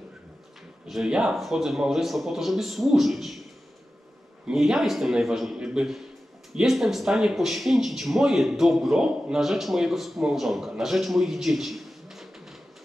że ja wchodzę w małżeństwo po to, żeby służyć, nie ja jestem najważniejszy, jakby jestem w stanie poświęcić moje dobro na rzecz mojego współmałżonka, na rzecz moich dzieci.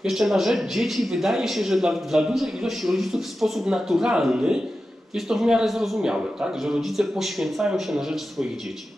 Jeszcze na rzecz dzieci wydaje się, że dla, dla dużej ilości rodziców w sposób naturalny jest to w miarę zrozumiałe, tak? że rodzice poświęcają się na rzecz swoich dzieci.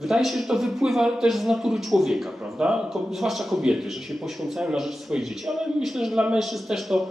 Wydaje się, że to wypływa też z natury człowieka, prawda? Ko zwłaszcza kobiety, że się poświęcają na rzecz swoich dzieci, ale myślę, że dla mężczyzn też to,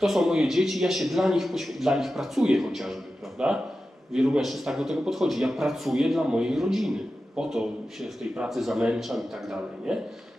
to są moje dzieci, ja się dla nich, dla nich pracuję chociażby, prawda? Wielu mężczyzn tak do tego podchodzi. Ja pracuję dla mojej rodziny. Po to się w tej pracy zamęczam i tak dalej, nie?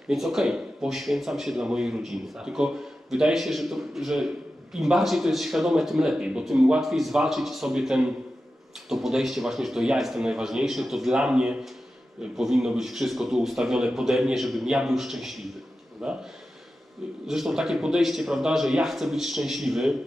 Więc okej, okay, poświęcam się dla mojej rodziny. Tylko wydaje się, że, to, że im bardziej to jest świadome, tym lepiej, bo tym łatwiej zwalczyć sobie ten, to podejście właśnie, że to ja jestem najważniejszy, to dla mnie y, powinno być wszystko tu ustawione pode mnie, żebym ja był szczęśliwy. Prawda? Zresztą takie podejście, prawda, że ja chcę być szczęśliwy,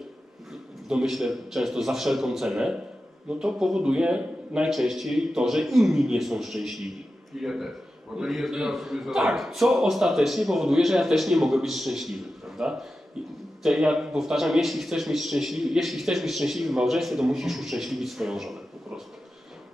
no myślę często za wszelką cenę, no to powoduje najczęściej to, że inni nie są szczęśliwi. I ja też. Bo to jest ja sobie Tak, co ostatecznie powoduje, że ja też nie mogę być szczęśliwy, prawda? I te, ja powtarzam, jeśli chcesz mieć szczęśliwy, jeśli chcesz mieć szczęśliwy w małżeństwie, to musisz uszczęśliwić swoją żonę po prostu.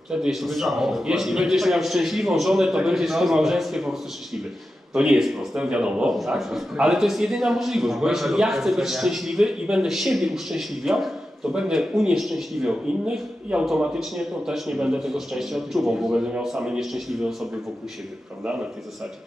Wtedy, jeśli, będziesz, jeśli będziesz miał szczęśliwą żonę, to będziesz w tym małżeństwie po prostu szczęśliwy. To nie jest proste, wiadomo, tak? ale to jest jedyna możliwość, bo jeśli ja chcę być szczęśliwy i będę siebie uszczęśliwiał, to będę unieszczęśliwiał innych i automatycznie to też nie będę tego szczęścia odczuwał, bo będę miał same nieszczęśliwe osoby wokół siebie, prawda, na tej zasadzie.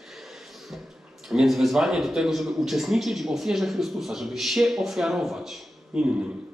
Więc wezwanie do tego, żeby uczestniczyć w ofierze Chrystusa, żeby się ofiarować innym,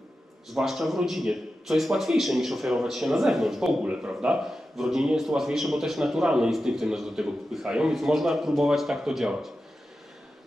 zwłaszcza w rodzinie, co jest łatwiejsze niż ofiarować się na zewnątrz w ogóle, prawda? W rodzinie jest to łatwiejsze, bo też naturalne instynkty nas do tego popychają, więc można próbować tak to działać.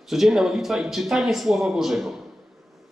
Codzienna modlitwa i czytanie Słowa Bożego.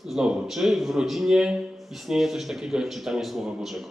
Znowu, czy w rodzinie istnieje coś takiego jak czytanie Słowa Bożego?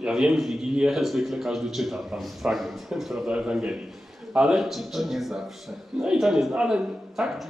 Ja wiem, w Wigilię zwykle każdy czyta tam fragment, prawda, Ewangelii. Ale czy, czy... To nie zawsze. No i to nie, ale tak?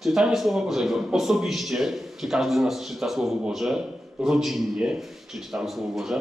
Czytanie Słowa Bożego. Osobiście, czy każdy z nas czyta Słowo Boże? Rodzinnie, czy czytamy Słowo Boże?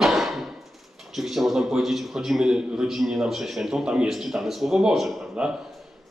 Oczywiście można by powiedzieć, chodzimy rodzinnie na mszę świętą, tam jest czytane Słowo Boże, prawda?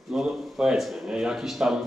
No powiedzmy, nie? jakiś tam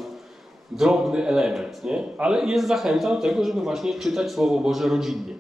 drobny element, nie? ale jest zachęta do tego, żeby właśnie czytać Słowo Boże rodzinnie.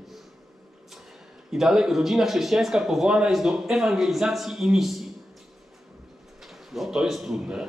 I dalej, rodzina chrześcijańska powołana jest do ewangelizacji i misji. No to jest trudne,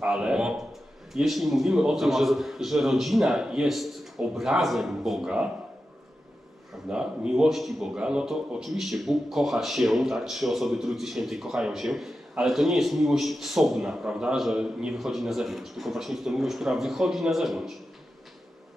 ale jeśli mówimy o tym, że, że rodzina jest obrazem Boga, prawda, miłości Boga, no to oczywiście Bóg kocha się, tak, trzy osoby Trójcy Świętej kochają się, ale to nie jest miłość wsobna, prawda, że nie wychodzi na zewnątrz, tylko właśnie jest to miłość, która wychodzi na zewnątrz.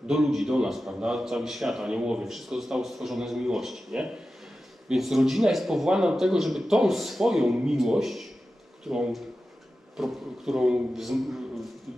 Do ludzi, do nas, prawda, cały świat, aniołowie, wszystko zostało stworzone z miłości, nie? Więc rodzina jest powołana do tego, żeby tą swoją miłość, którą, którą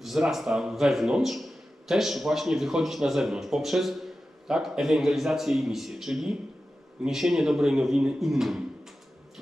wzrasta wewnątrz, też właśnie wychodzić na zewnątrz poprzez tak, ewangelizację i misję, czyli niesienie dobrej nowiny innym.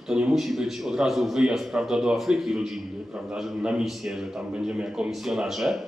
To nie musi być od razu wyjazd prawda, do Afryki rodzinny, prawda, że na misję, że tam będziemy jako misjonarze.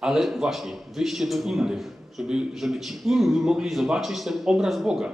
Ale właśnie, wyjście do innych, żeby, żeby ci inni mogli zobaczyć ten obraz Boga.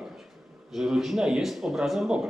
Że rodzina jest obrazem Boga.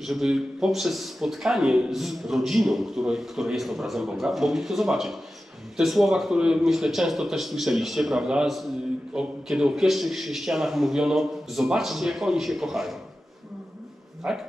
Żeby poprzez spotkanie z rodziną, która, która jest obrazem Boga, mogli to zobaczyć. Te słowa, które myślę często też słyszeliście, prawda, o, kiedy o pierwszych chrześcijanach mówiono, zobaczcie jak oni się kochają. Tak?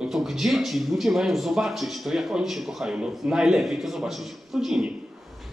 No to gdzie ci ludzie mają zobaczyć to, jak oni się kochają? No najlepiej to zobaczyć w rodzinie.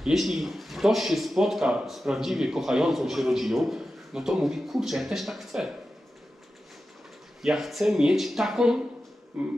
Jeśli ktoś się spotka z prawdziwie kochającą się rodziną, no to mówi, kurczę, ja też tak chcę. Ja chcę mieć taką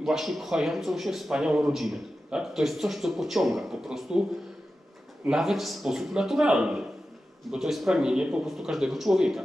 właśnie kochającą się wspaniałą rodzinę. Tak? To jest coś, co pociąga po prostu nawet w sposób naturalny, bo to jest pragnienie po prostu każdego człowieka.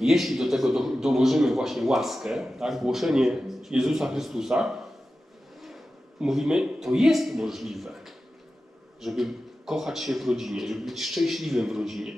Jeśli do tego do, dołożymy właśnie łaskę, tak, głoszenie Jezusa Chrystusa, mówimy, to jest możliwe, żeby kochać się w rodzinie, żeby być szczęśliwym w rodzinie.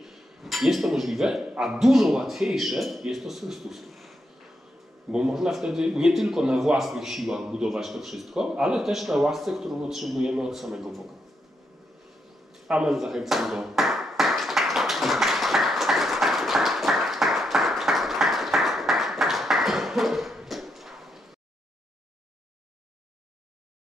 Jest to możliwe, a dużo łatwiejsze jest to z Chrystusem. Bo można wtedy nie tylko na własnych siłach budować to wszystko, ale też na łasce, którą otrzymujemy od samego Boga. Amen. Zachęcam do